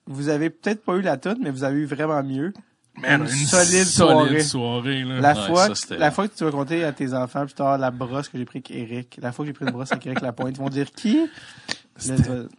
vous avez peut-être pas eu la tonne, mais vous avez eu vraiment mieux. Man, Une une solide solide soirée. soirée, là. La Ouais, fois, ça, la fois que tu vas compter à tes enfants plus tard la brosse que j'ai pris avec Eric, la fois que j'ai pris une brosse avec Eric Lapointe, ils vont dire qui?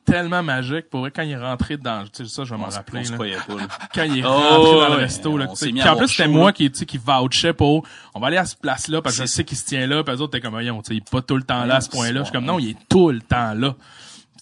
Tellement magique. Pour vrai, quand il est rentré dans, tu sais, ça, je vais m'en rappeler, on là. pas, là. Quand il est Oh, rentré dans le ouais, resto, là, Puis en plus, c'était moi qui, tu sais, qui vouchait pour, on va aller à ce place-là, parce que je sais qu'il se tient là, puis les autres, t'es comme, voyons, tu sais, il est pas tout le temps là, à ce point-là. Je suis comme, non, il est tout le temps là.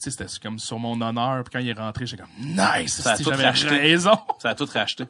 Tu sais, c'était comme sur mon honneur, puis quand il est rentré, j'étais comme, nice! Ça a tout racheté. raison! Ça a tout racheté.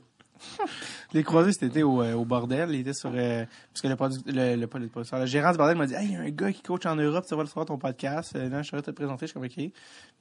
Je l'ai croisé cet été au, euh, au bordel. Il était sur. euh, parce que le, produ- le, le, le producteur, le gérant du bordel m'a dit Hey, il y a un gars qui coach en Europe, tu vas le soir ton podcast. Euh, non, je serais te le présenter. Je suis comme OK.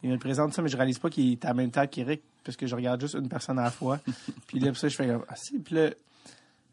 Il me le présente ça, mais je réalise pas qu'il est à la même table qu'Eric, parce que je regarde juste une personne à la fois. puis là, ça, je fais comme Ah, si. Puis là.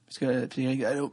Parce que, puis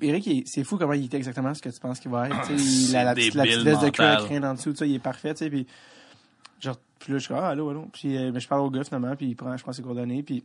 Eric, il- c'est fou comment il était exactement ce que tu penses qu'il va être. Il a la petite, la petite veste de cuir à en dessous, il est parfait. Puis, genre, puis là, je suis comme, ah, allô, allô. Puis, euh, mais je parle au gars, finalement, puis il prend, je prends ses coordonnées, puis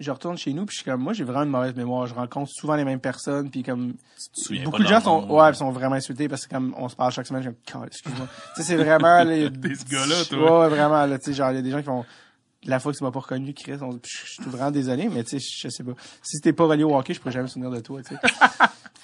je retourne chez nous, puis je suis comme, moi, j'ai vraiment une mauvaise mémoire. Je rencontre souvent les mêmes personnes, puis comme, beaucoup de gens sont, ouais, sont vraiment insultés parce que comme on se parle chaque semaine, je suis comme, excuse-moi. tu sais, c'est vraiment, a- Des ce gars-là, toi. Ouais, vraiment, là, tu sais, genre, il y a des gens qui font, la fois que tu m'as pas reconnu, Chris, on- je suis vraiment désolé, mais tu sais, je sais pas. Si t'es pas relié au hockey, je pourrais jamais me souvenir de toi, tu sais.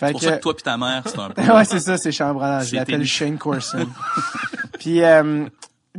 Fait C'est pour ça que toi pis ta mère, c'est un peu... ouais, c'est ça, c'est chambranlant. Je l'appelle. Shane Corson. puis, euh,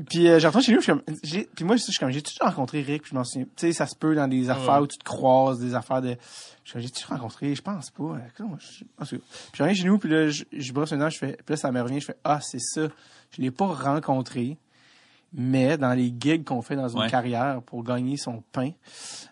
puis euh, je retourne chez nous, puis je suis comme, j'ai- puis moi, je suis comme, j'ai-tu déjà rencontré Rick, puis je m'en souviens. Tu sais, ça se peut dans des affaires Ouais. où tu te croises, des affaires de, je suis comme, j'ai-tu rencontré, je pense pas. Euh, je- en tout cas. Puis je reviens chez nous, puis là, je, je brosse une dent, je fais, puis là, ça me revient, je fais, ah, c'est ça. Je l'ai pas rencontré, mais dans les gigs qu'on fait dans une Ouais. carrière pour gagner son pain,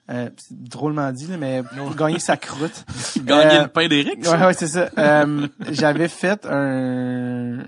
euh, c'est drôlement dit, là, mais pour gagner sa croûte. Gagner Euh, le pain d'Éric, Ouais, ouais, c'est ça. Euh, j'avais fait un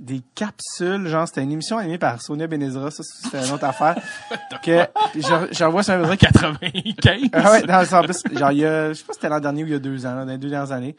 des capsules, genre c'était une émission animée par Sonia Benezra, ça c'était une autre affaire. que je- j'envoie sur un truc. 95. Ah ouais, dans en plus, genre il y a, je sais pas si c'était l'an dernier ou il y a deux ans, là, dans les deux dernières années.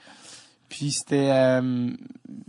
Puis c'était, euh,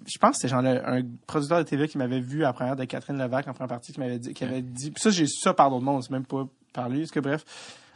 je pense que c'était genre le- un producteur de TV qui m'avait vu à la première de Catherine Levac en première partie, qui m'avait dit, qui avait dit, puis ça j'ai su ça par d'autres mondes, c'est même pas par lui, parce que bref,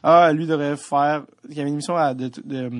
ah lui devrait faire, il y avait une émission à, de, de, de,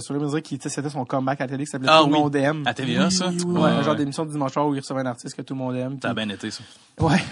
sur le musique qui, tu sais, c'était son comeback à la télé qui s'appelait Ah Tout le oui. monde aime. À TVA, ça? Ouais, un genre d'émission de dimanche soir où il recevait un artiste que tout le monde aime. Ça a puis- bien été, ça. Ouais.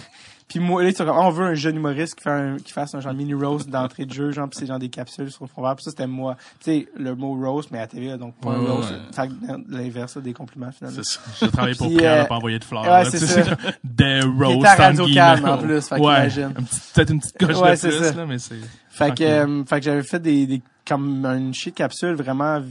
Puis moi, là, comme, Ah, on veut un jeune humoriste qui, fait un, qui fasse un genre mini roast d'entrée de jeu, genre, pis c'est genre des capsules sur le fond vert. Puis ça, c'était moi. Tu sais, le mot roast, mais à TV, là, donc pas un Ouais, roast. ouais. Fait que dans l'inverse, là, des compliments, finalement. C'est ça. J'ai travaillé pour Pierre, euh, n'a pas envoyé de fleurs. ouais, c'est tu ça. sais, Des roasts. à Radio en plus, fait ouais, un peut-être une petite coche Ouais, de c'est plus, ça. là, mais c'est... Fait que, euh, fait que j'avais fait des, des comme une shit capsule vraiment,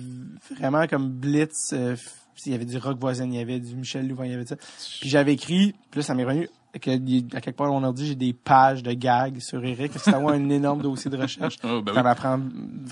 vraiment comme blitz. euh, il y avait du rock voisin, il y avait du Michel Louvain, il y avait ça. Puis j'avais écrit, puis là ça m'est revenu que à quelque part on a dit j'ai des pages de gags sur Eric, c'était vraiment un énorme dossier de recherche. Oh, ben Ça oui. m'apprend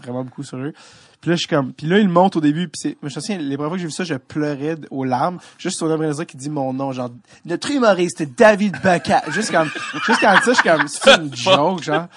vraiment beaucoup sur eux. Puis là, je suis comme, puis là, il monte au début, puis c'est, je me souviens, les premières fois que j'ai vu ça, je pleurais aux larmes, juste sur le qui dit mon nom, genre, notre humoriste, David Baca. Juste comme, juste quand ça, je suis comme, c'est une joke, genre.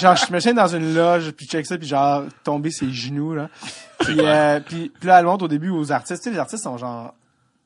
Genre, je me souviens dans une loge, puis check ça, puis genre, tomber ses genoux, là. Puis, euh, puis, puis là, elle monte au début aux artistes. Tu sais, les artistes sont genre,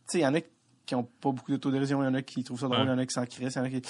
tu sais, il y en a qui ont pas beaucoup d'autodérision, il y en a qui trouvent ça drôle, il y en a qui s'en crissent, il y en a qui...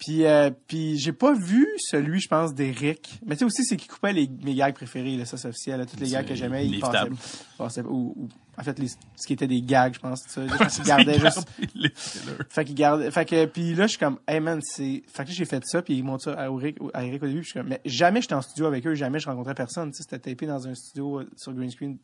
Puis, euh, puis j'ai pas vu celui, je pense, d'Eric. Mais tu sais aussi, c'est qu'il coupait les, mes gags préférés, là, ça c'est officiel. Tous les gags que j'aimais, il passait, passait ou, ou- en fait, les, ce qui était des gags, je pense. Ça, juste qu'il gardait juste... Les. Fait qu'il fait que, puis là, je suis comme, hey man, c'est, fait que là, j'ai fait ça, puis ils montrent ça à Eric, à Eric au début, puis je suis comme, mais jamais j'étais en studio avec eux, jamais je rencontrais personne, tu sais, c'était tapé dans un studio euh, sur green screen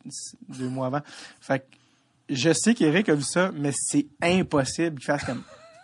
deux mois avant. Fait que, je sais qu'Eric a vu ça, mais c'est impossible qu'il fasse comme,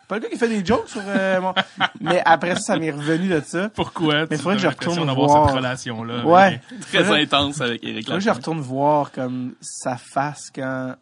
pas le gars qui fait des jokes sur euh, mon, mais après ça, ça m'est revenu de ça. Pourquoi? Mais faudrait que je retourne voir. cette relation-là. Ouais. Très Faudrait- intense avec Eric Là, je Lachance. retourne voir comme sa face quand,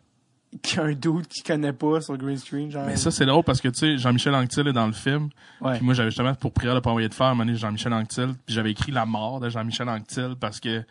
qu'un dude qu'il connaît pas sur green screen, genre. Mais ça, c'est drôle parce que, tu sais, Jean-Michel Anctil est dans le film. ouais. Puis moi, j'avais justement, pour prière de pas envoyer de faire, à un Jean-Michel Anctil. Puis j'avais écrit la mort de Jean-Michel Anctil parce que,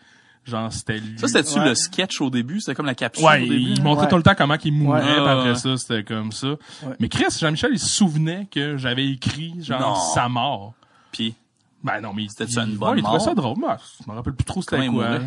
genre, c'était lui. Ça, c'était-tu Ouais. le sketch au début? C'était comme la capsule Ouais, au début? il montrait Ouais. tout le temps comment il mourait, après ça, c'était comme ça. Ouais. Mais Chris, Jean-Michel, il se souvenait que j'avais écrit, genre, Non. sa mort. Puis, Ben non, mais C'était-tu il- une bonne ouais, il trouvait mort? ça drôle. Moi, je me rappelle plus trop c'était quoi.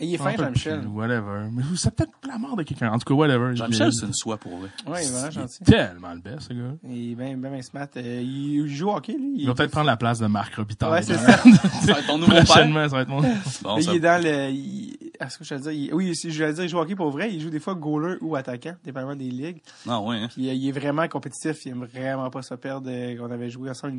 Il est fin, Jean-Michel. Whatever. Mais c'est peut-être la mort de quelqu'un. En tout cas, whatever. Jean-Michel, c'est une soie pour vrai. Ouais, il est vraiment il est gentil. tellement le best, ce gars. Il est bien, bien, bien smart. Euh, il joue au hockey, lui. Il va peut-être prendre la place de Marc Robitaille. Ouais, c'est ça. Ça va être ton nouveau père. Prochainement, ça va être mon... Bon, il ça- est dans le. il- Est-ce que je vais dire? il- Oui, si je vais dire, il joue au hockey pour vrai. Il joue des fois goaler ou attaquant, dépendamment des ligues. Ah ouais, hein. Puis euh, il est vraiment compétitif. Il aime vraiment pas se perdre. Euh, On avait joué ensemble une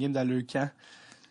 game dans le camp.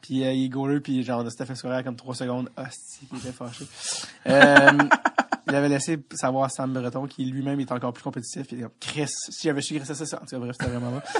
Puis euh, il est goaler, puis genre, a fait sourire comme trois secondes. Ah, si, il était fâché. Euh, il avait laissé savoir à Sam Breton qui lui-même est encore plus compétitif. Il est comme, Chris, si j'avais su Chris, ça, ça, ça. En tout cas, bref, c'était vraiment bon.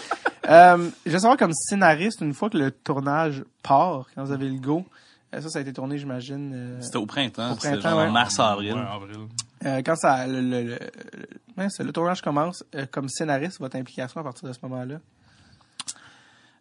Euh, je veux savoir, comme scénariste, une fois que le tournage part, quand vous avez le go, ça, ça a été tourné, j'imagine. euh, C'était au printemps. Au C'était printemps, genre ouais. mars-avril. Ouais, avril. Euh, quand ça, le, le, le, le- ouais, c'est- le tournage commence, euh, comme scénariste, votre implication à partir de ce moment-là?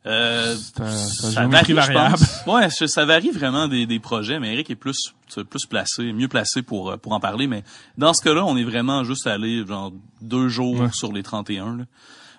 Euh, un- ça varie, variable. Ouais, ça ça varie vraiment des, des projets, mais Eric est plus tu sais, plus placé, mieux placé pour euh, pour en parler. Mais dans ce cas-là, on est vraiment juste allé genre deux jours Ouais. sur les 31. Là.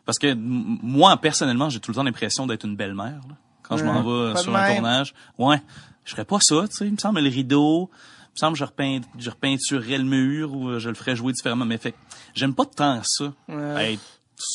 Parce que moi, personnellement, j'ai tout le temps l'impression d'être une belle-mère là, quand je m'en vais Pas sur un même. tournage. Ouais, je ferais pas ça, tu sais. Il me semble le rideau, il me semble que je, repeint, je repeinturerais le mur ou euh, je le ferais jouer différemment. Mais fait, j'aime pas tant ça, Ouais. être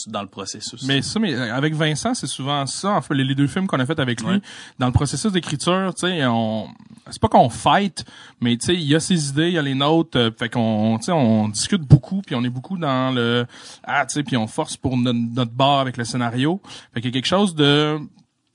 dans le processus. Mais ça, mais euh, avec Vincent, c'est souvent ça. En fait, les, deux films qu'on a fait avec lui, Ouais. dans le processus d'écriture, tu sais, on, c'est pas qu'on fight, mais tu sais, il y a ses idées, il y a les nôtres, euh, fait qu'on, tu sais, on discute beaucoup, puis on est beaucoup dans le, ah, tu sais, puis on force pour notre, notre bar avec le scénario. Fait qu'il y a quelque chose de,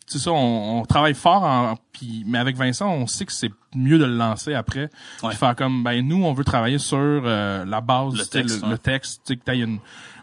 c'est ça, on, on travaille fort, en, puis, mais avec Vincent, on sait que c'est mieux de le lancer après, Ouais. puis faire comme, ben nous, on veut travailler sur euh, la base, Le texte, le, ouais. le texte, tu sais, que t'as une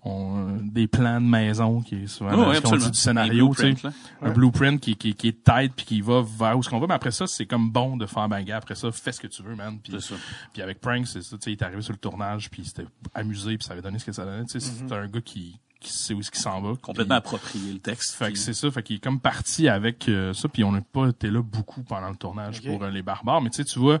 on, des plans de maison qui est souvent ouais, ce qu'on dit du scénario, tu sais, un blueprint qui, qui, qui est tight puis qui va vers où ce qu'on va. Mais après ça, c'est comme bon de faire ben gars, Après ça, fais ce que tu veux, man. Puis, C'est ça. puis avec Prank, c'est ça. Tu sais, il est arrivé sur le tournage puis c'était amusé puis ça avait donné ce que ça donnait. Tu sais, c'est un gars qui, qui sait où est-ce qu'il s'en va. Complètement Puis- approprié le texte. fait que c'est ça, fait qu'il est comme parti avec euh, ça, puis on n'a pas été là beaucoup pendant le tournage pour euh, les barbares. Mais tu sais, tu vois,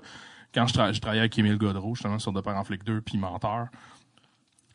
quand je, tra- je travaillais avec Émile Godreau, justement, sur De Père en Flic 2, puis Menteur,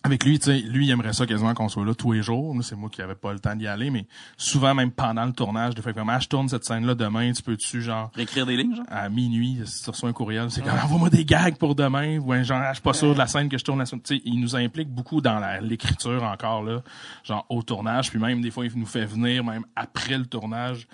avec lui, tu sais, lui, il aimerait ça quasiment qu'on soit là tous les jours. Nous, c'est moi qui avais pas le temps d'y aller, mais souvent, même pendant le tournage, de fait comme, ah, je tourne cette scène-là demain, tu peux-tu, genre, Réécrire des lignes, genre? à minuit, si tu reçois un courriel, c'est comme, envoie-moi des gags pour demain, ou un genre, ah, je suis pas sûr de la scène que je tourne la semaine. Tu sais, il nous implique beaucoup dans l'écriture encore, là, genre, au tournage, puis même, des fois, il nous fait venir, même après le tournage,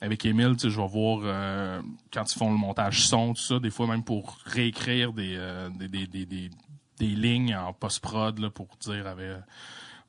avec Émile, tu sais, je vais voir, euh, quand ils font le montage son, tout ça, des fois, même pour réécrire des, euh, des, des, des, des, des lignes en post-prod, là, pour dire, avec,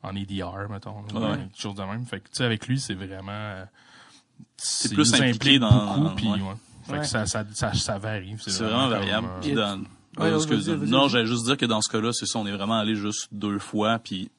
en EDR, mettons, là, Ouais. quelque chose de même. Fait que, tu sais, avec lui, c'est vraiment, euh, c'est plus impliqué dans- beaucoup, puis ouais. ouais. Fait Ouais. que ça, ça, ça, ça varie. C'est vraiment comme, variable. euh, Puis dans- Ouais, Ouais, vas-y, non, j'allais juste dire que dans ce cas-là, c'est ça, on est vraiment allé juste deux fois, puis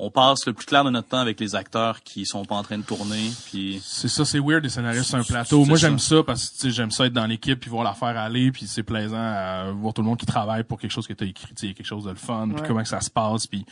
on passe le plus clair de notre temps avec les acteurs qui sont pas en train de tourner, puis C'est ça, c'est weird les scénaristes sur un plateau. Moi, j'aime ça parce que tu sais, j'aime ça être dans l'équipe puis voir la faire aller puis c'est plaisant à voir tout le monde qui travaille pour quelque chose que tu as écrit, tu sais, quelque chose de le fun, puis Ouais. comment que ça se passe puis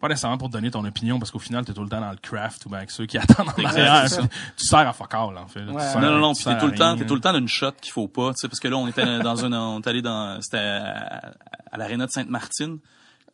pas nécessairement pour te donner ton opinion parce qu'au final t'es tout le temps dans le craft ou bien avec ceux qui attendent en arrière. puis Tu sers à fuck all en fait. Ouais. sers- non, non, non, tu puis t'es tout le temps, t'es tout le temps d'une shot qu'il faut pas, tu sais, parce que là, on était dans un, on est allé dans, c'était à, à l'aréna de Sainte-Martine,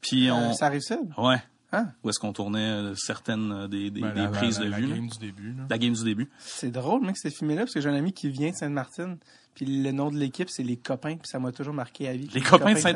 puis Euh, on, ça arrive ça? ouais, Ah, où est-ce qu'on tournait euh, certaines euh, des, des, Ben, des la- prises la- de la vue, là? game du début. là. la game du début. c'est drôle, mec, c'était filmé là, parce que j'ai un ami qui vient de Sainte-Martine, puis le nom de l'équipe, c'est Les Copains, puis ça m'a toujours marqué à vie. Les Copains de. Ouais.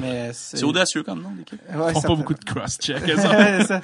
Ouais, oh C'est audacieux comme nom, l'équipe. Ouais, Ils font pas beaucoup de cross-check. ça. Ouais, ça.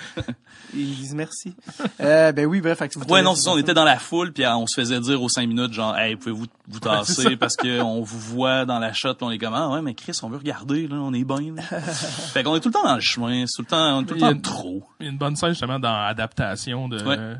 Ils disent merci. Euh, ben oui, bref. fait que vous Ouais, non, c'est ça, on était dans la foule, puis euh, on se faisait dire aux cinq minutes, genre, hey, pouvez-vous vous tasser parce que on vous voit dans la shot, puis on est comme, ah ouais, mais Chris, on veut regarder, là, on est bien. fait qu'on est tout le temps dans le chemin, c'est tout le temps, on est tout le temps une- trop. Il y a une bonne scène justement dans Adaptation de, Ouais.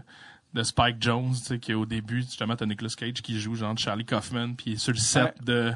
De Spike Jones, tu sais, qui au début, justement, t'as Nicolas Cage qui joue genre Charlie Kaufman, puis il est sur le set Ouais. de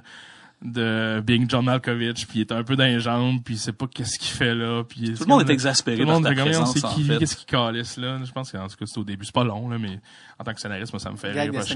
de Being John Malkovich, puis il est un peu dans les jambes, puis il sait pas qu'est-ce qu'il fait là, puis Tout le monde est exaspéré Tout le monde présence, sait en qui, fait. qu'est-ce qu'il calisse là? Je pense qu'en tout cas, c'est au début, c'est pas long, là, mais en tant que scénariste, moi, ça me fait rire. parce que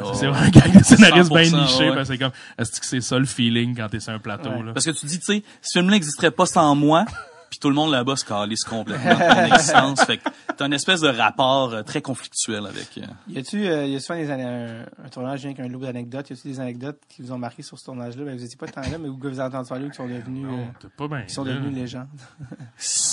Oh. C'est vrai un gag de scénariste bien 100%, niché, ouais. parce que c'est comme, est-ce que c'est ça le feeling quand t'es sur un plateau, Ouais. là? Parce que tu dis, tu sais, ce film-là n'existerait pas sans moi, puis tout le monde là-bas se calisse complètement de ton existence. Fait que t'as une espèce de rapport euh, très conflictuel avec... euh, Y a-tu, euh, y a souvent des, un, un tournage avec un lot d'anecdotes? Y a-tu des anecdotes qui vous ont marqué sur ce tournage-là? Ben, vous étiez pas tant là, mais vous vous avez entendu parler qui sont devenus, euh, Non, t'es pas bien. qui sont là. devenus légendes.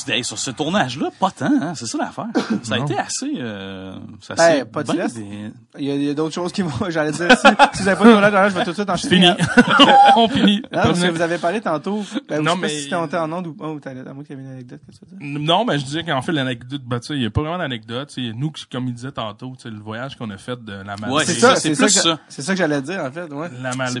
hey, sur ce tournage-là, pas tant, hein, c'est ça l'affaire. Ça a Non. été assez... Euh, ça Ben, pas de des- Il y a, il y a d'autres choses qui vont, j'allais dire, si, si vous avez pas de tournage, je vais tout de suite enchaîner. Fini. On finit. Non, parce que vous avez parlé tantôt, ben, Non, je sais pas mais- si temps en onde ou pas, ou qu'il y avait une anecdote que tu veux dire? Non, mais je disais qu'en fait, l'anecdote, ben, tu sais, il y a pas vraiment d'anecdote. tu Nous, comme il disait tantôt, tu le voyage qu'on a fait de la Malbaie. Ouais, C'est ça, c'est ça, que- c'est ça que j'allais dire, en fait, ouais. la Malbaie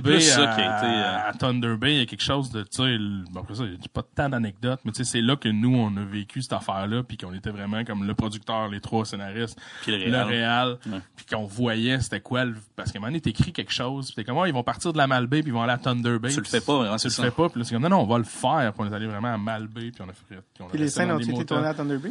plus ça à, qui a été, euh, à Thunder Bay, il y a quelque chose de, tu sais, bon, après ça, il y a pas tant d'anecdotes, mais tu sais, c'est là que nous, on a vécu cette affaire-là, puis qu'on était vraiment comme le producteur, les trois scénaristes, Puis le réal. réal, Ouais. puis qu'on voyait c'était quoi, le- parce qu'à un moment donné, t'écris quelque chose, puis t'es comme, ils vont partir de la Malbaie, puis ils vont aller à Thunder Bay. Tu le fais pas, vraiment, Tu le fais pas, puis là, c'est comme, non, non, on va le faire, puis on est allé vraiment à Malbaie, puis on a on Puis les scènes ont été tournées à Thunder Bay?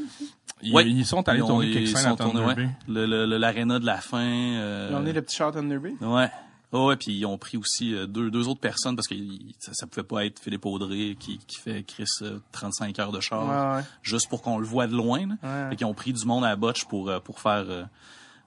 Ils, Ouais. ils sont allés Ils ont- tourner quelques ils scènes à sont tournés, Thunder ouais. Bay. Le- L'aréna de la fin. euh, Ils ont mis le petit char à Thunder Bay? Ouais. Oh, ouais, puis ils ont pris aussi euh, deux, deux autres personnes parce que ça, ça pouvait pas être Philippe Audrey qui, qui fait Chris euh, 35 heures de char Ouais, ouais. juste pour qu'on le voit de loin. Là. Ouais. Fait qu'ils ont pris du monde à la botche pour euh, pour faire euh,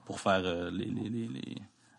pour faire euh, les, les, les, les-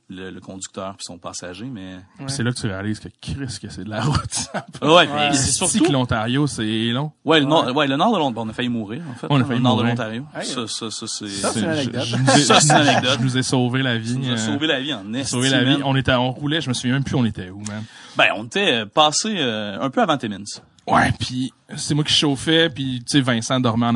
le, le conducteur puis son passager, mais Ouais. C'est là que tu réalises que Chris, que c'est de la route. ouais, Ouais. c'est Surtout que l'Ontario, c'est long. ouais le nord ouais le nord de l'Ontario on a failli mourir en fait On a le nord de l'Ontario ça ça ça c'est Ça, c'est une anecdote. Ça, c'est une anecdote. je nous ai sauvé la vie. nous a euh, sauvé la vie en est sauvé la vie. On était, on roulait, je me souviens même plus on était où, man. ben on était euh, passé euh, un peu avant Timmins Ouais, puis c'est moi qui chauffais, puis tu sais Vincent dormait en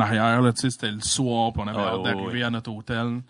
arrière là, tu sais c'était le soir, puis on avait Ouais, hâte d'arriver ouais. à notre hôtel.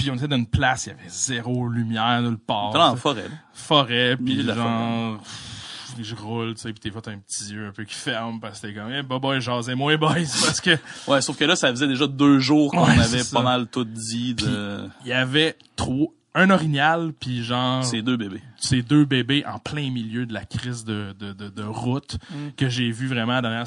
Puis on était dans une place, il y avait zéro lumière nulle part. dans la forêt forêt, puis genre pff, je roule, tu sais, puis t'es fait un petit yeux un peu qui ferme parce que t'es comme, eh, bah, boy, jasez-moi, boys, parce que Ouais, sauf que là, ça faisait déjà deux jours qu'on Ouais, avait pas mal tout dit de il y avait trop, un orignal, puis genre, ces deux bébés. ces deux bébés en plein milieu de la crise de, de, de, de route que j'ai vu vraiment à la dernière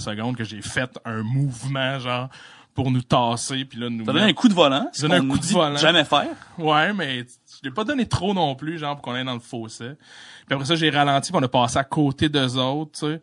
seconde, que j'ai fait un mouvement, genre, pour nous tasser, puis là, nous T'as donné un coup de volant, ce Donné un coup de volant. jamais faire. Ouais, mais je l'ai pas donné trop non plus, genre, pour qu'on aille dans le fossé. Puis après ça, j'ai ralenti, puis on a passé à côté d'eux autres, tu sais.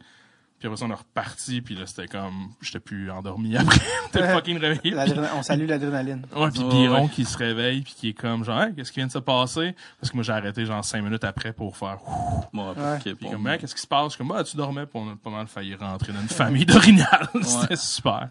Puis après ça, on est reparti, puis là, c'était comme... J'étais plus endormi après. J'étais fucking réveillé. On salue l'adrénaline. Ouais, puis Biron ouais. qui se réveille, puis qui est comme, genre, Hey, qu'est-ce qui vient de se passer? Parce que moi, j'ai arrêté, genre, cinq minutes après pour faire... Ouh. Bon, Ouais. Puis bon. comme, qu'est-ce qui se passe? Je suis comme, bah, tu dormais, puis on a pas mal failli rentrer dans une famille d'orignal. C'était super.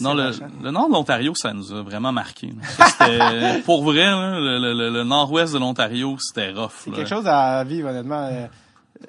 Non, le, le nord de l'Ontario, ça nous a vraiment marqué. Ça, C'était, pour vrai, là, le, le- le- le nord-ouest de l'Ontario, c'était rough. C'est quelque chose à vivre, honnêtement.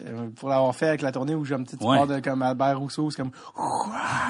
Euh, pour l'avoir fait avec la tournée où j'ai un petit Ouais. sport de comme Albert Rousseau, c'est comme,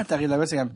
t'arrives là-bas, c'est comme,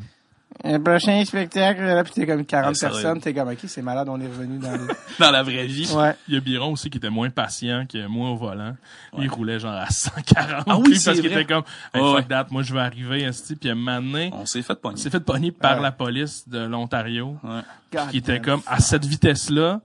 Un prochain spectacle, là, puis t'es comme 40 Ouais, ça va. personnes, t'es comme, ok, c'est malade, on est revenu dans le... Dans la vraie vie. Ouais. Il y a Biron aussi qui était moins patient, qui est moins au volant. Il roulait genre à 140. Ah oui, parce qu'il était comme, hey, Ouais, fuck ouais. that, moi je vais arriver, esti. Puis à un moment donné, On s'est fait pogner. s'est fait pogner par Ouais. la police de l'Ontario, Ouais. God qui était comme, à cette vitesse-là,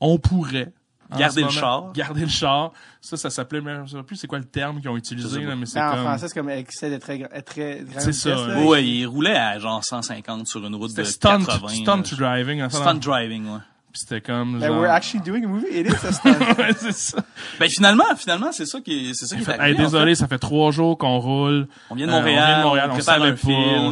on pourrait. En Garder le moment, char. Garder le char. Ça, ça s'appelait, mais je sais plus c'est quoi le terme qu'ils ont utilisé, là, mais c'est Ben, en comme... français, c'est comme excès de très, gra- très C'est ça, vitesse, là. ouais. Il roulait à genre 150 sur une route de stunt, 80. stunt là. driving. en Stunt driving, ouais. Puis c'était comme Ben, genre... we're actually doing a movie. It is a stunt. ouais, c'est ça. Ben finalement, finalement, c'est ça qui est, c'est ça qui est Fait, arrivé. hey, en désolé, fait. ça fait trois jours qu'on roule. On vient de Euh, Montréal, on vient de Montréal, on on, prépare savait un pas, film. on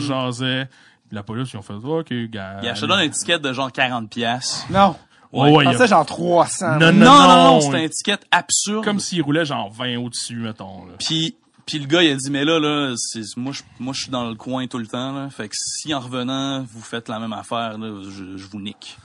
jasait. Puis la police, ils ont fait, OK, gars. Il a acheté donne une étiquette de genre 40 pièces. non. Ouais, ouais, Je il a- pensais genre 300. Non, Non, non, non, non, c'était une étiquette absurde. Comme s'il roulait genre 20 au-dessus, mettons. Là. Puis, puis le gars, il a dit, mais là, là, c'est, moi, je, moi, je suis dans le coin tout le temps, là. Fait que si en revenant, vous faites la même affaire, là, je, je vous nique.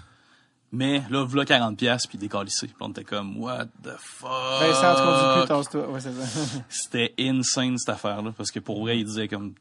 Mais, là, voilà 40 pièces puis décalissé. Puis on était comme, what the fuck? Vincent, tu conduis plus. Ouais, c'est ça. C'était insane, cette affaire-là. Parce que pour vrai, il disait comme,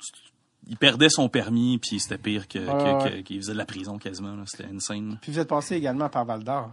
il perdait son permis puis c'était pire que, qu'il faisait de la prison quasiment, là. C'était insane. Puis vous êtes passé également par Val d'Or.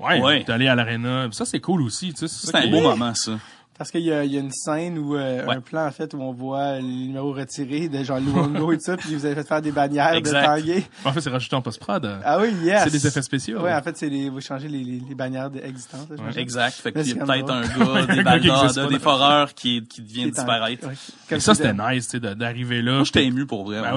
Ouais, Ouais. t'es allé à l'aréna. Ça, c'est cool aussi. Tu sais, c'est un beau moment, ça. Parce qu'il y a, il y a une scène où, euh, Ouais. un plan, en fait, où on voit les numéros retirés de genre Luongo et tout ça, puis vous avez fait faire des bannières Exact. de Tanguay. En fait, c'est rajouté en post-prod. Ah oui, yes. C'est des effets spéciaux. Ouais, en fait, c'est les, vous changez les, les, les bannières de- existantes, là, j'imagine. Exact. Fait qu'il y c'est a peut-être un gars, des pas. des foreurs qui, qui Qui vient est de en- disparaître. ouais. Et ça, c'était nice, tu sais, d'arriver là. Moi, j'étais ému pour vrai. Ben ouais.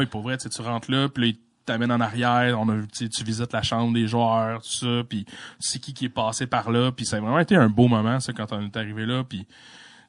oui, pour vrai, tu sais, tu rentres là, puis t'amènent en arrière, on a, tu sais, tu visites la chambre des joueurs, tout ça, puis c'est qui qui est passé par là, puis ça a vraiment été un beau moment, ça, quand on est arrivé là, puis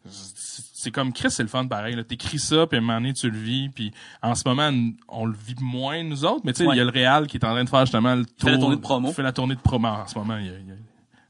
c'est comme Chris, c'est le fun pareil, là. T'écris ça, puis à un moment donné, tu le vis, puis en ce moment, on le vit moins, nous autres, mais tu sais, il Ouais. y a le Real qui est en train de faire justement le tour. fait la tournée de promo. il fait la tournée de promo en ce moment, il y a- il y a-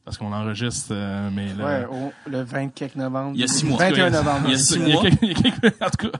parce qu'on enregistre, euh, mais là, Ouais, au- le 24 novembre. Il y a six mois. 21 novembre. Il y a six ça, il y a mois. il y a quelques- en tout cas,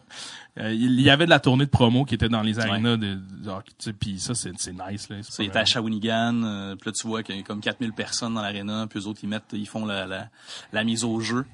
euh, il y avait de la tournée de promo qui était dans les arénas de, de tu puis ça c'est c'est nice là. Était à Shawinigan, euh, puis là, tu vois qu'il y a comme 4000 personnes dans l'aréna, puis eux autres, ils mettent, ils font la, la, la mise au jeu.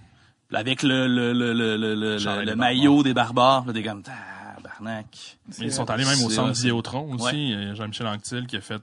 Avec le, le, le, le, le, le, le des maillot des barbares, là, des comme, tabarnak. Mais ils sont allés même au C'est- centre c'est- Vidéotron aussi. Jean-Michel Anctil qui a fait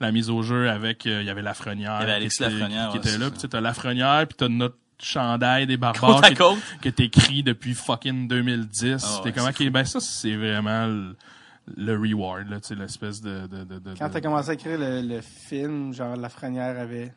la mise au jeu avec, euh, il y avait Lafrenière. Il y avait Alexis qui était- Lafrenière, qui, ouais, était c'est là. Puis tu sais, t'as Lafrenière, puis t'as notre chandail des barbares Côte côte. qui est écrit depuis fucking 2010. Ah ouais, T'es comment ben ça c'est vraiment le, le reward là, tu sais l'espèce de de de, de Quand t'as commencé à écrire le, le film, genre, La Frenière avait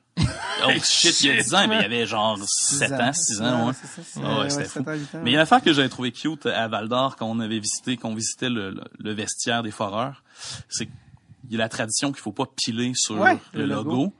Oh shit, il y a 10 ans, mais il y avait genre 7 ans, 6 ans, ouais. c'est ça, c'est- Ah ouais, ouais, c'était fou. ans, ans, Mais il y a une affaire que j'avais trouvé cute à Val d'Or quand on avait visité, qu'on visitait le, le, le vestiaire des foreurs, c'est qu'il y a la tradition qu'il faut pas piler sur Ouais, le, le logo. logo.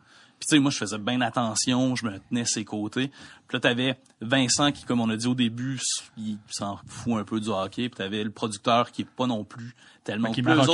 Sais, moi je faisais bien attention, je me tenais à ses côtés. Puis là t'avais Vincent qui, comme on a dit au début, il s'en fout un peu du hockey. Puis t'avais le producteur qui est pas non plus tellement qui autres-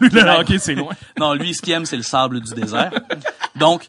le hockey c'est loin. non, lui, ce qu'il aime, c'est le sable du désert. Donc,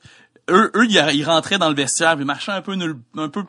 eux, eux, ils, rentraient dans le vestiaire, puis ils marchaient un peu nul- un peu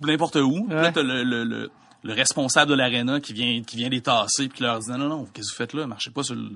n'importe où. Puis là, t'as le, le, le, le responsable de l'aréna qui vient, qui vient les tasser, puis qui leur dit non, non, non, qu'est-ce que vous faites là? Marchez pas sur le,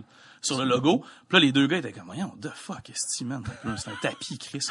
sur le logo. Puis là, les deux gars étaient comme, voyons, the fuck, est man? C'est un tapis, Chris.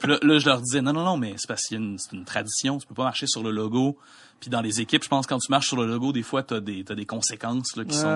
Puis là, là, je leur disais, non, non, non, mais c'est parce qu'il y a une, c'est une tradition, tu peux pas marcher sur le logo. Puis dans les équipes, je pense quand tu marches sur le logo, des fois, t'as des, t'as des conséquences là, qui, sont,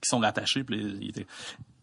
qui sont rattachées. Puis, là, il était-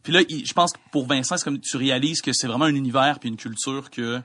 puis là, il- je pense que pour Vincent, c'est comme tu réalises que c'est vraiment un univers puis une culture que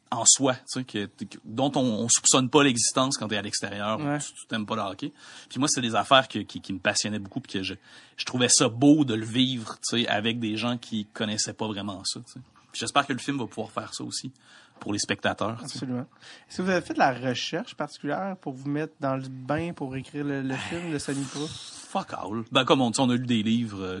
en soi, tu sais, dont on, on soupçonne pas l'existence quand t'es à l'extérieur, Ouais. tu tu t'aimes pas le hockey. Puis moi, c'est des affaires que- qui, qui me passionnaient beaucoup puis que je, je trouvais ça beau de le vivre, tu sais, avec des gens qui connaissaient pas vraiment ça. tu sais. J'espère que le film va pouvoir faire ça aussi pour les spectateurs. tu. Absolument. Est-ce que vous avez fait de la recherche particulière pour vous mettre dans le bain pour écrire le, le film de Pro? Fuck all. Ben comme on dit, on a lu des livres, euh,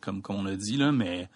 comme, comme on l'a dit là, mais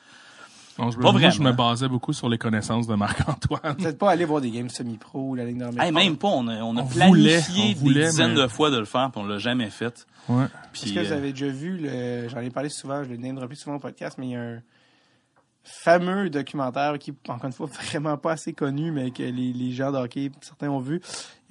Non, je, Pas moi, je me basais beaucoup sur les connaissances de Marc-Antoine. Vous n'êtes pas allé voir des games semi-pro ou la ligne d'armée? hey, même pas. On a, on a On planifié voulait, on voulait, des dizaines mais- de fois de le faire, puis on l'a jamais fait. Ouais. Puis, Est-ce que vous euh, avez déjà vu le, j'en ai parlé souvent, je le name plus souvent au podcast, mais il y a un fameux documentaire qui, encore une fois, vraiment pas assez connu, mais que les, les gens de hockey, certains ont vu.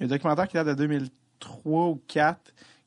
Il y a un documentaire qui date de 2003 ou 2004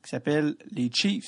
qui s'appelle Les Chiefs,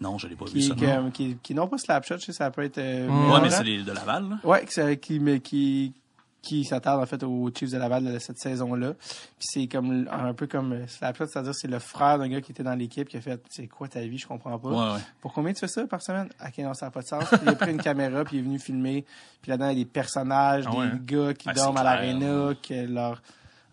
non, je l'ai pas vu qui, ça. est, comme- qui, qui non pas Slapshot, je sais, ça peut être... euh, Ouais, mais c'est les de Laval. Là. Ouais, ça- qui, mais qui, qui s'attarde en fait aux Chiefs de Laval de cette saison-là. Puis c'est comme un peu comme plate, c'est-à-dire c'est le frère d'un gars qui était dans l'équipe qui a fait c'est quoi ta vie, je comprends pas. Ouais, ouais. Pour combien tu fais ça par semaine? Ok, non, ça n'a pas de sens. Puis il a pris une caméra, puis il est venu filmer. Puis là-dedans, il y a des personnages, Ah des gars qui Ah, dorment à l'aréna, que leur...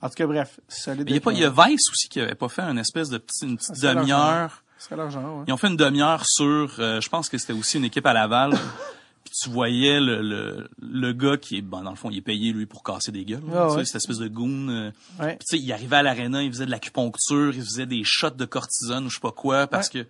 En tout cas, bref, solide. Il y a pas, il y a Vice aussi qui avait pas fait une espèce de petit, une petite Ça demi-heure. L'argent, ouais. Ils ont fait une demi-heure sur, euh, je pense que c'était aussi une équipe à Laval. Puis tu voyais le, le, le gars qui est, ben, dans le fond, il est payé, lui, pour casser des gueules. Ah ouais. cette espèce de goon. euh. Ouais. Puis tu sais, il arrivait à l'aréna, il faisait de l'acupuncture, il faisait des shots de cortisone ou je sais pas quoi, parce que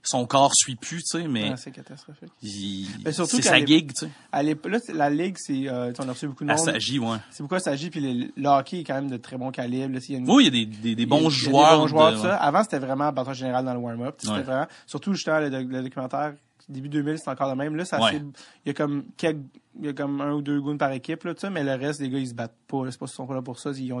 son corps suit plus, tu sais, mais Ah, c'est catastrophique. il- Mais surtout c'est sa gig, tu sais. À là, la ligue, c'est, euh, on a reçu beaucoup de monde. s'agit, ouais. C'est pourquoi ça agit, puis le, le hockey est quand même de très bon calibre. Là, s'il y a une- Oui, il y a des, des, il bons il y a joueurs. Des bons joueurs, de- tout ça. Avant, c'était vraiment bâton général dans le warm-up. C'était Ouais. vraiment, surtout justement le, le documentaire début 2000, c'est encore le même. Là, ça Ouais. il y a comme quelques, il y a comme un ou deux goons par équipe, là, mais le reste, les gars, ils se battent pas. C'est pas qu'ils sont pas là pour ça, ils ont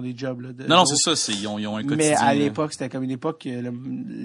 des jobs, là. de- Non, non, c'est ça, c'est, ils ont, ils ont un quotidien. Mais à l'époque, c'était comme une époque que le-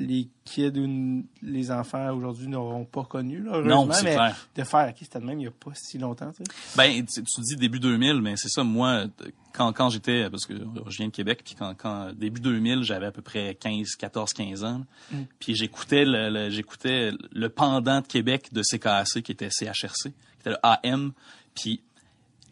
les kids ou les enfants aujourd'hui n'auront pas connu, là, heureusement. Non, mais clair. de faire, ok, c'était le même il y a pas si longtemps, tu sais. Ben, tu, tu dis début 2000, mais c'est ça, moi, quand, quand j'étais, parce que je viens de Québec, puis quand, quand début 2000, j'avais à peu près 15, 14, 15 ans, Mm. puis j'écoutais le, le- j'écoutais le pendant de Québec de CKAC, qui était CHRC, qui était le AM, puis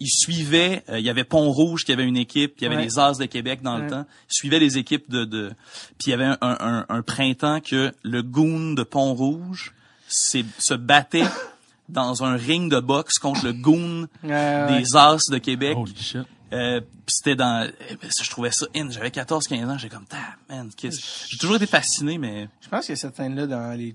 il suivait, euh, il y avait Pont-Rouge qui avait une équipe, puis il y avait Ouais. les As de Québec dans Ouais. le temps. Il suivait les équipes de, de puis il y avait un, un, un- un printemps que le goon de Pont-Rouge s'est- se battait dans un ring de boxe contre le goon ouais. des As de Québec. Holy shit. Euh, puis c'était dans eh ben, je trouvais ça in. J'avais 14 15 ans, j'étais comme ah, man, qu'est-ce- j'ai toujours été fasciné mais Je pense qu'il y a cette scène-là dans les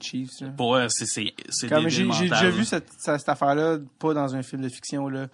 Chiefs, là. pour eux, c'est c'est c'est j'ai j'ai déjà là. vu cette, cette, cette affaire-là, pas dans un film de fiction, là.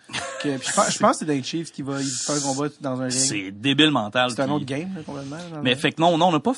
Que, puis je, pense, je pense que c'est dans les Chiefs qui va faire un combat dans un ring. c'est débile mental. C'est un autre game, là, complètement. là, Mais le- fait que non, non, on n'a pas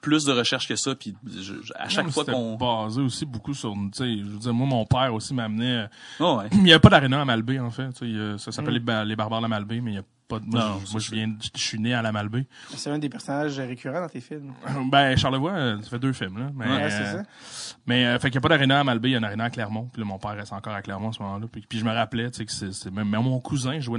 plus de recherches que ça puis je- je- à chaque Non, fois qu'on basé aussi beaucoup sur, tu sais, je veux dire, moi, mon père aussi m'amenait, euh, Oh, ouais. il n'y a pas d'aréna à Malbaie, en fait, tu sais, y ça s'appelle Mm. les, Ba- les barbares de Malbaie, mais il y a pas de, moi, Non, je, moi, je viens, je suis né à la Malbaie. C'est un des personnages récurrents dans tes films. Ben, Charlevoix, euh, ça fait deux films, là. Mais, Ouais, c'est euh, ça. Mais euh, fait qu'il n'y a pas d'aréna à Malbaie, il y a un aréna à Clermont. Puis là, mon père reste encore à Clermont à ce moment-là. Puis, puis je me rappelais, tu sais, que c'est, c'est même, même mon cousin jouait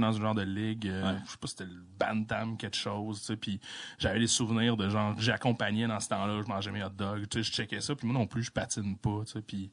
dans ce genre de ligue. euh, Ouais. Je sais pas si c'était le Bantam, quelque chose, tu sais. Puis j'avais des souvenirs de genre, j'accompagnais dans ce temps-là, je mangeais mes hot dogs, tu sais, je checkais ça. Puis moi non plus, je patine pas, tu sais. Puis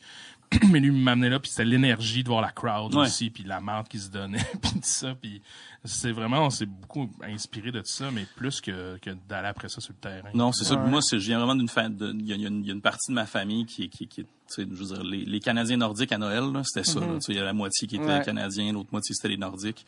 mais lui il m'amenait là, puis c'était l'énergie de voir la crowd Ouais. aussi, puis la marde qui se donnait, puis tout ça. Puis c'est vraiment, on s'est beaucoup inspiré de tout ça, mais plus que, que d'aller après ça sur le terrain. Non, c'est ça. Ouais. Moi, c'est, je viens vraiment d'une fa- de- il y, a- il y a une- partie de ma famille qui, est- qui, qui je veux dire, les, les Canadiens nordiques à Noël, c'était ça. sais, il y a la moitié qui était Ouais. canadien, l'autre moitié c'était les nordiques.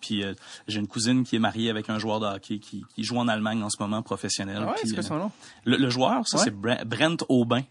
Puis euh, j'ai une cousine qui est mariée avec un joueur de hockey qui, qui joue en Allemagne en ce moment professionnel. Ah ouais, Puis, c'est quoi euh, son nom? le, le joueur, ça Ouais. c'est Bre- Brent Aubin.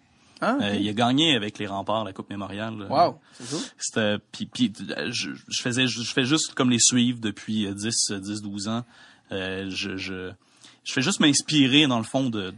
Ah. Euh, il a gagné avec les remparts la Coupe mémoriale. Wow, c'est cool. C'était puis puis euh, je, je faisais je, je fais juste comme les suivre depuis euh, 10 euh, 10 12 ans. Euh, je je je fais juste m'inspirer dans le fond de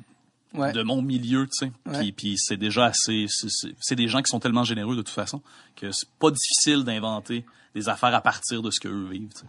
Ouais. de mon milieu, tu sais. Ouais. Puis puis c'est déjà assez c'est- des gens qui sont tellement généreux de toute façon que c'est pas difficile d'inventer des affaires à partir de ce que eux vivent, tu sais.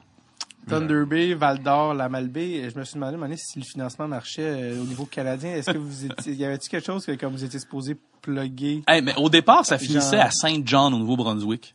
Thunder Bay, Val d'Or, la Malbaie, je me suis demandé, à un moment donné, si le financement marchait euh, au niveau canadien. Est-ce que vous étiez, y avait-tu quelque chose que comme vous étiez supposé plugger? Hey, mais au départ, ça finissait Genre- à Saint John au Nouveau-Brunswick.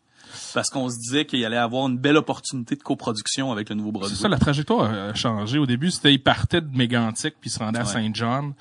Parce qu'on se disait qu'il allait avoir une belle opportunité de coproduction avec le C'est Nouveau-Brunswick. ça, la trajectoire a changé. Au début, c'était, il partait de Mégantic puis il se rendait à Ouais. Saint John.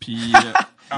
Puis, euh,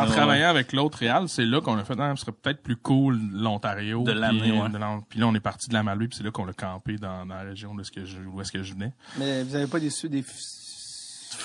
en Ouais. travaillant avec l'autre Réal, c'est là qu'on a fait, ah, ce serait peut-être plus cool l'Ontario. De l'amener, puis, ouais. puis là, on est parti de la Malbaie, puis c'est là qu'on l'a campé dans, dans la région de ce que je, où est-ce que je venais. Mais vous avez pas des, des,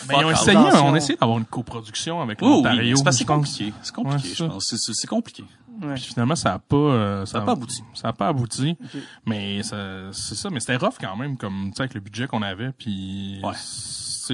Mais ils ont essayé, on a essayé d'avoir une coproduction avec Oui, oui, l'Ontario. mais c'est compliqué. C'est compliqué, Ouais, je pense. C'est- C'est c'est compliqué. ouais. Puis finalement, ça a pas, euh, Ça a pas abouti. Ça a pas abouti. Mais ça, c'est ça, mais c'était rough quand même, comme, tu sais, avec le budget qu'on avait, puis. Ouais.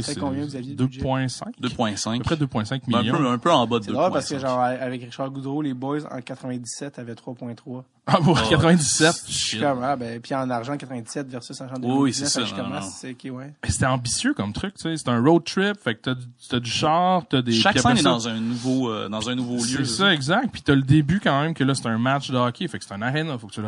C'est- combien vous aviez de budget? 2.5. À 2.5. peu près 2.5 un, millions. peu, un peu en bas de 2.5. C'est drôle parce que genre avec Richard Goudreau, les boys en 97 avaient 3.3. Ah, bon, Oh, 97. Je suis comme ah ben puis en argent 97 versus argent 2019. Oui, c'est ça, Je commence, c'est ouais. Mais c'était ambitieux comme truc, tu sais. C'est un road trip, fait que t'as du, t'as du char, t'as des... Chaque scène est dans un nouveau, euh, dans un nouveau lieu. C'est ça, exact. Puis t'as le début quand même que là, c'est un match de hockey. Fait que c'est un arena, faut que tu le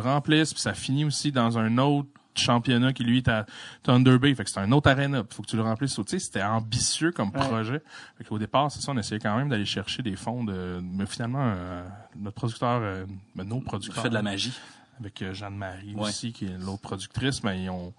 remplisses. Puis ça finit aussi dans un autre championnat qui, lui, est à Thunder Bay. Fait que c'est un autre arena. Faut que tu le remplisses. Tu sais, c'était ambitieux comme Ouais. projet. Fait qu'au départ, c'est ça, on essayait quand même d'aller chercher des fonds de... Mais finalement, euh, notre producteur, euh, ben, nos producteurs... fais de la magie. avec euh, Jeanne-Marie Ouais. aussi, qui est l'autre productrice, mais ils ont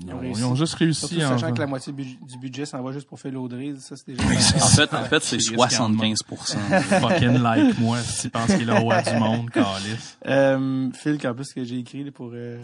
Ils ont, réussi. ils ont juste réussi. Surtout en- sachant que la moitié du budget- s'en va juste pour faire l'Audrey, ça c'est déjà... c'est En ça. fait, en fait, c'est C'est 75% Fucking like moi, si tu penses qu'il est le roi du monde, Calis. Euh, Phil, en plus que j'ai écrit pour euh,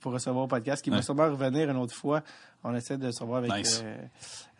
pour recevoir au podcast, qui va sûrement revenir une autre fois. On essaie de se revoir avec Nice. euh,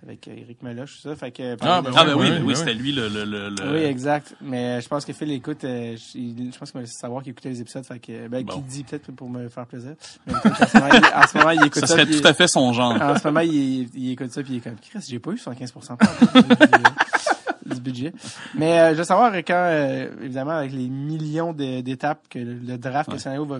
avec euh, Eric Meloche, tout ça. Fait que Ah, ben Ah ben oui, oui, c'était lui le, le, le, le- oui, exact. Mais je pense que Phil écoute, euh, je, pense qu'il va savoir qu'il écoutait les épisodes, fait que ben Bon. qu'il dit peut-être pour me faire plaisir. Mais peut-être qu'en ce moment, il, en ce moment, il écoute Ça ça. serait tout à fait son genre. En ce moment, il, il écoute ça puis il est comme Chris, j'ai pas eu 75% du, du- du budget. Mais euh, je veux savoir quand, euh, évidemment, avec les millions d'étapes que le, le draft que Ouais. le scénario va,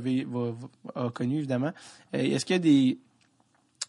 va- va- a connu, évidemment, euh, est-ce qu'il y a des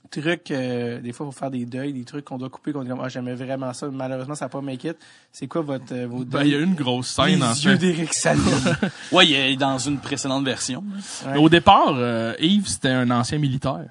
trucs, euh, des fois, il faut faire des deuils, des trucs qu'on doit couper, qu'on dit comme, ah, j'aimais vraiment ça, malheureusement, ça n'a pas make it. C'est quoi votre, euh, vos Ben, il y a deuils? eu une grosse les scène, en yeux fait. d'Éric Salé. Ouais, il est dans une précédente version. Ouais. Au départ, euh, Yves, c'était un ancien militaire.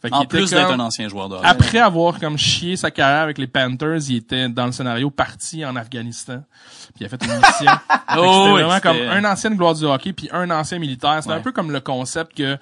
Fait En plus d'être un ancien joueur de hockey. Après avoir comme chié sa carrière avec les Panthers, il était dans le scénario parti en Afghanistan. Puis il a fait une mission. Oh, c'était oui, vraiment comme un ancien gloire du hockey puis un ancien militaire. C'était un peu comme le concept que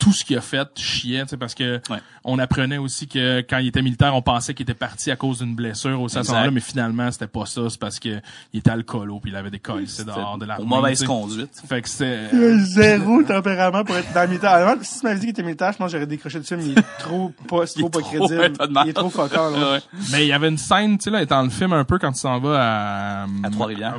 tout ce qu'il a fait chiait, tu sais, parce que Ouais. on apprenait aussi que quand il était militaire, on pensait qu'il était parti à cause d'une blessure aussi à ce Exact. moment-là, mais finalement c'était pas ça, c'est parce que il était alcoolo puis il avait des cols dehors de la mauvaise conduite. Fait que c'était Il a zéro tempérament pour être dans le militaire. Alors, si tu m'avais dit qu'il était militaire, je pense que j'aurais décroché dessus, mais il est trop pas, c'est trop est pas trop- crédible. il est trop fuckard, là. Ouais. Mais il y avait une scène, tu sais, là, étant le film un peu quand tu s'en vas à... À Trois-Rivières. à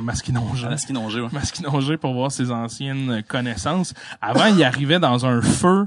Masquinongé. Skinongé, ouais. Masquinongé pour voir ses anciennes connaissances. Avant, il arrivait dans un feu,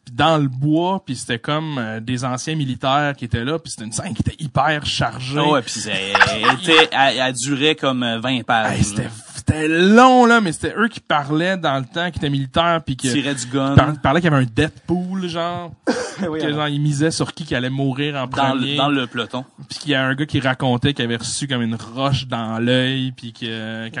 puis dans le bois, puis c'était comme euh, des anciens militaires qui étaient là, puis c'était une scène qui était hyper chargée. Ah ouais, puis elle, elle, elle durait comme euh, 20 pages. Hey, c'était c'était long là, mais c'était eux qui parlaient dans le temps, qui étaient militaires, puis qui tirait du gun. par- parlaient qu'il y avait un Deadpool, genre, Oui, que alors. genre ils misaient sur qui qui allait mourir en dans premier. le, dans le peloton. Puis qu'il y a un gars qui racontait qu'il avait reçu comme une roche dans l'œil, puis que euh, quand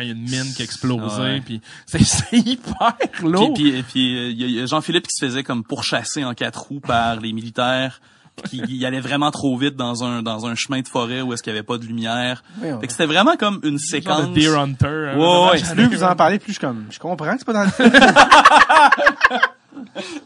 il y a une mine qui explosait, Ouais. puis c'est c'est hyper Puis, lourd. puis, puis euh, il y a- il y a Jean-Philippe qui se faisait comme pourchasser en quatre roues par les militaires. Qui il allait vraiment trop vite dans un dans un chemin de forêt où est-ce qu'il y avait pas de lumière. Oui, Fait que c'était vraiment comme une séquence. de Deer Hunter. hein, Ouais, ouais. Plus vous en parlez, plus je suis comme, je comprends que c'est pas dans le.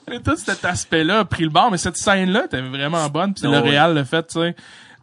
Mais tout cet aspect-là a pris le bord, mais cette scène-là était vraiment bonne, puis le ouais. réal le fait, tu sais.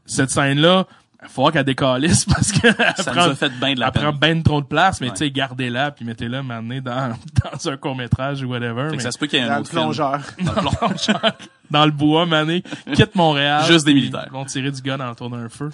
Cette scène-là, il faut qu'elle décalisse parce que Ça nous prend, a fait bien de la elle prend peine. ben trop de place, mais Ouais. tu sais, gardez-la, puis mettez-la maintenant dans, dans un court-métrage ou whatever. Fait que mais ça se peut qu'il y ait Dans un le autre film. plongeur. Dans le plongeur. dans le bois, mané, quitte Montréal. Juste des militaires. Ils vont tirer du gun autour d'un feu.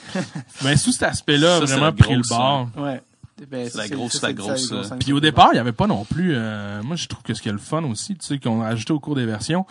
Mais sous cet aspect-là, vraiment la pris le grosse, bord. Ouais. Ben, C'est la grosse- ça, la grosse, euh, Puis au départ, il y avait pas non plus. euh, moi, je trouve que ce qui est le fun aussi, tu sais, qu'on a ajouté au cours des versions.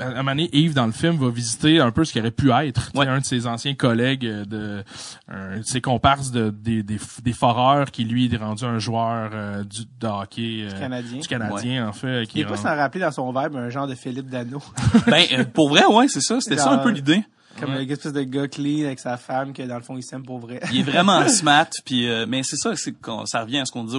À un moment donné, Yves dans le film va visiter un peu ce qui aurait pu être Ouais. un de ses anciens collègues euh, de un de ses comparses de des des, des foreurs qui lui est rendu un joueur euh, du de hockey euh, Canadien. du canadien en fait qui Il est pas rend- sans rappeler dans son verbe un genre de Philippe Dano. ben euh, pour vrai ouais, c'est ça, c'était ça un peu l'idée. Comme Ouais. le espèce de gars clean avec sa femme que dans le fond il s'aime pour vrai. Il est vraiment smart puis euh, mais c'est ça c'est qu'on- ça revient à ce qu'on disait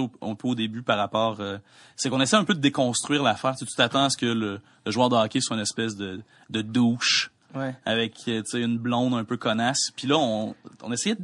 au- un peu au début par rapport euh, c'est qu'on essaie un peu de déconstruire l'affaire, tu sais, tu t'attends à ce que le, le joueur de hockey soit une espèce de de douche Ouais. avec euh, tu sais une blonde un peu connasse. Puis là on on essayait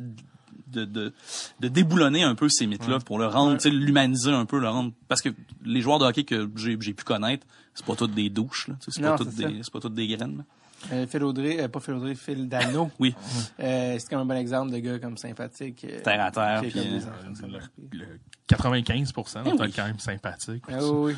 de de, de déboulonner un peu ces mythes-là pour le rendre, tu sais, l'humaniser un peu, le rendre parce que les joueurs de hockey que j'ai j'ai pu connaître, c'est pas toutes des douches là, tu sais, c'est pas toutes des c'est pas toutes des graines. là. Euh, Phil Audrey, euh, pas Phil Audrey, Phil Dano. Oui, Euh, c'est comme un bon exemple de gars comme sympathique. euh, terre à terre puis le, le 95% Eh oui. quand même sympathique. Ah oui.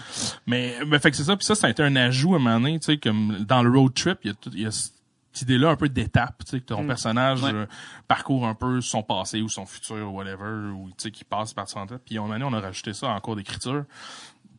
Mais, mais fait que c'est ça, puis ça, ça a été un ajout à un moment donné, tu sais, comme dans le road trip, il y a, tout- il y a cette idée-là un peu d'étape, tu sais, que ton Mm. personnage Ouais. euh, parcourt un peu son passé ou son futur ou whatever, ou tu sais, qui passe par son temps. Puis à un moment donné, on a rajouté ça en cours d'écriture.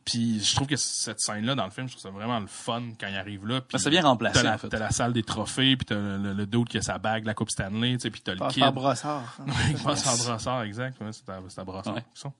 Puis je trouve que cette scène-là dans le film, je trouve ça vraiment le fun quand il arrive là. Puis ça vient remplacer, t'as la, en fait. t'as la salle des trophées, puis t'as le, le, le dude qui a sa bague, la coupe Stanley, tu sais, puis t'as le Passe kid. par brossard. hein. Il passe en brassard, exact. Ouais, c'est à, c'est à brassard, Ouais. ça.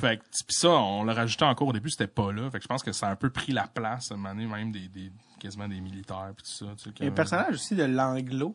Fait que, pis ça, on l'a rajouté encore au début, c'était pas là. Fait que je pense que ça a un peu pris la place, à un moment donné, même des, des, quasiment des militaires pis tout ça. Tu sais, Il y a un personnage aussi de l'anglo.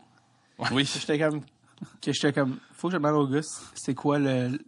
oui. que J'étais comme, que j'étais comme, faut que je demande au Gus, c'est quoi le,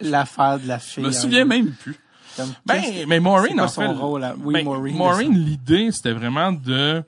l'affaire de la Je fille. me souviens même plus. Comme, Ben, mais Maureen, en son fait. rôle? Oui, ben, Maureen, Maureen, l'idée, c'était vraiment de,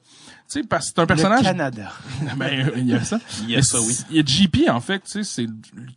tu sais, parce que c'est un le personnage. Canada. ben, il y a ça. Il y a ça, oui. Il y a JP, en fait, tu sais, c'est,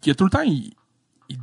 qui a tout le temps, il, il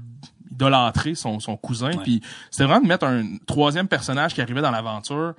idolâtré son, son cousin, Ouais. puis c'était vraiment de mettre un troisième personnage qui arrivait dans l'aventure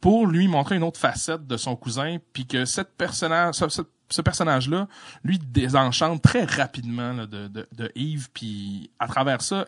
pour lui montrer une autre facette de son cousin, puis que cette personnage, ce, ce- ce personnage-là, lui désenchante très rapidement là, de, de, de Yves, puis à travers ça,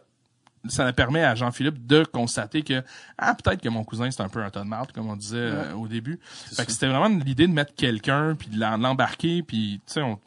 ça permet à Jean-Philippe de constater que ah peut-être que mon cousin c'est un peu un tas de marde comme on disait euh, au début. Fait que c'était vraiment l'idée de mettre quelqu'un puis de l'embarquer puis tu sais on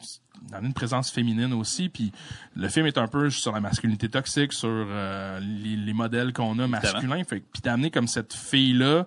on a une présence féminine aussi puis le film est un peu sur la masculinité toxique sur euh, les, les modèles qu'on a masculins fait puis d'amener comme cette fille là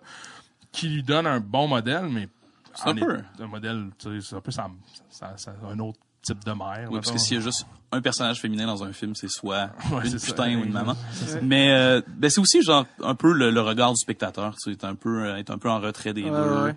qui lui donne un bon modèle mais C'est un peu. un modèle tu sais c'est un peu ça, ça, ça- un autre type de mère Oui, parce que s'il y a juste un personnage féminin dans un film, c'est soit Ouais, une putain ou une maman. Mais euh, ben c'est aussi genre un peu le, le regard du spectateur, tu sais, un peu euh, être un peu en retrait des Ouais, deux. ouais.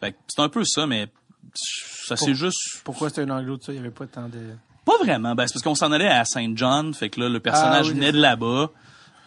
Fait que c'est un peu ça, mais ça c'est juste Pourquoi c'était un anglo de ça? Il y avait pas tant de... pas vraiment. Ben c'est parce qu'on s'en allait à Saint John, fait que là le personnage Ah, oui, venait de là-bas.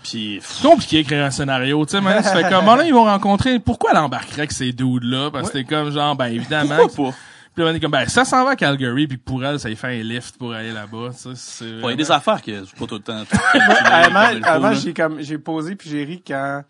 Puis C'est compliqué d'écrire un scénario, tu sais, mais ça fait comme, là, ils vont rencontrer, pourquoi elle embarquerait avec ces dudes-là? Parce que c'était comme, genre, ben, évidemment. pourquoi pas? Puis là, on est comme, ben, ça s'en va à Calgary, puis pour elle, ça lui fait un lift pour aller là-bas, tu sais, c'est... Ouais, il y a des affaires que c'est pas tout le temps. tout avant, j'ai comme j'ai posé puis j'ai ri quand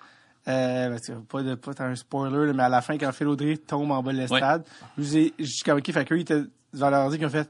euh, parce que pas de pas un spoiler là, mais à la fin quand Phil Audrey tombe en bas de l'estrade, je vous ai- je suis comme ok fait que eux, ils étaient devant leur ordi qui ont fait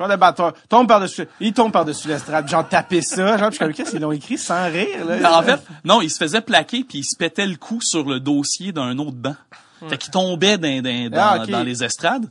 genre le batteur tombe par dessus il tombe par dessus l'estrade genre taper ça genre puis je suis comme qu'est-ce qu'ils l'ont écrit sans rire là? En fait, non, il se faisait plaquer puis il se pétait le cou sur le dossier d'un autre banc. Fait qu'il tombait dans, dans, dans, Ah, dans les estrades.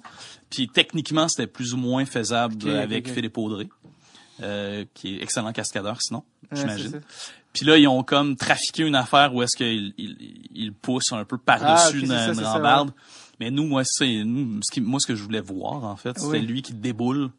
Puis techniquement, c'était plus ou moins faisable avec. Philippe Audrey, euh, qui est excellent cascadeur sinon, Ouais, j'imagine. Puis là, ils ont comme trafiqué une affaire où est-ce qu'ils ils, ils poussent un peu par-dessus Ah, une, rambarde. Mais nous, moi, c'est nous, ce qui, moi, ce que je voulais voir, en fait, c'était Oui. lui qui déboule.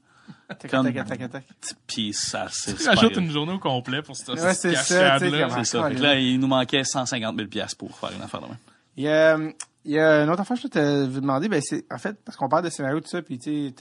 Tac, Comme- tac, tac, tac, tac. Puis ça, c'est Tu rajoutes une journée au complet pour cette, Ouais, cascade-là. C'est ça. Fait que là, il nous manquait 150 000 piastres pour faire une affaire de même. Il y a, il y a une autre affaire que je te vous demander, ben c'est en fait parce qu'on parle de scénario tout ça, puis tu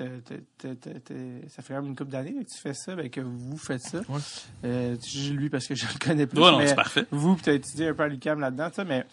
ça fait quand même une couple d'années que tu fais ça, ben que vous faites ça. Ouais. Euh, lui parce que je le connais plus. Ouais, non, mais c'est parfait. Vous, puis t'as étudié un peu à l'UQAM là-dedans, ça, mais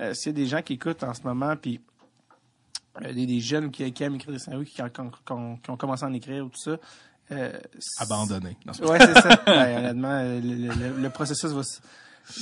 euh, s'il y a des gens qui écoutent en ce moment, puis euh, des, des jeunes qui, qui aiment écrire des scénarios, qui, qui, qui ont, commencé à en écrire ou tout ça. Euh, Abandonné. Non, c'est pas- Ouais, c'est ça. Ouais, honnêtement, euh, le, le- le processus va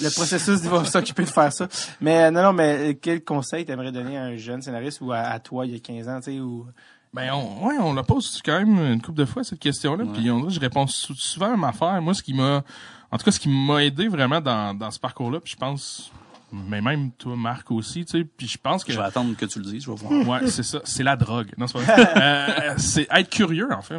le processus va s'occuper de faire ça. Mais euh, non, non, mais euh, quel conseil t'aimerais donner à un jeune scénariste ou à, à toi il y a 15 ans, tu sais, ou? Ben, on, ouais, on la pose quand même une couple de fois, cette question-là. Puis on dirait que je réponds sou- souvent à ma affaire. Moi, ce qui m'a, en tout cas, ce qui m'a aidé vraiment dans, dans ce parcours-là, puis je pense, mais même toi, Marc aussi, tu sais, puis je pense que Je vais attendre que tu le dises, je vais voir. Ouais, c'est ça. C'est la drogue. Non, c'est pas. Euh, c'est être curieux, en fait.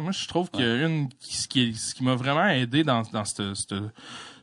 Moi, je trouve que une, ce qui, ce qui m'a vraiment aidé dans, dans ce, ce,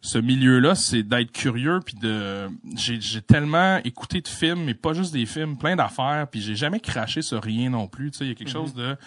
ce milieu-là, c'est d'être curieux, puis de, j'ai, j'ai tellement écouté de films, mais pas juste des films, plein d'affaires, puis j'ai jamais craché sur rien non plus. Tu sais, il y a quelque chose de,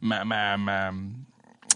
ma, ma, ma,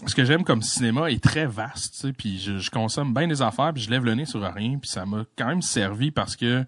ce que j'aime comme cinéma est très vaste, puis je, consomme bien des affaires, puis je lève le nez sur rien, puis ça m'a quand même servi parce que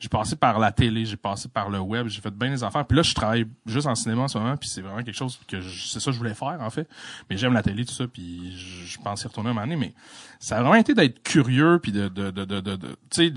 j'ai passé par la télé, j'ai passé par le web, j'ai fait bien des affaires, puis là je travaille juste en cinéma en ce moment, puis c'est vraiment quelque chose que c'est ça que je voulais faire en fait, mais j'aime la télé tout ça, puis je, je pense y retourner un moment mais ça a vraiment été d'être curieux, puis de de de de, de, tu sais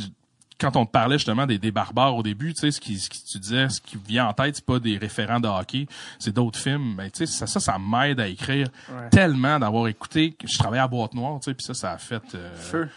quand on te parlait justement des, des barbares au début, tu sais, ce qui, ce qui tu disais, ce qui vient en tête, c'est pas des référents de hockey, c'est d'autres films. Ben, tu sais, ça, ça, ça m'aide à écrire Ouais. tellement d'avoir écouté. Je travaillais à boîte noire, tu sais, puis ça, ça a fait euh, feu.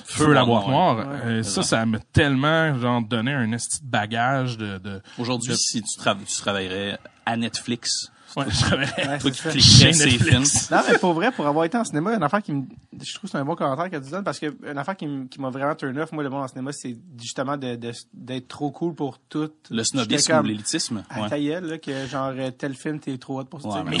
feu la boîte ouais. noire. Ouais. Euh, ça, ça m'a tellement genre donné un esti de bagage de. de Aujourd'hui, de- si tu, tra- tu travaillerais à Netflix, ouais, Ouais. Netflix. Non, mais pour vrai, pour avoir été en cinéma, une affaire qui me, je trouve que c'est un bon commentaire que tu donnes parce que une affaire qui, m- qui m'a vraiment turn off, moi, le monde en cinéma, c'est justement de, de- d'être trop cool pour tout. Le snobisme comme, ou l'élitisme. À Ouais. ta gueule, là, que genre, euh, tel film, t'es trop hot pour ça. Ouais, mais Mais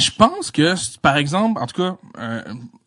je pense que, par exemple, en tout cas, euh,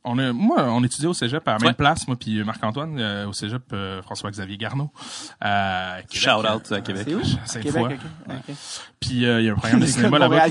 on a, moi, on étudiait au cégep à la même Ouais. place, moi puis Marc-Antoine, euh, au cégep euh, François-Xavier Garneau. Euh, Québec. Shout out à Québec. c'est où? Sainte-Foy. Québec, ok. ok. Puis il y a un programme de cinéma là-bas.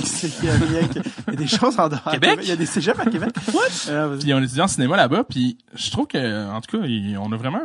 Que- il y a des choses en dehors. Québec? Il y a des cégeps à Québec. Euh, vas-y. Puis on étudiait en cinéma là-bas, puis je trouve que, en tout cas, ils- on a vraiment,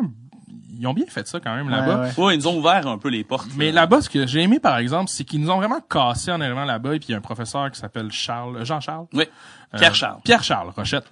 ils ont bien fait ça quand même là-bas. Ouais, ouais. Ouais, ils nous ont ouvert un peu les portes. Mais là. là-bas, ce que j'ai aimé, par exemple, c'est qu'ils nous ont vraiment cassé en arrivant là-bas. Et puis il y a un professeur qui s'appelle Charles, euh, Jean-Charles. Oui. Euh, Pierre Charles. Pierre Charles Rochette,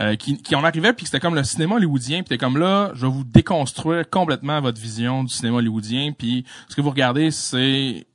euh, qui, qui en arrivait puis que c'était comme le cinéma hollywoodien puis t'es comme là, je vais vous déconstruire complètement votre vision du cinéma hollywoodien puis ce que vous regardez c'est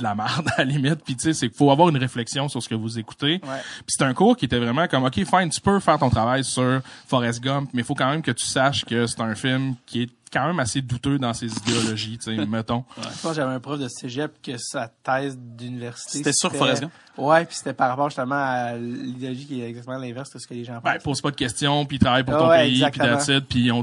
de la merde à la limite puis tu sais c'est qu'il faut avoir une réflexion sur ce que vous écoutez Ouais. puis c'est un cours qui était vraiment comme ok fine tu peux faire ton travail sur Forrest Gump mais il faut quand même que tu saches que c'est un film qui est quand même assez douteux dans ses idéologies, tu sais, mettons. Je pense que j'avais un prof de cégep que sa thèse d'université. C'était sur Forrest Gump? Ouais, puis c'était par rapport justement à l'idéologie qui est exactement l'inverse de ce que les gens Ben, pensent. pose pas de questions, puis travaille pour Ah ton ouais, pays, puis it, puis on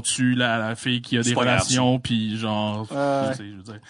tue la, la fille qui a des relations, puis genre, Ouais. tu sais, je veux dire.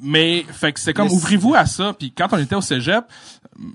Mais, fait que c'est comme, ouvrez-vous à ça, puis quand on était au cégep,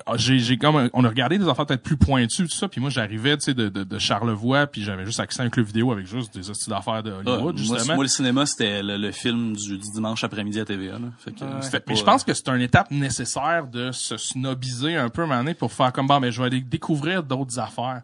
euh, j'ai, j'ai comme, on a regardé des affaires peut-être plus pointues, tout ça, puis moi j'arrivais, tu sais, de, de, de Charlevoix, puis j'avais juste accès à un club vidéo avec juste des hosties d'affaires de Ah, Hollywood, justement. moi, cinéma, c'était le, le film du, du dimanche après-midi à TVA. Là. Fait que, Ouais. c'était Mais je pense que c'est une étape nécessaire de se snobiser un peu à un moment donné pour faire comme bon, mais je vais aller découvrir d'autres affaires.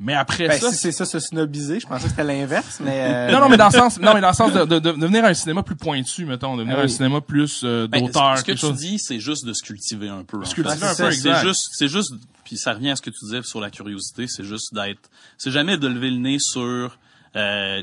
Mais après Ben, ça, si c'est ça, se snobiser, je pensais que c'était l'inverse, mais... euh, non, non, mais dans le sens, non, mais dans le sens de, de, de devenir un cinéma plus pointu, mettons, devenir Ah oui. un cinéma plus euh, Ben, d'auteur, ce que tu chose. dis, c'est juste de se cultiver un peu. Se cultiver un c'est peu, C'est juste, c'est juste, puis ça revient à ce que tu disais sur la curiosité, c'est juste d'être, c'est jamais de lever le nez sur euh,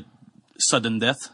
sudden death,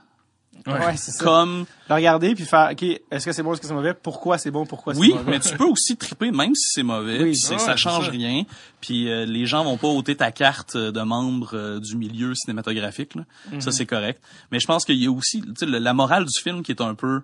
Ouais, c'est ça. comme Le regarder puis faire, OK, est-ce que c'est bon, est-ce que c'est mauvais? Pourquoi c'est bon, pourquoi c'est oui, mauvais? mais tu peux aussi triper même si c'est mauvais, Oui. puis c'est- Ouais, ça c'est change ça. rien, puis euh, les gens vont pas ôter ta carte euh, de membre euh, du milieu cinématographique, là. Mhm. ça c'est correct. Mais je pense qu'il y a aussi, tu sais, le- la morale du film qui est un peu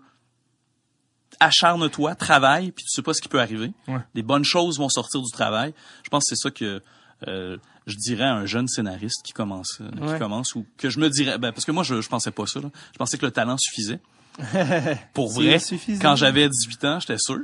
acharne-toi, travaille, puis tu sais pas ce qui peut arriver. Ouais. Des bonnes choses vont sortir du travail. Je pense que c'est ça que euh, je dirais à un jeune scénariste qui commence, euh, Ouais. qui commence ou que je me dirais, ben, parce que moi je, je pensais pas ça. Là. Je pensais que le talent suffisait. Pour vrai, suffisant. quand j'avais 18 ans, j'étais sûr.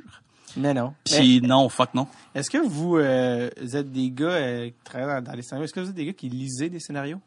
Mais non. Mais Puis non, fuck non. Est-ce que vous, euh, vous êtes des gars euh, qui travaillent dans, dans les scénarios? Est-ce que vous êtes des gars qui lisaient des scénarios?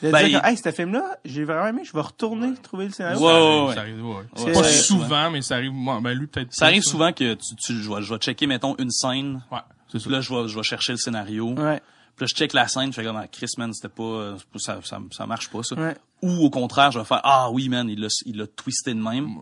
De Ben, dire que, hey, ce film-là, j'ai vraiment aimé, je vais retourner trouver le scénario. Ouais, Ça ouais, arrive, ouais. ça arrive, ouais. C'est- Pas euh, souvent, mais ça arrive, moi, ben lui peut-être. Ça plus, arrive souvent que tu, tu je, vais, je vais checker, mettons, une scène. Ouais, c'est ça. Puis là, je vais, je vais chercher le scénario. Ouais. Puis là, je check la scène, je fais comme, ah, Chris, man, c'était pas, euh, ça, ça, ça marche pas, ça. Ouais. Ou au contraire, je vais faire, ah oui, man, il l'a, il l'a twisté de même.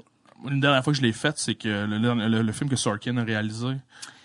Une dernière fois que je l'ai faite, c'est que le, le, le film que Sorkin a réalisé.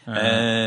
Euh,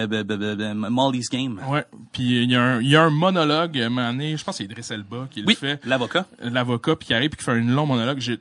Euh, ben, ben, ben, ben, Molly's Game. Ouais. Puis il y a un, il y a un monologue, à un moment donné, je pense que c'est Idriss Elba qui le Oui, fait. l'avocat. l'avocat puis qui arrive puis qui fait un long monologue tu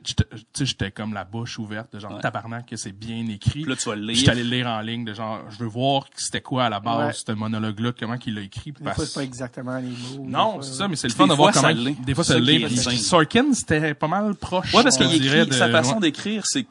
sais j'étais comme la bouche ouverte de genre Ouais. tabarnak que c'est bien écrit Puis là, tu vas le Puis j'étais lire. allé le lire en ligne de genre je veux voir c'était quoi à la base Ouais. ce monologue là comment qu'il l'a écrit Des parce- fois, c'est pas exactement les mots. non c'est ça mais c'est le fun de voir comment des fois ça insane. Sorkin c'était pas mal proche Ouais, parce qu'il écrit, de- sa façon ouais. d'écrire, c'est, que,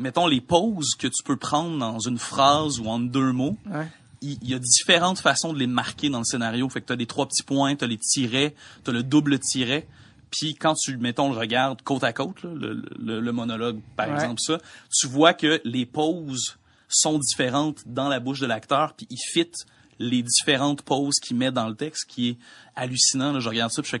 mettons, les pauses que tu peux prendre dans une phrase ou en deux mots, Ouais. il il y a différentes façons de les marquer dans le scénario. Fait que t'as les trois petits points, t'as les tirets, t'as le double tiret. Puis quand tu, mettons, le regardes côte à côte, là, le, le- le monologue, par Ouais. exemple, ça, tu vois que les pauses sont différentes dans la bouche de l'acteur, puis il fit les différentes pauses qu'il met dans le texte, qui est hallucinant. Là. Je regarde ça, puis je fais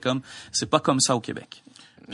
comme, c'est pas comme ça au Québec.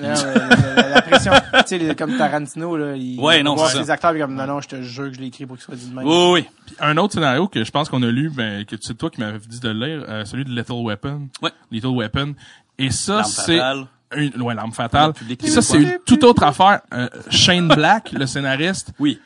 Non, mais la, pression, tu sais, les- comme Tarantino, là, il Ouais, non, voir ses acteurs, comme, non, non, je te jure que je l'ai écrit pour qu'il soit dit de même. Oui, oui. Puis un autre scénario que je pense qu'on a lu ben que c'est toi qui m'avais dit de le lire euh, celui de Little Weapon Ouais. Little Weapon et ça L'arme c'est fatale. une ouais l'arme fatale ça c'est une toute autre affaire Euh, Shane Black le scénariste Oui.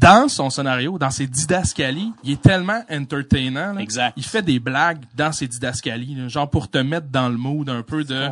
Dans son scénario, dans ses didascalies, il est tellement entertainant. là. Exact. Il fait des blagues dans ses didascalies, là, genre pour te mettre dans le mood un peu de,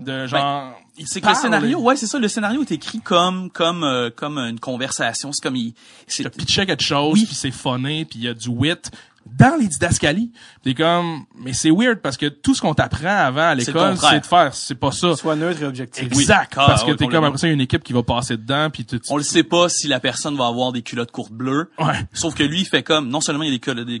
de genre. il C'est que le scénario, ouais, c'est ça. Le scénario est écrit comme comme euh, comme une conversation. C'est comme il. C'est te pitchait quelque chose, Oui. puis c'est funné, puis il y a du wit dans les didascalies. T'es comme, mais c'est weird parce que tout ce qu'on t'apprend avant à l'école, c'est de faire, c'est pas ça. Soit neutre et objectif. Exact, Ah, parce que ouais, t'es comme après ça, il y a une équipe qui va passer dedans, puis tu, tu- on le sait pas si la personne va avoir des culottes courtes bleues. Ouais. Sauf que lui, il fait comme, non seulement il y a des culottes, des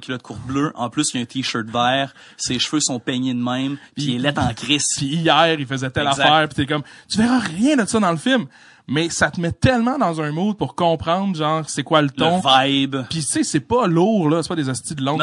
culottes courtes bleues, en plus, il y a un t-shirt vert, ses cheveux sont peignés de même, puis il est laid en crise. Puis hier, il faisait telle Exact. affaire, puis t'es comme, tu verras rien de ça dans le film. Mais ça te met tellement dans un mood pour comprendre, genre, c'est quoi le ton. Le vibe. Puis tu sais, c'est pas lourd, là. C'est pas des hosties de longue.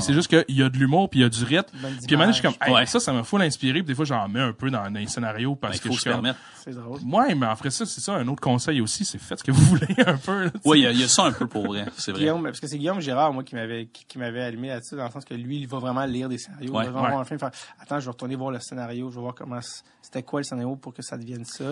C'est juste qu'il y a de l'humour, puis il y a du rythme. Puis donné, je suis comme, hey, Ouais. ça, ça m'a full inspiré. Puis des fois, j'en mets un peu dans, dans les scénarios parce Ben, que faut je suis comme... permettre. C'est drôle. Ouais, mais après ça, c'est ça. Un autre conseil aussi, c'est faites ce que vous voulez un peu. Oui, il y, a- il y a ça un peu pour vrai, c'est vrai. Guillaume, parce que c'est Guillaume Gérard, moi, qui m'avait, qui, qui m'avait allumé là-dessus, dans le sens que lui, il va vraiment lire des scénarios. Ouais, il va vraiment ouais. voir un film, faire, attends, je vais retourner voir le scénario, je vais voir comment, c'était quoi le scénario pour que ça devienne ça.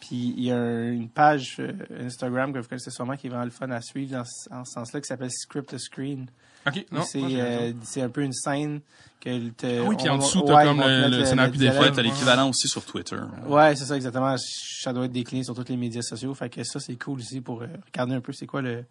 Puis, il y a un- une page euh, Instagram que vous connaissez sûrement qui est vraiment le fun à suivre dans, ce- en ce sens-là, qui s'appelle Script to Screen. OK, non. c'est, euh, c'est un peu une scène que te, Ah oui, puis en dessous, ouais, t'as ils comme le- le scénario des. Ouais, t'as l'équivalent aussi sur Twitter. Ouais, c'est ça, exactement. Ça doit être décliné sur tous les médias sociaux. Fait que ça, c'est cool aussi pour euh, regarder un peu c'est quoi le,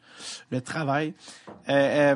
le travail. Euh,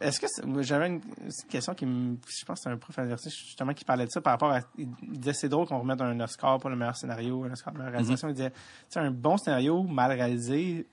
est-ce que c'est- moi, j'avais une, c'est une question qui me, je pense que c'est un prof à l'université justement qui parlait de ça par rapport à, il disait c'est drôle qu'on remette un Oscar pour le meilleur scénario, un Oscar de meilleure réalisation. Mm-hmm. Il disait, tu sais, un bon scénario mal réalisé,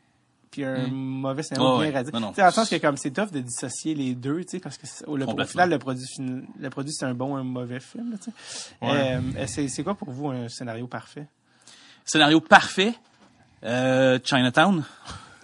puis un mauvais scénario Ouais, bien Mm. ouais. réalisé. Tu sais, dans le sens que comme c'est tough de dissocier les deux, tu sais, parce que c'est- au, le, au final le produit le produit c'est un bon ou un mauvais film, tu sais. Ouais. Euh, c'est, c'est quoi pour vous un scénario parfait? Scénario parfait. Euh, Chinatown.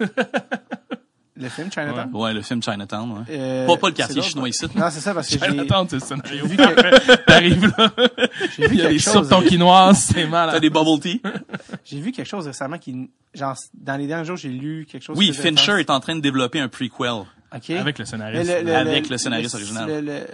Le film Chinatown? Ouais, le film Chinatown, ouais. Euh, Pas, pas le quartier chinois ici. Non, c'est ça parce que j'ai, Chinatown, c'est le scénario. j'ai vu, que- T'arrives là, j'ai vu il y a des chose. tonkinoises, c'est T'as mal. des bubble tea? J'ai vu quelque chose récemment qui, genre, dans les derniers jours, j'ai lu quelque chose. Oui, Fincher est en train de développer un prequel. OK. Avec le scénariste. Avec le scénariste original. Le, le,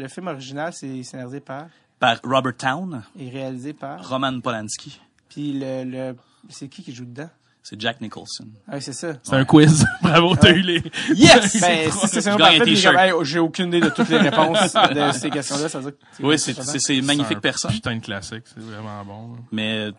le film original, c'est scénarisé par? Par Robert Town, et réalisé par? Roman Polanski. Puis le, le c'est qui qui joue dedans? C'est Jack Nicholson. Ah oui, c'est ça. C'est un quiz. Bravo, t'as eu les... Yes! Ben, si c'est ça, parfait, hey, j'ai aucune idée de toutes les réponses de ces questions-là, ça veut dire que Oui, c'est, c'est, magnifique C'est un personne. Putain de classique, c'est vraiment bon. là. Mais,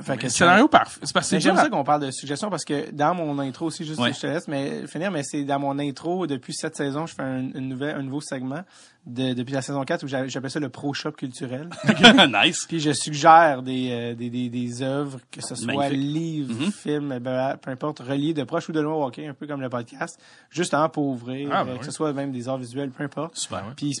Fait que scénario parfait. C'est parce que j'aime ça qu'on parle de suggestions parce que dans mon intro aussi, juste Ouais. je te laisse mais finir, mais c'est dans mon intro depuis cette saison, je fais un, une nouvelle, un nouveau segment de, depuis la saison 4 où j'a- j'appelle ça le pro shop culturel. nice. Puis je suggère des, euh, des, des, des œuvres, que ce soit Magnifique. livres, Mhm. films, ben, peu importe, reliés de proche ou de loin, ok, un peu comme le podcast, justement pour ouvrir, Ah, ben euh, que oui. ce soit même des arts visuels, peu importe. Super. Puis c'est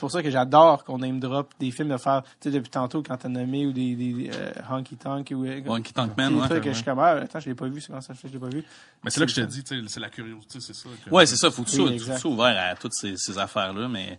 pour ça que j'adore qu'on name drop des films de faire, tu sais, depuis tantôt quand t'as nommé ou des, des euh, Honky Tonk ou euh, Honky Man, ouais. trucs que je suis comme, ah, attends, je l'ai pas vu, c'est comment ça fait, que je l'ai pas vu? Mais c'est là que je te dis, tu sais, c'est la curiosité, c'est ça. que- Ouais, c'est ça. Faut que tu sois, ouvert à toutes ces, ces affaires-là, mais,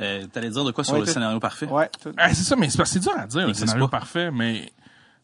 euh, t'allais dire de quoi sur Ouais, le scénario parfait? Ouais, tout- Ah, c'est ça, mais c'est c'est dur à dire, le scénario pas. parfait, mais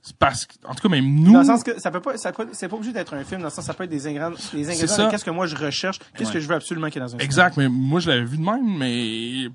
c'est parce que, en tout cas, même nous, Dans le sens que ça peut pas, ça peut, c'est pas obligé d'être un film, dans le sens que ça peut être des ingrédients, des ingrédients qu'est-ce que moi je recherche, qu'est-ce Ouais. que je veux absolument qu'il y ait dans un film. exact, mais moi, je l'avais vu de même, mais,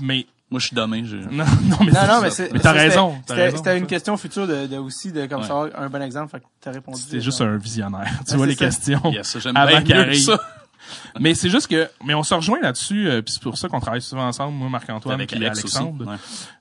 mais, Moi, je suis dommé. je- non, non, mais Non, mais t'as raison, t'as C'était, une question future de, de aussi de comme Ouais. savoir un bon exemple, fait que t'as répondu. C'était juste un visionnaire. Tu Ouais, vois les ça. questions. Yes, j'aime Avant bien qu'il mieux arrive. ça. Mais c'est juste que, mais on se rejoint là-dessus, euh, puis c'est pour ça qu'on travaille souvent ensemble, moi, Marc-Antoine, Alex Alexandre. Ouais.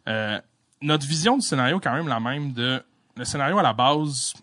Euh, notre vision du scénario est quand même la même de le scénario à la base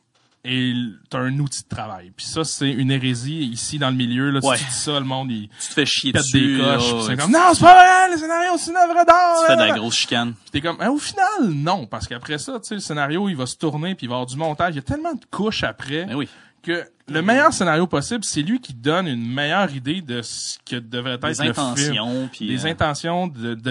est t'as un outil de travail. Puis ça c'est une hérésie ici dans le milieu là, Ouais. si tu dis ça le monde il Tu te fais chier pète dessus. des coches, là, c'est comme non, c'est pas vrai, le scénario c'est une œuvre d'art. Tu fais de la là, là. grosse chicane. Puis t'es comme au final non parce qu'après ça, tu sais le scénario il va se tourner puis il va y avoir du montage, il y a tellement de couches après Mais oui. que le meilleur scénario possible, c'est lui qui donne une meilleure idée de ce que devrait être Des le film intentions, puis des euh, intentions de, de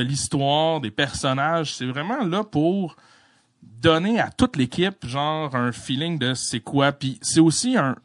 l'histoire, des personnages. C'est vraiment là pour donner à toute l'équipe genre un feeling de c'est quoi. Puis c'est aussi un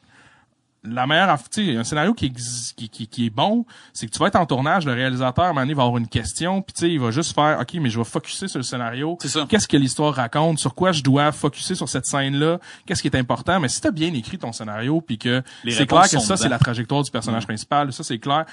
la meilleure tu sais un scénario qui, exi- qui, qui, qui est bon c'est que tu vas être en tournage le réalisateur à un moment donné, va avoir une question puis tu sais il va juste faire ok mais je vais focuser sur le scénario. C'est ça. qu'est-ce que l'histoire raconte? Sur quoi je dois focuser sur cette scène là qu'est-ce qui est important? Mais si t'as bien écrit ton scénario puis que c'est clair que ça c'est la trajectoire du personnage principal ça c'est clair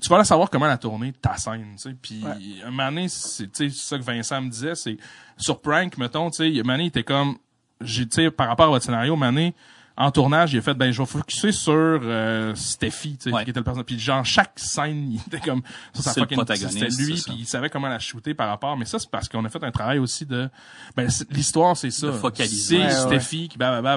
tu vas là savoir comment la tourner ta scène, tu sais. Puis Ouais. un moment donné, c'est tu sais c'est ça que Vincent me disait, c'est sur prank mettons, tu sais, il était comme j'ai tu sais par rapport à votre scénario, donné, en tournage, il a fait ben je vais focuser sur euh, Steffi, tu sais, Ouais. qui était le personnage. Puis genre chaque scène, il était comme ça protagoniste, c'était lui, ça. puis il savait comment la shooter par rapport. Mais ça c'est parce qu'on a fait un travail aussi de ben l'histoire c'est ça, De focaliser. c'est Ouais, ouais. Steffi qui bah bah bah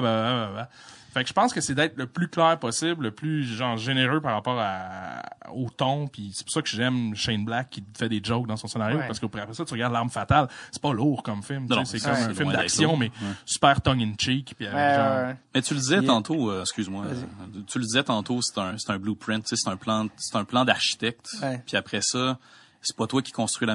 bah bah, bah. Fait que je pense que c'est d'être le plus clair possible, le plus genre généreux par rapport à, au ton, puis c'est pour ça que j'aime Shane Black qui fait des jokes dans son scénario Ouais. parce qu'après ça tu regardes l'arme fatale, c'est pas lourd comme film, c'est comme un film d'action mais Ouais. super tongue in cheek puis Ouais, genre ouais, ouais. Mais tu le disais tantôt, euh, excuse-moi, euh, tu le disais tantôt, c'est un, c'est un blueprint, c'est un plan, c'est un plan d'architecte. Ouais. Puis après ça, c'est pas toi qui construis la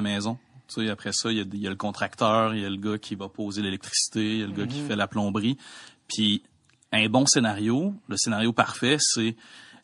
maison. Tu sais, après ça, il y, a, il y a le contracteur, il y a le gars qui va poser l'électricité, il y a le gars qui Mhm. fait la plomberie. Puis un bon scénario, le scénario parfait, c'est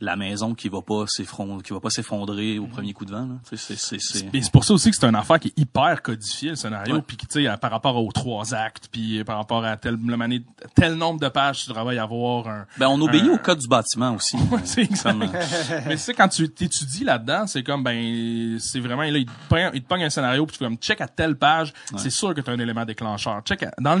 la maison qui va pas s'effondrer, qui va pas s'effondrer au Mhm. premier coup de vent. Là. Tu sais, c'est, c'est, c'est... Et c'est pour ça aussi que c'est une affaire qui est hyper codifiée, le scénario, puis tu sais, par rapport aux trois actes, puis par rapport à tel, le mané- tel nombre de pages, tu devrais y avoir un... Ben, on obéit un- au code du bâtiment aussi. Ouais, c'est exact. Euh, Mais c'est quand tu t'étudies là-dedans, c'est comme ben c'est vraiment là il te pogne, il te pogne un scénario puis tu fais comme check à telle page, c'est sûr que tu as un élément déclencheur. Check à- dans le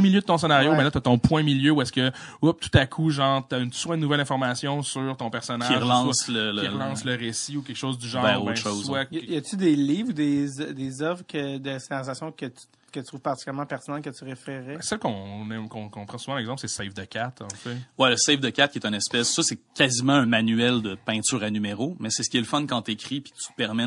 milieu de ton scénario, Ouais. ben là tu as ton point milieu où est-ce que oups, tout à coup genre tu as une soit une nouvelle information sur ton personnage qui relance soit- le, le- qui relance le récit ou quelque chose du genre Ben, ben, autre chose, soit Y, y a-tu des livres ou des, des œuvres que, de scénarisation que tu que tu trouves particulièrement pertinente, que tu référerais? Celle qu'on aime- qu'on qu'on prend souvent l'exemple, c'est Save the Cat, en fait. Ouais, le Save the Cat qui est une espèce, ça c'est quasiment un manuel de peinture à numéro, mais c'est ce qui est le fun quand t'écris puis que tu permets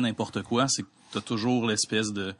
n'importe quoi, c'est que t'as toujours l'espèce de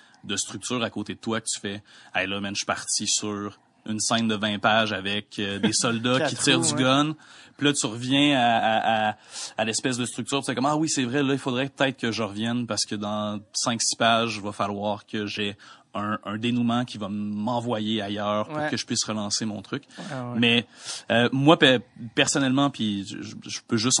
de structure à côté de toi que tu fais. Hey là, man, je suis parti sur une scène de 20 pages avec euh, des soldats qui tirent du ouais. gun. Puis là, tu reviens à, à, à, à l'espèce de structure. Tu sais comme, ah oui, c'est vrai, là, il faudrait peut-être que je revienne parce que dans 5-6 pages, il va falloir que j'ai un, un dénouement qui va m'envoyer ailleurs pour Ouais. que je puisse relancer mon truc. Ah ouais. Mais euh, moi, pe- personnellement, puis je, je peux juste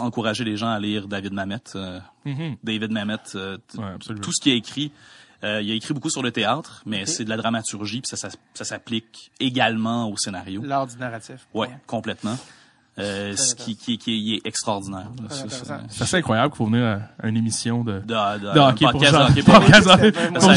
encourager les gens à lire David Mamet. euh, Mhm. David Mamet, euh, Ouais, tout ce qu'il a écrit, euh, il a écrit beaucoup sur le théâtre, mais c'est de la dramaturgie, puis ça, ça, ça s'applique également au scénario. L'art du narratif. Ouais, complètement. Euh, ce qui, qui, qui est extraordinaire. c'est- assez incroyable qu'il faut venir à une émission de, de, de, de hockey un pour genre- hockey pour pour arrive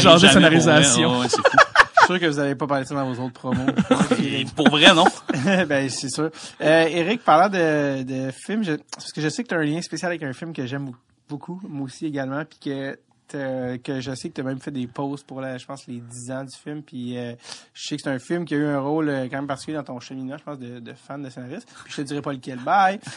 changer de pour scénarisation. Ouais, ouais, c'est fou. Je suis sûr que vous n'avez pas parlé de ça dans vos autres promos. Et pour vrai, non? ben, c'est sûr. Euh, Eric, parlant de, de films, je, parce que je sais que tu as un lien spécial avec un film que j'aime beaucoup, moi aussi également, puis que t'as- que je sais que tu as même fait des posts pour, la, je pense, les 10 ans du film, puis euh, je sais que c'est un film qui a eu un rôle euh, quand même particulier dans ton cheminement, je pense, de, de fan de scénariste. Puis je te dirai pas lequel. Bye!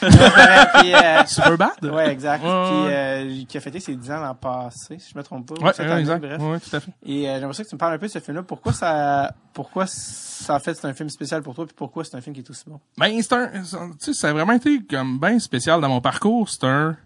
puis, euh, Super bad? ouais, exact. Puis, euh, qui a fêté ses 10 ans l'an passé, si je me trompe pas. ou Ouais, cette ouais, année, exact. bref. Ouais, tout à fait. Et euh, j'aimerais ça que tu me parles un peu de ce film-là. Pourquoi ça, pourquoi ça en fait c'est un film spécial pour toi, puis pourquoi c'est un film qui est aussi bon? Ben, c'est un, c'est un- tu sais, ça a vraiment été comme bien spécial dans mon parcours. C'est un,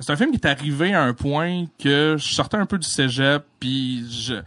c'est un film qui est arrivé à un point que je sortais un peu du cégep, puis je, tu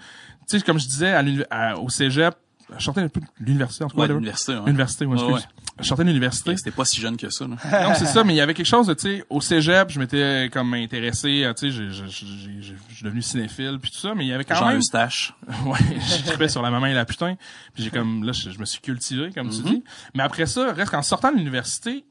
sais, comme je disais à l'uni- à- au cégep, je sortais un peu de l'université, en tout cas. Ouais, l'université. Ouais. Université, ouais, Ouais, excuse. Je sortais de l'université. C'était pas si jeune que ça. Là. Non, c'est ça, mais il y avait quelque chose de, tu sais, au cégep, je m'étais comme intéressé, tu sais, je suis devenu cinéphile, puis tout ça, mais il y avait quand Jean même... Eustache. ouais, je tripais sur la maman et la putain. Puis j'ai comme là, je, je me suis cultivé, comme tu dis. Mais après ça, reste qu'en sortant de l'université,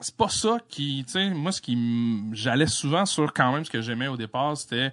c'est pas ça qui, tu sais, moi ce qui, j'allais souvent sur quand même ce que j'aimais au départ, c'était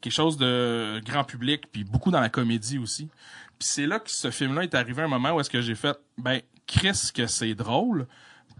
quelque chose de grand public, puis beaucoup dans la comédie aussi. Puis c'est là que ce film-là est arrivé à un moment où est-ce que j'ai fait, ben, Chris, que c'est drôle.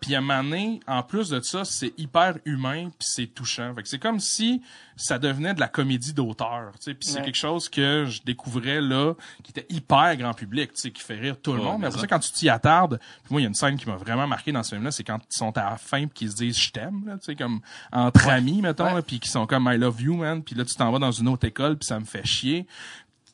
Puis à un moment donné, en plus de ça, c'est hyper humain puis c'est touchant. Fait que c'est comme si ça devenait de la comédie d'auteur, tu sais. Puis c'est Ouais. quelque chose que je découvrais là, qui était hyper grand public, tu sais, qui fait rire tout le Ouais, monde. Mais après ça. ça, quand tu t'y attardes, puis moi, il y a une scène qui m'a vraiment marqué dans ce film-là, c'est quand ils sont à la fin puis qu'ils se disent « je t'aime », tu sais, comme entre amis, mettons, puis qui sont comme « I love you, man », puis là, tu t'en vas dans une autre école puis ça me fait chier.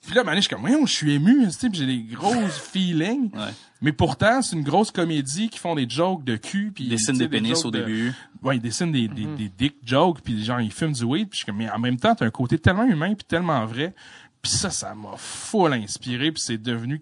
Puis là, mané, je suis comme, voyons, je suis ému, tu sais, puis j'ai des grosses feelings. Ouais. Mais pourtant, c'est une grosse comédie qui font des jokes de cul. Puis, Il dessine tu sais, des pénis au de- début. Ouais, il dessine des, des, des dick jokes, puis genre, il fume du weed. Puis je suis comme, mais en même temps, t'as un côté tellement humain puis tellement vrai. Puis ça, ça m'a full inspiré. Puis c'est devenu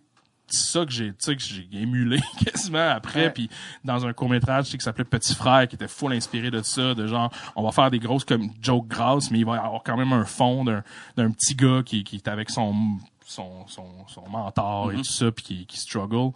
ça que j'ai, que j'ai émulé quasiment après. Puis dans un court-métrage, tu sais, qui s'appelait Petit Frère, qui était full inspiré de ça, de genre, on va faire des grosses comme jokes grasses, mais il va y avoir quand même un fond d'un, d'un petit gars qui, qui est avec son, son, son, son mentor et tout ça, puis qui, qui struggle.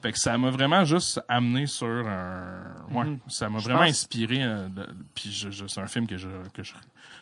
Fait que ça m'a vraiment juste amené sur un, ouais, ça m'a vraiment pense- inspiré. euh, de- puis je, je- c'est un film que je que je,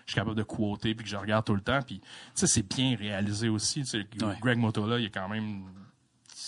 je suis capable de quoter puis que je regarde tout le temps. Puis tu sais, c'est bien réalisé aussi. Ouais. Greg Motola, il est quand même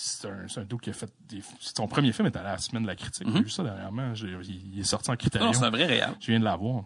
c'est un, c'est un dude qui a fait des, son premier film était à la semaine de la critique. J'ai vu ça dernièrement. Il, il est sorti en critérium. Non, c'est un vrai réel. Je viens de la voir.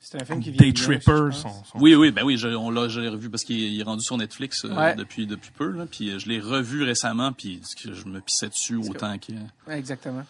C'est un film qui vient Day Tripper, son, son- Oui, oui, ben oui, je, on l'a, je l'ai revu parce qu'il est, est rendu sur Netflix euh, Ouais. depuis depuis peu là, puis euh, je l'ai revu récemment, puis que je me pissais dessus autant que. Ouais, exactement.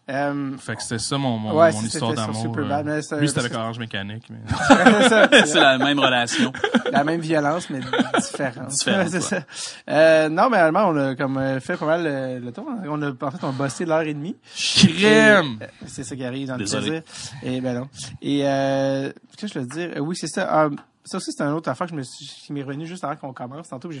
Euh, Fait que c'était ça mon, mon, Ouais, mon histoire d'amour. Euh. Lui, c'était avec Orange Mécanique. Mais... c'est la même relation. la même violence, mais différente. Différente, c'est ouais. ça. Euh, non, mais allemand, on a comme euh, fait pas mal le, le tour. On a, en fait, on a bossé l'heure et demie. Crème! Et, euh, C'est ça qui arrive dans Désolé. le plaisir. Et ben non. Et euh, qu'est-ce que je veux dire? Euh, oui, c'est ça. Euh, ça aussi, c'est une autre affaire que je me suis, qui m'est revenu juste avant qu'on commence. Tantôt, j'ai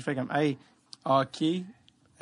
fait comme, hey, ok.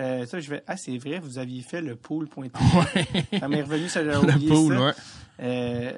Euh, ça, je vais, ah, c'est vrai, vous aviez fait le pool.tv. Ouais. Ça m'est revenu, ça, j'avais Le oublié pool, ça. ouais. Euh,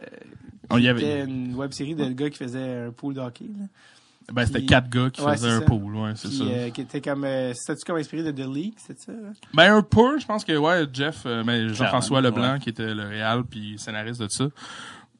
On y C'était avait, une web série de gars qui faisait un pool de hockey. Là. ben, c'était quatre gars qui Ouais, faisaient un ça. pool, ouais, c'est Puis, ça. euh, qui était comme, euh, c'était-tu comme inspiré de The League, c'est ça? Ben, un peu, je pense que, ouais, Jeff, euh, ben, Jean-François Leblanc, ouais. qui était le réal puis scénariste de ça.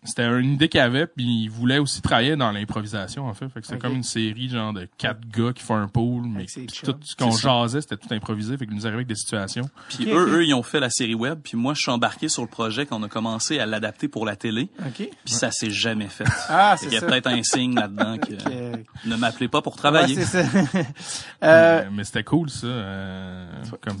C'était une idée qu'il avait, puis il voulait aussi travailler dans l'improvisation, en fait. Fait que c'est comme une série, genre, de quatre gars qui font un pool, mais tout ce qu'on jasait, c'était tout improvisé, fait qu'il nous arrivait avec des situations. Puis eux, eux, ils ont fait la série web. Puis moi, je suis embarqué sur le projet qu'on a commencé à l'adapter pour la télé. OK. Puis ça s'est jamais fait. Ah, Fait c'est qu'il y a peut-être un signe là-dedans que Que- ne m'appelez pas pour travailler. Ouais, ça. euh, mais mais c'était cool, ça, euh, comme,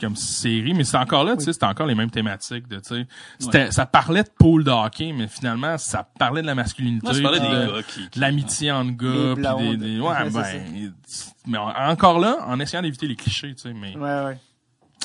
comme série. Mais c'est encore là, tu sais, c'était encore les mêmes thématiques, de, tu sais. C'était, ça parlait de pool de hockey, mais finalement, ça parlait de la masculinité. Moi, je parlais des de- gars qui... de l'amitié entre gars, puis des, des- Ouais, ben, mais en- encore là, en essayant d'éviter les clichés, tu sais, mais Ouais, ouais.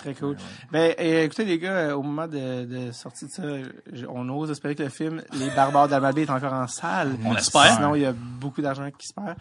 Très cool. Ben, et, écoutez, les gars, euh, au moment de, de sortie de ça, je- on ose espérer que le film Les Barbares d'Almabé est encore en salle. On l'espère. Sinon, il y a beaucoup d'argent qui se perd.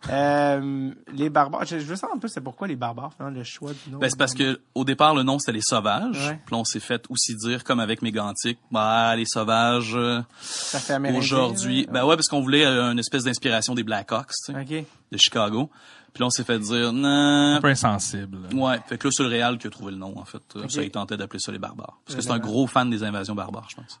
Euh, les Barbares, je, je veux savoir un peu, c'est pourquoi les Barbares, finalement, le choix du nom? Ben, c'est parce que au départ le nom c'était les sauvages. Ouais. Puis on s'est fait aussi dire comme avec Mégantic, bah les sauvages euh, Ça fait aujourd'hui. là. Ben ouais parce qu'on voulait euh, une espèce d'inspiration des Blackhawks, tu sais, OK. de Chicago. Puis là on s'est fait dire non. un peu insensible. Ouais, fait que là c'est le Real qui a trouvé le nom en fait. Ça il tentait d'appeler ça les barbares parce que c'est un gros fan des invasions barbares, je pense.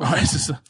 Ouais, c'est ça.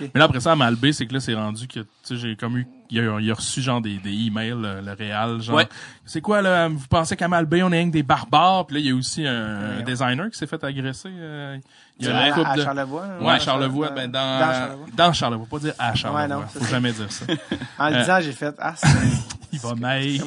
Mais là, après ça, à Malbé, c'est que là, c'est rendu que, tu sais, j'ai comme eu, il a, il a reçu genre des, des emails, le, le Réal, genre, Ouais. c'est quoi, là, vous pensez qu'à Malbé, on est rien que des barbares? Puis là, il y a aussi un, Ouais. designer qui s'est fait agresser, euh, il y a à, à de... Charlevoix. Ouais, à Charlevoix, ben, dans, dans Charlevoix. dans Charlevoix, pas dire à Charlevoix. Ouais, non, Faut jamais dire ça. En le Euh, disant, j'ai fait, ah, c'est Il va mail.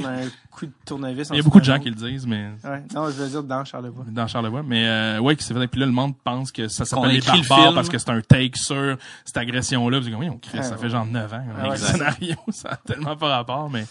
Comme un coup de tournevis. Il y a beaucoup de gens qui le disent, mais Ouais, non, je veux dire dans Charlevoix. dans Charlevoix, mais euh, ouais, qui s'est fait. Puis là, le monde pense que ça s'appelle les barbares parce que c'est un take sur cette agression-là. Puis comme, oui, on crie, Ouais, ça ouais. fait genre 9 ans, Ah ouais, exact. scénario, ça a tellement pas rapport, mais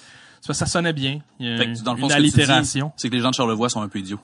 que ça sonnait bien. Il y a Fait que dans le fond une ce que dis, allitération. c'est que les gens de Charlevoix sont un peu idiots.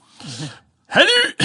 Salut!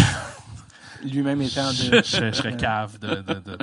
Lui-même étant de. je, je serais cave de, de, de- de-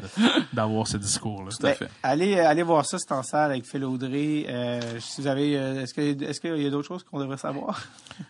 d'avoir ce discours-là. Tout à Ben, fait. allez, allez voir ça, c'est en salle avec Phil Audrey. Euh, si vous avez, euh, est-ce que, est-ce qu'il y a d'autres choses qu'on devrait savoir?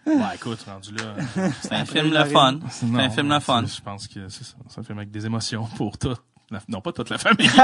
Ouais, écoute, rendu là. C'est un film la le fun. c'est- un film le fun. Je pense que c'est ça. C'est un film avec des émotions pour tout. la- non, pas toute la famille.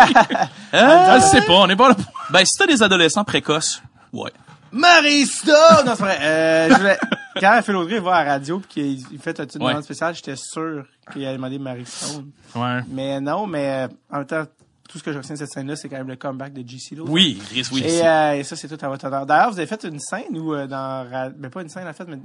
Euh, je sais pas, on est pas là pour... ben si t'as des adolescents précoces, ouais. Marista! non, c'est vrai. Euh, je voulais- Quand Phil Audrey va à la radio pis qu'il il fait une Ouais. demande spéciale, j'étais sûr qu'il allait demander Marie Stone. Ouais. Mais non, mais euh, en même temps, tout ce que je retiens de cette scène-là, c'est quand même le comeback de GC Lo. Oui, Chris, oui. Et, euh, et ça, c'est tout à votre honneur. D'ailleurs, vous avez fait une scène où, euh, dans, ben pas une scène, en fait, mais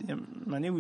une année où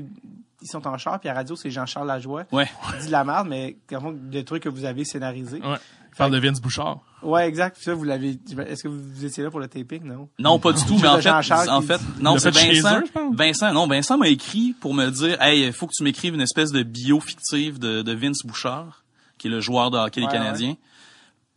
ils sont en char, puis à la radio, c'est Jean-Charles Lajoie. Ouais. Il dit de la merde, mais vraiment, des trucs que vous avez scénarisés. Ouais. Il parle de Vince Bouchard. Ouais, exact. Puis ça, vous l'avez, est-ce que vous étiez là pour le taping, non? Non, pas du tout, mais en fait, Jean-Charles en qui- fait, non, c'est Vincent. Vincent, non, Vincent m'a écrit pour me dire, hey, il faut que tu m'écrives une espèce de bio fictive de, de Vince Bouchard, qui est le joueur de hockey Ouais, des Canadiens,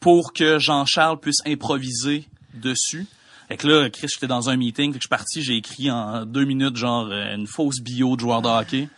pour que Jean-Charles puisse improviser dessus. Fait que là, Chris, j'étais dans un meeting, fait que je suis parti, j'ai écrit en deux minutes, genre, euh, une fausse bio de joueur de hockey.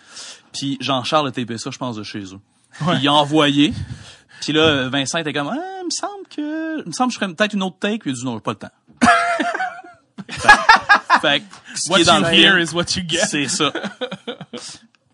Puis Jean-Charles a tapé ça, je pense, de chez eux. Puis il a envoyé. Puis là, Vincent était comme, ah, il me semble que, il me semble que je ferais peut-être une autre take. Puis il a dit, non, j'ai pas le temps. fait, fait que, ce qui est dans you le hear is what you get. c'est ça.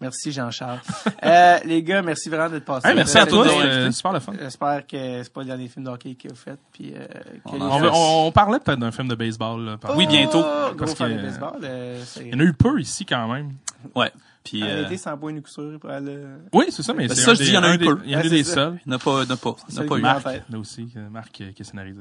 Merci, Jean-Charles. euh, les gars, merci vraiment d'être passés. Hey, merci Vous à invités. super le fun. J'espère que c'est pas le dernier film de hockey qu'il a fait. Puis, euh, que On les en On, parlait peut-être d'un film de baseball. Là, par- Oui, bientôt. Oh, Parce que- de baseball. euh, Il y en a eu peu ici quand même. Ouais. Puis, Un euh, été sans point ni coup sûr pour aller. Oui, c'est ça, mais Ben, c'est ça, un je dis, il y en a un eu des- peu. Il y en a eu des seuls. n'a pas, n'a pas, n'a pas eu. m'a- Marc, là aussi, Marc qui a scénarisé.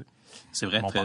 C'est vrai, Mon très,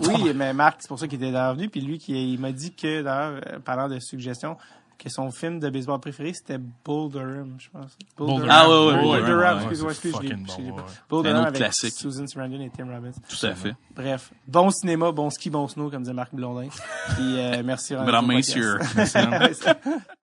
Oui, mais Marc, c'est pour ça qu'il était venu. Puis lui, qui, il m'a dit que, d'ailleurs, parlant de suggestions, que son film de baseball préféré, c'était Bull Durham, je pense. Durham. Ah, ouais, ouais, Bull Bull Durham, Durham, ouais, excuse-moi, c'est excuse, je l'ai- fucking je l'ai bon, pas. ouais. Bull Un Durham autre avec classique. Susan Sarandon et Tim Robbins. Tout à fait. Bref, bon cinéma, bon ski, bon snow, comme disait Marc Blondin. Puis euh, merci. Mesdames, messieurs.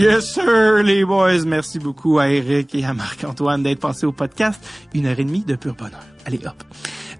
Yes, sir, les boys. Merci beaucoup à Eric et à Marc-Antoine d'être passés au podcast. Une heure et demie de pur bonheur. Allez, hop.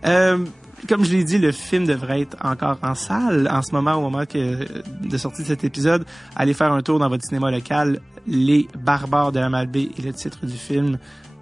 Euh, comme je l'ai dit, le film devrait être encore en salle en ce moment, au moment de sortie de cet épisode. Allez faire un tour dans votre cinéma local. Les Barbares de la Malbaie est le titre du film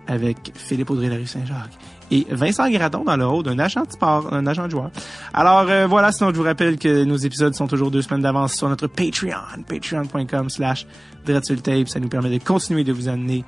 avec Philippe Audrey de la rue Saint-Jacques et Vincent Gradon dans le rôle d'un agent de sport, un agent de joueur. Alors euh, voilà, sinon je vous rappelle que nos épisodes sont toujours deux semaines d'avance sur notre Patreon, patreon.com slash Tape. Ça nous permet de continuer de vous amener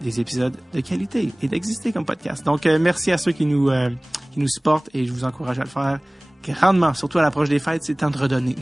des épisodes de qualité et d'exister comme podcast. Donc euh, merci à ceux qui nous euh, qui nous supportent et je vous encourage à le faire grandement, surtout à l'approche des fêtes, c'est temps de redonner.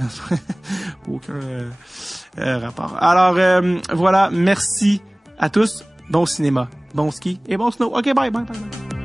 Aucun. euh, euh, rapport. Alors euh, voilà, merci à tous. Bon cinéma, bon ski et bon snow. Ok, bye, bye, bye. bye.